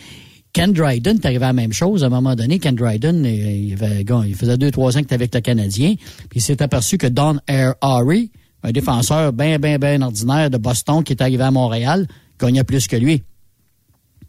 Ken Dryden est arrivé à la même chose. À un moment donné, Ken Dryden, il, avait, il faisait deux, trois ans qu'il était avec le Canadien, puis il s'est aperçu que Don Air Harry, un défenseur bien, bien, bien ordinaire de Boston qui est arrivé à Montréal, gagnait plus que lui.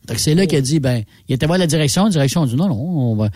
Fait que c'est là qu'il a dit, ben, il était voir la direction, la direction a dit, non, non, on va,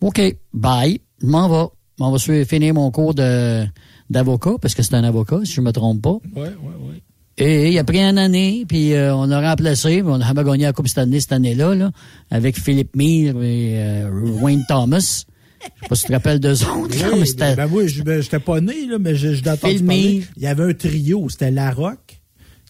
OK, bye, je m'en vais. On va finir mon cours de, d'avocat, parce que c'est un avocat, si je me trompe pas. Oui, oui, oui. Et il a pris une année, puis euh, on a remplacé, on a gagné la Coupe cette année, cette année-là, là, avec Philippe Mire et euh, Wayne Thomas. sais pas si tu te rappelles d'eux autres. là, Oui, mais c'était- ben, moi, je ben, j'étais pas né, là, mais je, je parler. Il y avait un trio, c'était La Rock.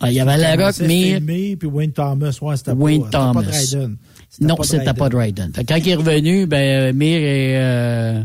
Ah, il y avait La Rock, mais Filmé, puis Wayne Thomas. Ouais, c'était Wayne pas, c'était pas Thomas. Dryden. non, c'était pas Dryden. Quand il est revenu, ben, euh, Mir et euh,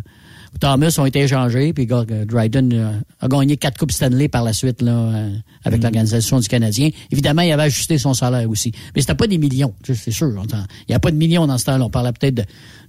Thomas ont été échangés, puis euh, Dryden a gagné quatre coupes Stanley par la suite là, avec l'organisation du Canadien. Évidemment, il avait ajusté son salaire aussi. Mais c'était pas des millions, c'est sûr. Il n'y a pas de millions dans ce temps-là. On parlait peut-être de,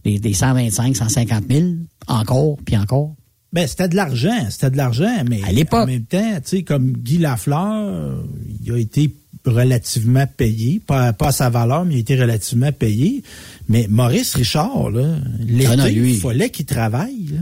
des, des 125, 150 000, encore, puis encore. Ben, c'était de l'argent, c'était de l'argent, mais À en même temps, tu sais, comme Guy Lafleur, il a été relativement payé, pas, pas à sa valeur, mais il a été relativement payé. Mais Maurice Richard, là, l'été, Ah lui. il fallait qu'il travaille. là.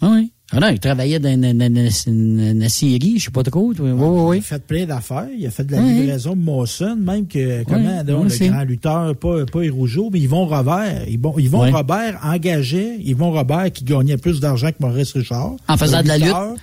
Ah oui. Ah non, il travaillait dans une, scierie, je sais pas trop. Oui, oui, Il a oui. fait plein d'affaires. Il a fait de la Oui. livraison de Mawson, même que, comment, donc, oui, le grand lutteur, pas, pas Rougeau, mais Yvon Robert. Yvon, Yvon Oui. Robert engageait Yvon Robert qui gagnait plus d'argent que Maurice Richard. En faisant de la lutteur-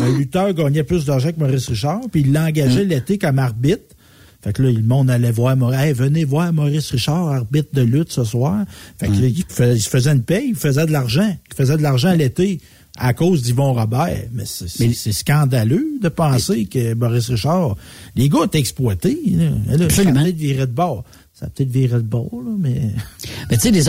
Un lutteur gagnait plus d'argent que Maurice Richard, puis il l'engageait l'été comme arbitre. Fait que là, le monde allait voir Maurice. Hey, venez voir Maurice Richard, arbitre de lutte ce soir. Fait que là, il, fais- il se faisait une paye, il faisait de l'argent. Il faisait de l'argent l'été à cause d'Yvon Robert. Mais c'est scandaleux de penser que Maurice Richard. Les gars étaient exploités. Là. Là, Absolument. Ça a peut-être viré de bord. Ça a peut-être viré de bord, là, mais. Mais tu sais, les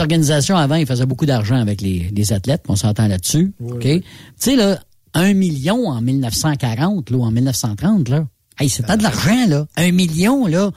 organisations avant, ils faisaient beaucoup d'argent avec les, les athlètes, on s'entend là-dessus. OK? Tu sais, là, un million en 1940, là, ou en 1930, là. Hey, c'était de l'argent, là. Un million, là.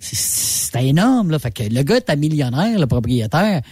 c'est- C'était énorme, là. Fait que le gars était millionnaire, le propriétaire.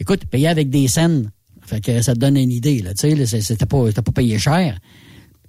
Écoute, payé avec des scènes. Fait que ça te donne une idée, là. Tu sais, c'était pas, pas payé cher.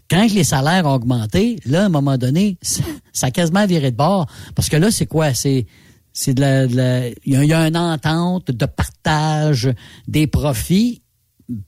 Quand les salaires ont augmenté, là, à un moment donné, ça, a quasiment viré de bord. Parce que là, c'est quoi? C'est, c'est de la, de la- il y, a, il y a une entente de partage des profits.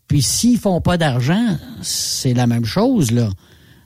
Puis s'ils font pas d'argent, c'est la même chose, là.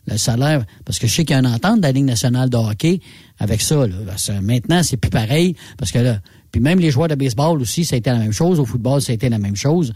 Le salaire, parce que je sais qu'il y a une entente de la Ligue nationale de hockey avec ça, là. Parce que maintenant, c'est plus pareil, parce que là, puis même les joueurs de baseball aussi, ça a été la même chose. Au football, ça a été la même chose.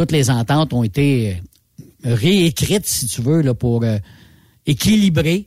Toutes les ententes ont été euh, réécrites, si tu veux, là, pour euh, équilibrer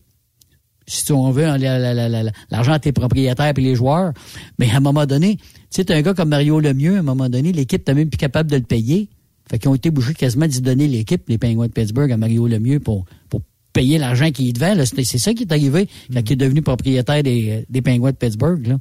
si on veut, hein, la- la- la- la- l'argent des propriétaires et les joueurs. Mais à un moment donné, tu sais, un gars comme Mario Lemieux, à un moment donné, l'équipe t'es même plus capable de le payer. Fait qu'ils ont été obligés quasiment d'y donner l'équipe, les Penguins de Pittsburgh, à Mario Lemieux pour, pour payer l'argent qu'il devait. C'est ça qui est arrivé quand il est devenu propriétaire des, des Penguins de Pittsburgh. Là.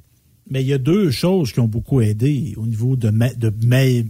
Mais il y a deux choses qui ont beaucoup aidé au niveau de, de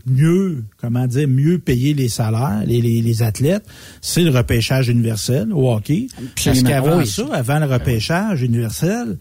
mieux, comment dire, mieux payer les salaires, les, les, les athlètes. C'est le repêchage universel au hockey. Parce qu'avant Oui. ça, avant le repêchage universel,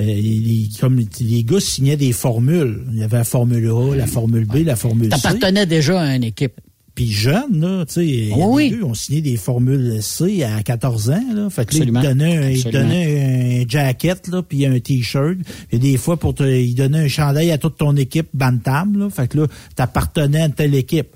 euh, les, comme les gars signaient des formules. Il y avait la Formule A, la Formule B, la Formule C. T'appartenais déjà à une équipe. Puis jeune, là, tu sais, Oui, des gars, on signait des formules C à 14 ans, là. Fait que là, ils donnaient, ils donnaient un jacket, là, puis un t-shirt. Et des fois, pour te, ils donnaient un chandail à toute ton équipe Bantam, là. Fait que là, t'appartenais à une telle équipe.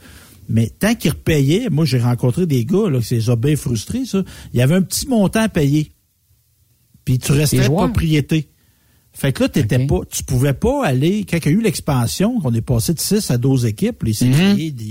Mais tant qu'ils repayaient, moi, j'ai rencontré des gars, là, que c'est bien frustré, ça. Il y avait un petit montant à payer. Puis tu restais propriété. Fait que là, t'étais pas, tu pouvais pas aller, quand il y a eu l'expansion, qu'on est passé de 6 à 12 équipes,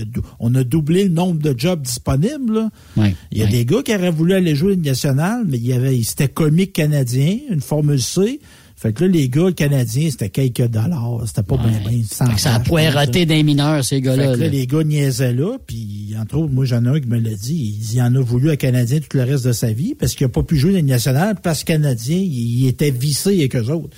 a dou- on a doublé le nombre de jobs disponibles, là. Ouais, Il y a des gars qui auraient voulu aller jouer une nationale, mais il y avait, c'était comique canadien, une formule C. Fait que là, les gars canadiens, c'était quelques dollars. C'était pas bien, bien, Fait que ça a poireauté des mineurs, ces fait gars-là. que là, là. les gars niaisaient là, puis entre autres, moi j'en ai un qui me l'a dit, il il en a voulu à Canadien tout le reste de sa vie, parce qu'il a pas pu jouer dans les nationales, parce que Canadien, il, il était vissé avec eux autres.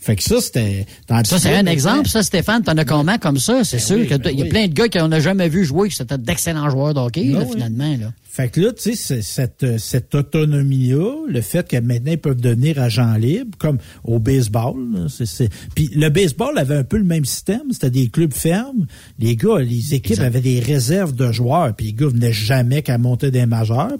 Fait que ça, c'était... Ça, c'est un exemple, ça, Stéphane. T'en as combien comme ça? C'est sûr oui, que ben il y a oui. plein de gars qu'on n'a jamais vu jouer, que c'était d'excellents joueurs de hockey, Ben là, oui. finalement. Là. Fait que là, tu sais, cette, euh, cette autonomie-là, le fait que maintenant ils peuvent devenir agents libres, comme au baseball. c'est- c'est- Puis le baseball avait un peu le même système, c'était des clubs fermes. Les gars, les équipes avaient des réserves de joueurs, puis les gars venaient jamais qu'à monter des majeurs,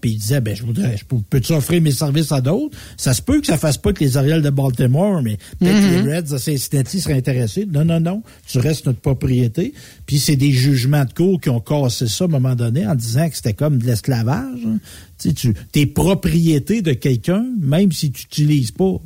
puis ils disaient, ben je voudrais, je peux, peux-tu offrir mes services à d'autres? Ça se peut que ça fasse pas que les Orioles de Baltimore, mais peut-être que les Reds de Cincinnati seraient intéressés. Non, non, non, tu restes notre propriété. Puis c'est des jugements de cour qui ont cassé ça à un moment donné en disant que c'était comme de l'esclavage. Hein. Tu es propriété de quelqu'un, même si tu n'utilises pas.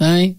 Hein?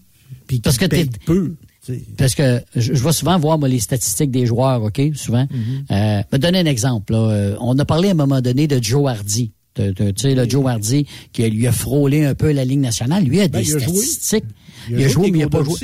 Puis Parce que peu. tu sais. Parce que je, je vais souvent voir moi, les statistiques des joueurs, OK, souvent. Euh, me donner un exemple. là. Euh, on a parlé à un moment donné de Joe Hardy. Tu sais, le Joe Hardy, qui lui a frôlé un peu la Ligue nationale. Lui a Ben, des il a joué. statistiques. Il a joué mais il n'a pas joué.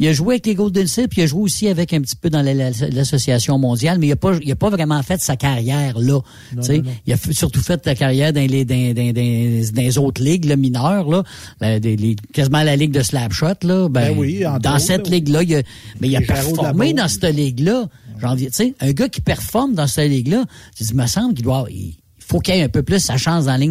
Il a joué avec les Golden State, puis il a joué aussi avec un petit peu dans la- la- l'association mondiale, mais il a pas, il a pas vraiment fait sa carrière là. Tu sais, il a surtout fait sa carrière dans les, dans, dans- dans- dans les autres ligues là, mineures là, la- les- quasiment la ligue de Slapshot là. Ben, Ben oui, entre dans autres, cette là, oui. ligue là, il a, mais il a performé dans cette ligue là. Janvier, tu sais, un gars qui performe dans cette ligue là, il me semble qu'il doit, il faut qu'il ait un peu plus sa chance dans la ligue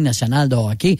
nationale de hockey.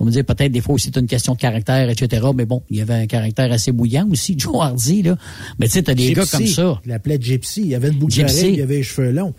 On me dire peut-être des fois aussi c'est une question de caractère, etc. Mais bon, il y avait un caractère assez bouillant aussi, Joe Hardy, là. Mais tu sais, t'as des gars comme ça. Il l'appelait Gypsy. Il avait une boucle d'oreille, il avait les cheveux longs.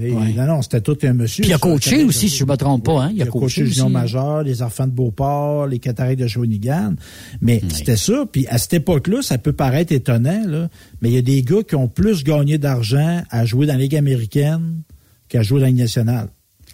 Et- Non, non, c'était tout un monsieur. Puis il a ça. coaché aussi, si je me trompe pas, hein. Il a coaché le aussi. junior majeur, les enfants de Beauport, les cataractes de Shawinigan. Mais c'était ça. Puis à cette époque-là, ça peut paraître étonnant, là, mais il y a des gars qui ont plus gagné d'argent à jouer dans la Ligue américaine qu'à jouer dans la Ligue nationale.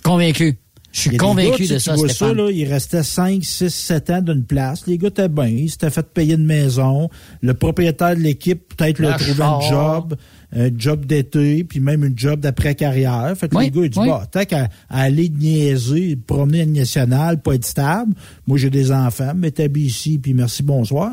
Convaincu. Je suis convaincu gars, de ça, vois Stéphane. ça, là, il restait 5, 6, 7 ans d'une place. Les gars étaient bien. Ils s'étaient fait payer une maison. Le propriétaire de l'équipe, peut-être, leur char. un job, un job d'été, puis même une job d'après-carrière. Fait que Oui, les gars, ils disent, oui. bah, tant qu'à aller niaiser, promener à une nationale, pas être stable. Moi, j'ai des enfants, m'établis ici, puis merci, bonsoir.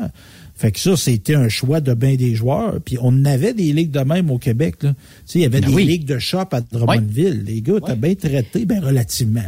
Fait que ça, c'était un choix de bien des joueurs. Puis on avait des ligues de même au Québec. Là. Tu sais, il y avait Ben des oui. ligues de shop à Drummondville. Les gars étaient bien traités, bien relativement.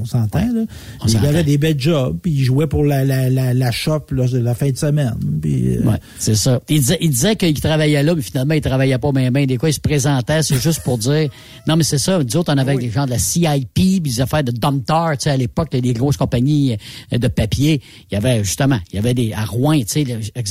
On s'entend, là. On Ils avaient des belles jobs, puis ils jouaient pour la, la, la, la shop là, de la fin de semaine. Puis, euh, Ouais, c'est ça. Il disait, il disait qu'il travaillait là, mais finalement, il travaillait pas bien, bien. Des fois, il se présentait, c'est juste pour dire. Non, mais c'est ça. Nous autres, on avait des gens de la CIP, des affaires de Domtar, tu sais, à l'époque, là, des grosses compagnies euh, de papier. Il y avait, justement, il y avait des, à Rouen, tu sais,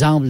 exemple,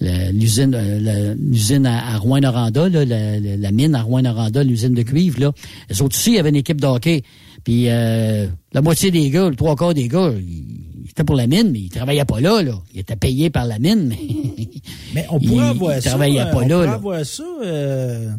l'usine, à, à Rouen-Noranda, la, mine à Rouen-Noranda, l'usine de cuivre, là. Les autres aussi, il y avait une équipe de hockey. Puis, euh, la moitié des gars, le trois quarts des gars, ils étaient pour la mine, mais ils travaillaient pas là, là. Ils étaient payés par la mine, mais. Mais on pourrait avoir ils ça. travaillaient pas on là, pourrait là. avoir ça. euh,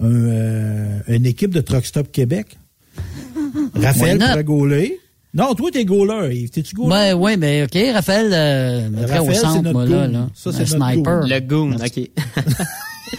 un, euh, une équipe de Truck Stop Québec. Raphaël pourrait gauler. Non, toi, t'es goaler, Yves. T'es-tu goaler? Ouais, ouais, mais OK, Raphaël, euh, après, au Raphaël, c'est centre, notre moi, là, goon. là. Ça, c'est notre sniper. goon. Le goon, OK.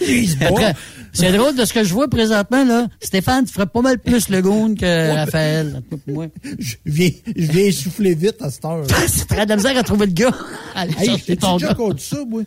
Il se bat. Après, c'est drôle de ce que je vois présentement, là. Stéphane, tu ferais pas mal plus le goon que Raphaël. moi. Je viens, je viens souffler vite à cette heure. C'est très de la misère à trouver le gars. Allez, Hey, j'ai ton déjà gars. contre ça, moi?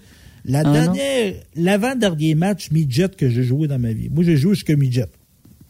La Ah, dernière, l'avant-dernier match midget que j'ai joué dans ma vie. Moi, j'ai joué jusqu'à midget.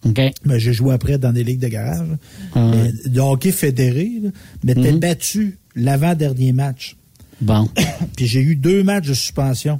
OK. Mais j'ai joué après dans des ligues de garage. Ah. Mais de hockey fédéré, là. mais t'es Mhm. battu l'avant-dernier match. Bon. Puis j'ai eu deux matchs de suspension.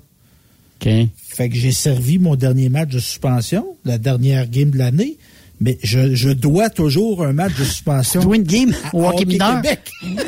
OK. Fait que j'ai servi mon dernier match de suspension, la dernière game de l'année. Mais je, je dois toujours un match de suspension. Tu dois une game à- au hockey mineur? Québec.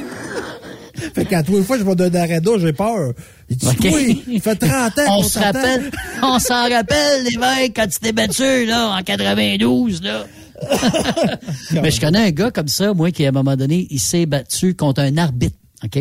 fait qu'à tous les fois, je vais donner d'eau, j'ai peur. Il dit, oui, il fait 30 ans On se rappelle, on s'en rappelle, les mecs, quand tu t'es battu, là, en 92, là. Mais je connais un gars comme ça, moi, qui, à un moment donné, il s'est battu contre un arbitre, OK?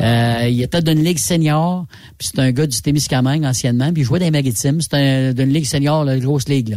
Euh, il était d'une ligue senior, puis c'est un gars du Témiscamingue anciennement, puis il jouait dans les maritimes. C'était d'une ligue senior, la grosse ligue, là.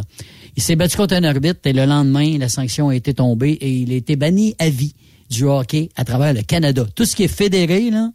Il s'est battu contre un arbitre, et le lendemain, la sanction a été tombée, et il a été banni à vie du hockey à travers le Canada. Tout ce qui est fédéré, là,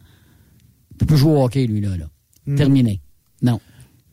il peut plus jouer au hockey, lui, là. là. Terminé. Non.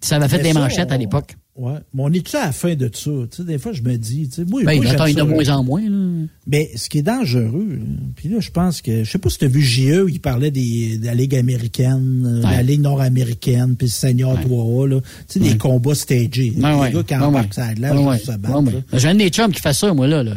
Ça avait fait Mais des ça, manchettes à l'époque. Ouais. Mais on est-tu à la fin de ça? Des fois, je me dis, tu sais, moi, Ben, moi, il de moins en moins, là. Mais ce qui est dangereux, puis là, je pense que, je sais pas si tu as vu JE, il parlait des, de la Ligue américaine, euh, Ouais. la Ligue nord-américaine, puis le Senior 3A, là. Tu sais, des combats stagés. Ouais, ouais. gars qui Ouais, embarquent ouais. ça de Ouais, ouais. se battre, Ouais, ouais. J'ai un des chums qui fait ça, moi, là. là.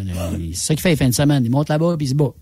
C'est ça qu'il fait les fins de semaine. Il monte là-bas, puis il se bat.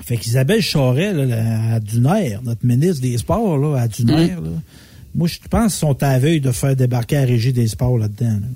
Fait qu'Isabelle Charret, là, la- à Dunaire, notre ministre des Sports, là, à Dunaire, Mm. là, moi, je pense qu'ils sont à veille de faire débarquer la Régie des Sports là-dedans. là.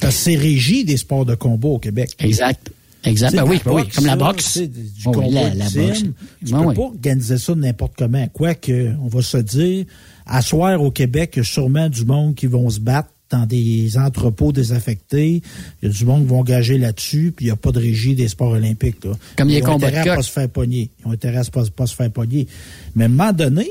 Parce que c'est Régie des sports de combat au Québec. Exact. Exact. Ben oui, ben oui, boxe, comme la ça, boxe. sais, du Oh, oui, la- boxe. Tu Ben peux oui. pas organiser ça n'importe comment. Quoique, on va se dire, à soir au Québec, il y a sûrement du monde qui vont se battre dans des entrepôts désaffectés. Il y a du monde qui vont engager là-dessus, puis il n'y a pas de régie des sports olympiques. Là. Comme les Ils ont intérêt à pas se faire pogner. Ils ont intérêt à pas, pas se faire pogner. Mais à un moment donné,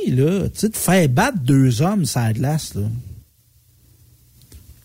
là, tu sais, de faire battre deux hommes sur la glace, là,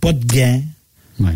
pas de gants, Ouais.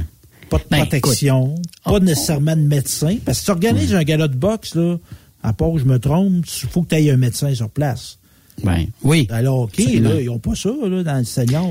pas de Ben, protection, écoute, pas nécessairement de médecin. Parce que si tu organises un gala de boxe, là, à part que je me trompe, il faut que tu aies un médecin sur place. Ben, oui. Alors, OK, Absolument. là, ils n'ont pas ça là, dans le senior.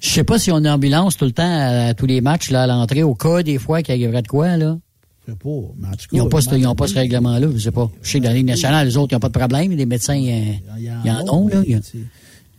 Je sais pas si on a ambulance tout le temps à, à tous les matchs, là, à l'entrée, au cas, des fois, qu'il y aurait de quoi, là. Je sais pas. Mais en tout cas, Ils n'ont pas, ce- ils ont pas ce règlement-là, je sais pas. Je sais que dans la Ligue nationale, les autres, ils n'ont pas de problème. Les médecins, euh, ils en ont, là.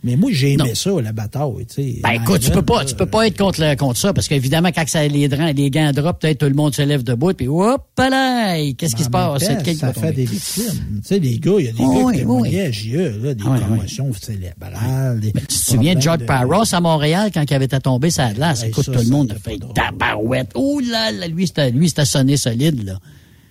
Mais, moi, j'ai aimé ça, la bataille, tu sais. Ben écoute, tu peux pas, tu peux pas être contre, le- contre ça, parce qu'évidemment, quand ça, les, les gants drop, peut-être tout le monde se lève debout, puis hop là, qu'est-ce qui se En même passe? qui ça fait des victimes. Tu sais, les gars, il y a des Oh, gars oui, qui témoignaient là, des Ah, oui, commotions cérébrales. des Tu te souviens de George Parros à Montréal quand il avait été tombé sa glace? Hey, Écoute, ça, tout le monde a fait tabarouette. Oh là là, lui, c'était sonné solide, là.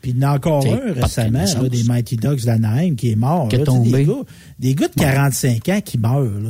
Puis il y en a encore un de récemment, là, des Mighty Ducks d'Anaheim qui est mort. Qui est là, tombé. Des gars, des gars de 45 ans qui meurent. Là.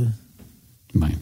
Ouais.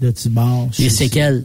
Là, tu mords. Les séquelles.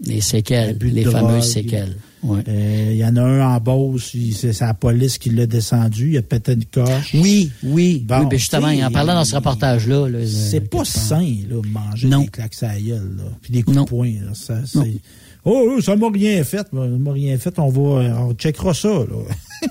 Les séquelles. Les drogue. fameuses séquelles. Ouais. Euh, Il y en a un en Beauce, il- c'est la police qui l'a descendu, il a pété une coche. Oui, oui. Bon, oui, ben justement, il en parlait dans ce reportage-là. là, C'est euh, pas sain, là, manger Non. des claques à la gueule, là, puis des coups Non. de poing. Là, ça, c'est-. Oh, oh, ça m'a rien fait. Ça m'a rien fait. On va, on checkera ça. Là.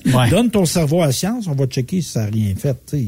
Ouais. Donne ton cerveau à la science, on va checker si ça n'a rien fait. tu sais.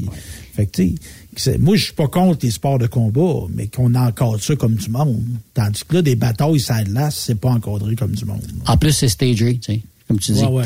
Fait que, tu sais, c'est- moi, je suis pas contre les sports de combat, mais qu'on encadre ça comme du monde. Tandis que là, des batailles, ça glace, c'est pas encadré comme du monde. En plus, c'est stagé, comme tu dis. Ouais, ouais.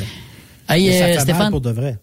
Hey, ça euh, mal Stéphane. pour de vrai.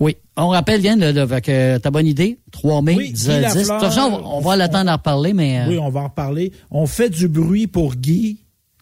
Oui. On rappelle, Yann, là, euh, ta bonne idée, 3 mai, Oui, 10 Guy à 10. De toute façon, on va- l'attendre d'en reparler, mais... euh, Oui, on va en reparler. On fait du bruit pour Guy,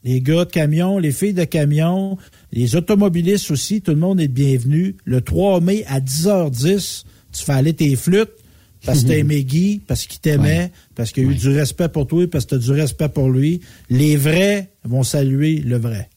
les gars de camion, les filles de camion, les automobilistes aussi. Tout le monde est bienvenu. Le 3 mai à 10h10, tu fais aller tes flûtes parce que t'aimais Guy, parce qu'il t'aimait, parce qu'il y a eu du respect pour toi, parce que t'as du respect pour lui. Les vrais vont saluer le vrai.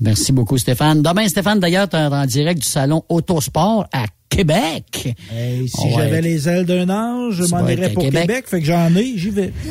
Merci beaucoup, Stéphane. Demain, Stéphane, d'ailleurs, tu en direct du salon Autosport à Québec. Hey, si j'avais les ailes d'un ange, je m'en irais pour Québec. Québec. fait que j'en ai, j'y vais.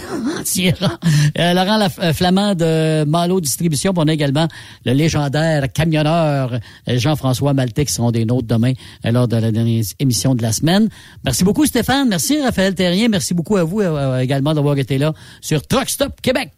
Euh, Laurent Laf- euh, Flamand de Malo Distribution. Puis on a également le légendaire camionneur euh, Jean-François Maltais qui seront des nôtres demain euh, lors de la dernière émission de la semaine. Merci beaucoup Stéphane. Merci Raphaël Terrien. Merci beaucoup à vous euh, également d'avoir été là sur Truck Stop Québec.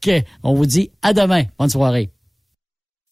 On vous dit à demain. Bonne soirée.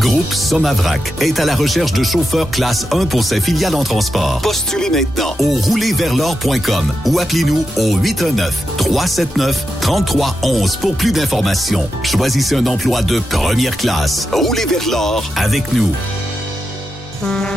Groupe Somavrac est à la recherche de chauffeurs classe 1 pour ses filiales en transport. Postulez maintenant au roulerversl'or.com ou appelez-nous au 819-379-3311 pour plus d'informations. Choisissez un emploi de première classe. Roulez vers l'or avec nous.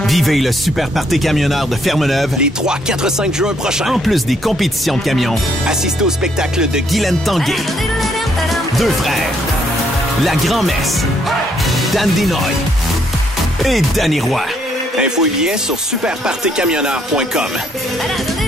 Vivez le super party camionneur de Fermeneuve les 3, 4, 5 juin prochains. En plus des compétitions de camions, assistez au spectacle de Guylaine Tanguay. Deux frères. La Grand-Messe. Dan Dinoy. Et Danny Roy. Info et billets sur superpartycamionneur.com.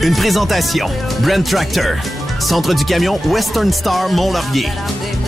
Une présentation. Brand Tractor. Centre du camion Western Star Mont-Laurier.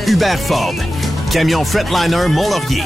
Hubert Ford. Camion Fretliner Mont-Laurier.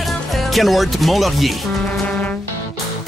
Kenworth Mont-Laurier.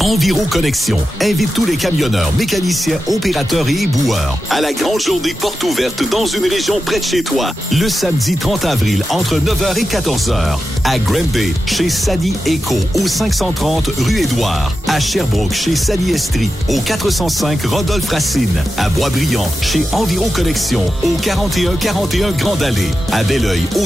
Enviro Connexion invite tous les camionneurs, mécaniciens, opérateurs et éboueurs à la grande journée porte ouverte dans une région près de chez toi. Le samedi 30 avril entre 9h et 14h à Granby chez Sani Eco au 530 rue Édouard, à Sherbrooke chez Sani Estrie au 405 Rodolphe Racine, à Boisbriand chez Enviro Connexion au 4141 Grande Allée, à Belleuil au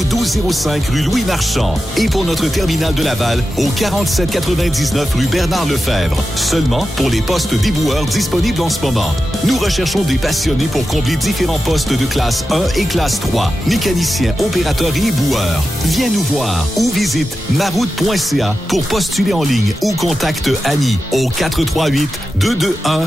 1205 rue Louis Marchand et pour notre terminal de Laval au 4799 rue Bernard Lefebvre. Seulement pour les postes d'éboueurs disponibles en ce moment. Nous recherchons des passionnés pour combler différents postes de classe 1 et classe 3, mécaniciens, opérateurs et éboueurs. Viens nous voir ou visite maroute.ca pour postuler en ligne ou contacte Annie au 438 221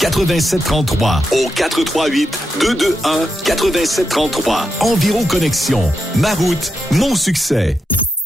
8733 au 438 221 8733. Environ Connexion. Maroute, mon succès.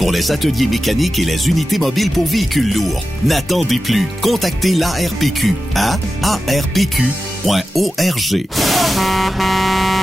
pour les ateliers mécaniques et les unités mobiles pour véhicules lourds. N'attendez plus. Contactez l'ARPQ à arpq.org.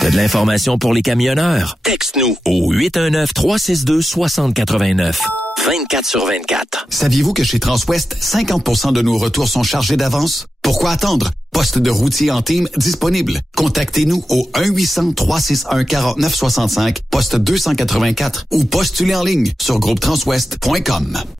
T'as de l'information pour les camionneurs? Texte-nous au 819-362-6089. 24 sur 24. Saviez-vous que chez Transwest, 50% de nos retours sont chargés d'avance? Pourquoi attendre? Poste de routier en team disponible. Contactez-nous au 1-800-361-4965, poste 284 ou postulez en ligne sur groupetranswest.com.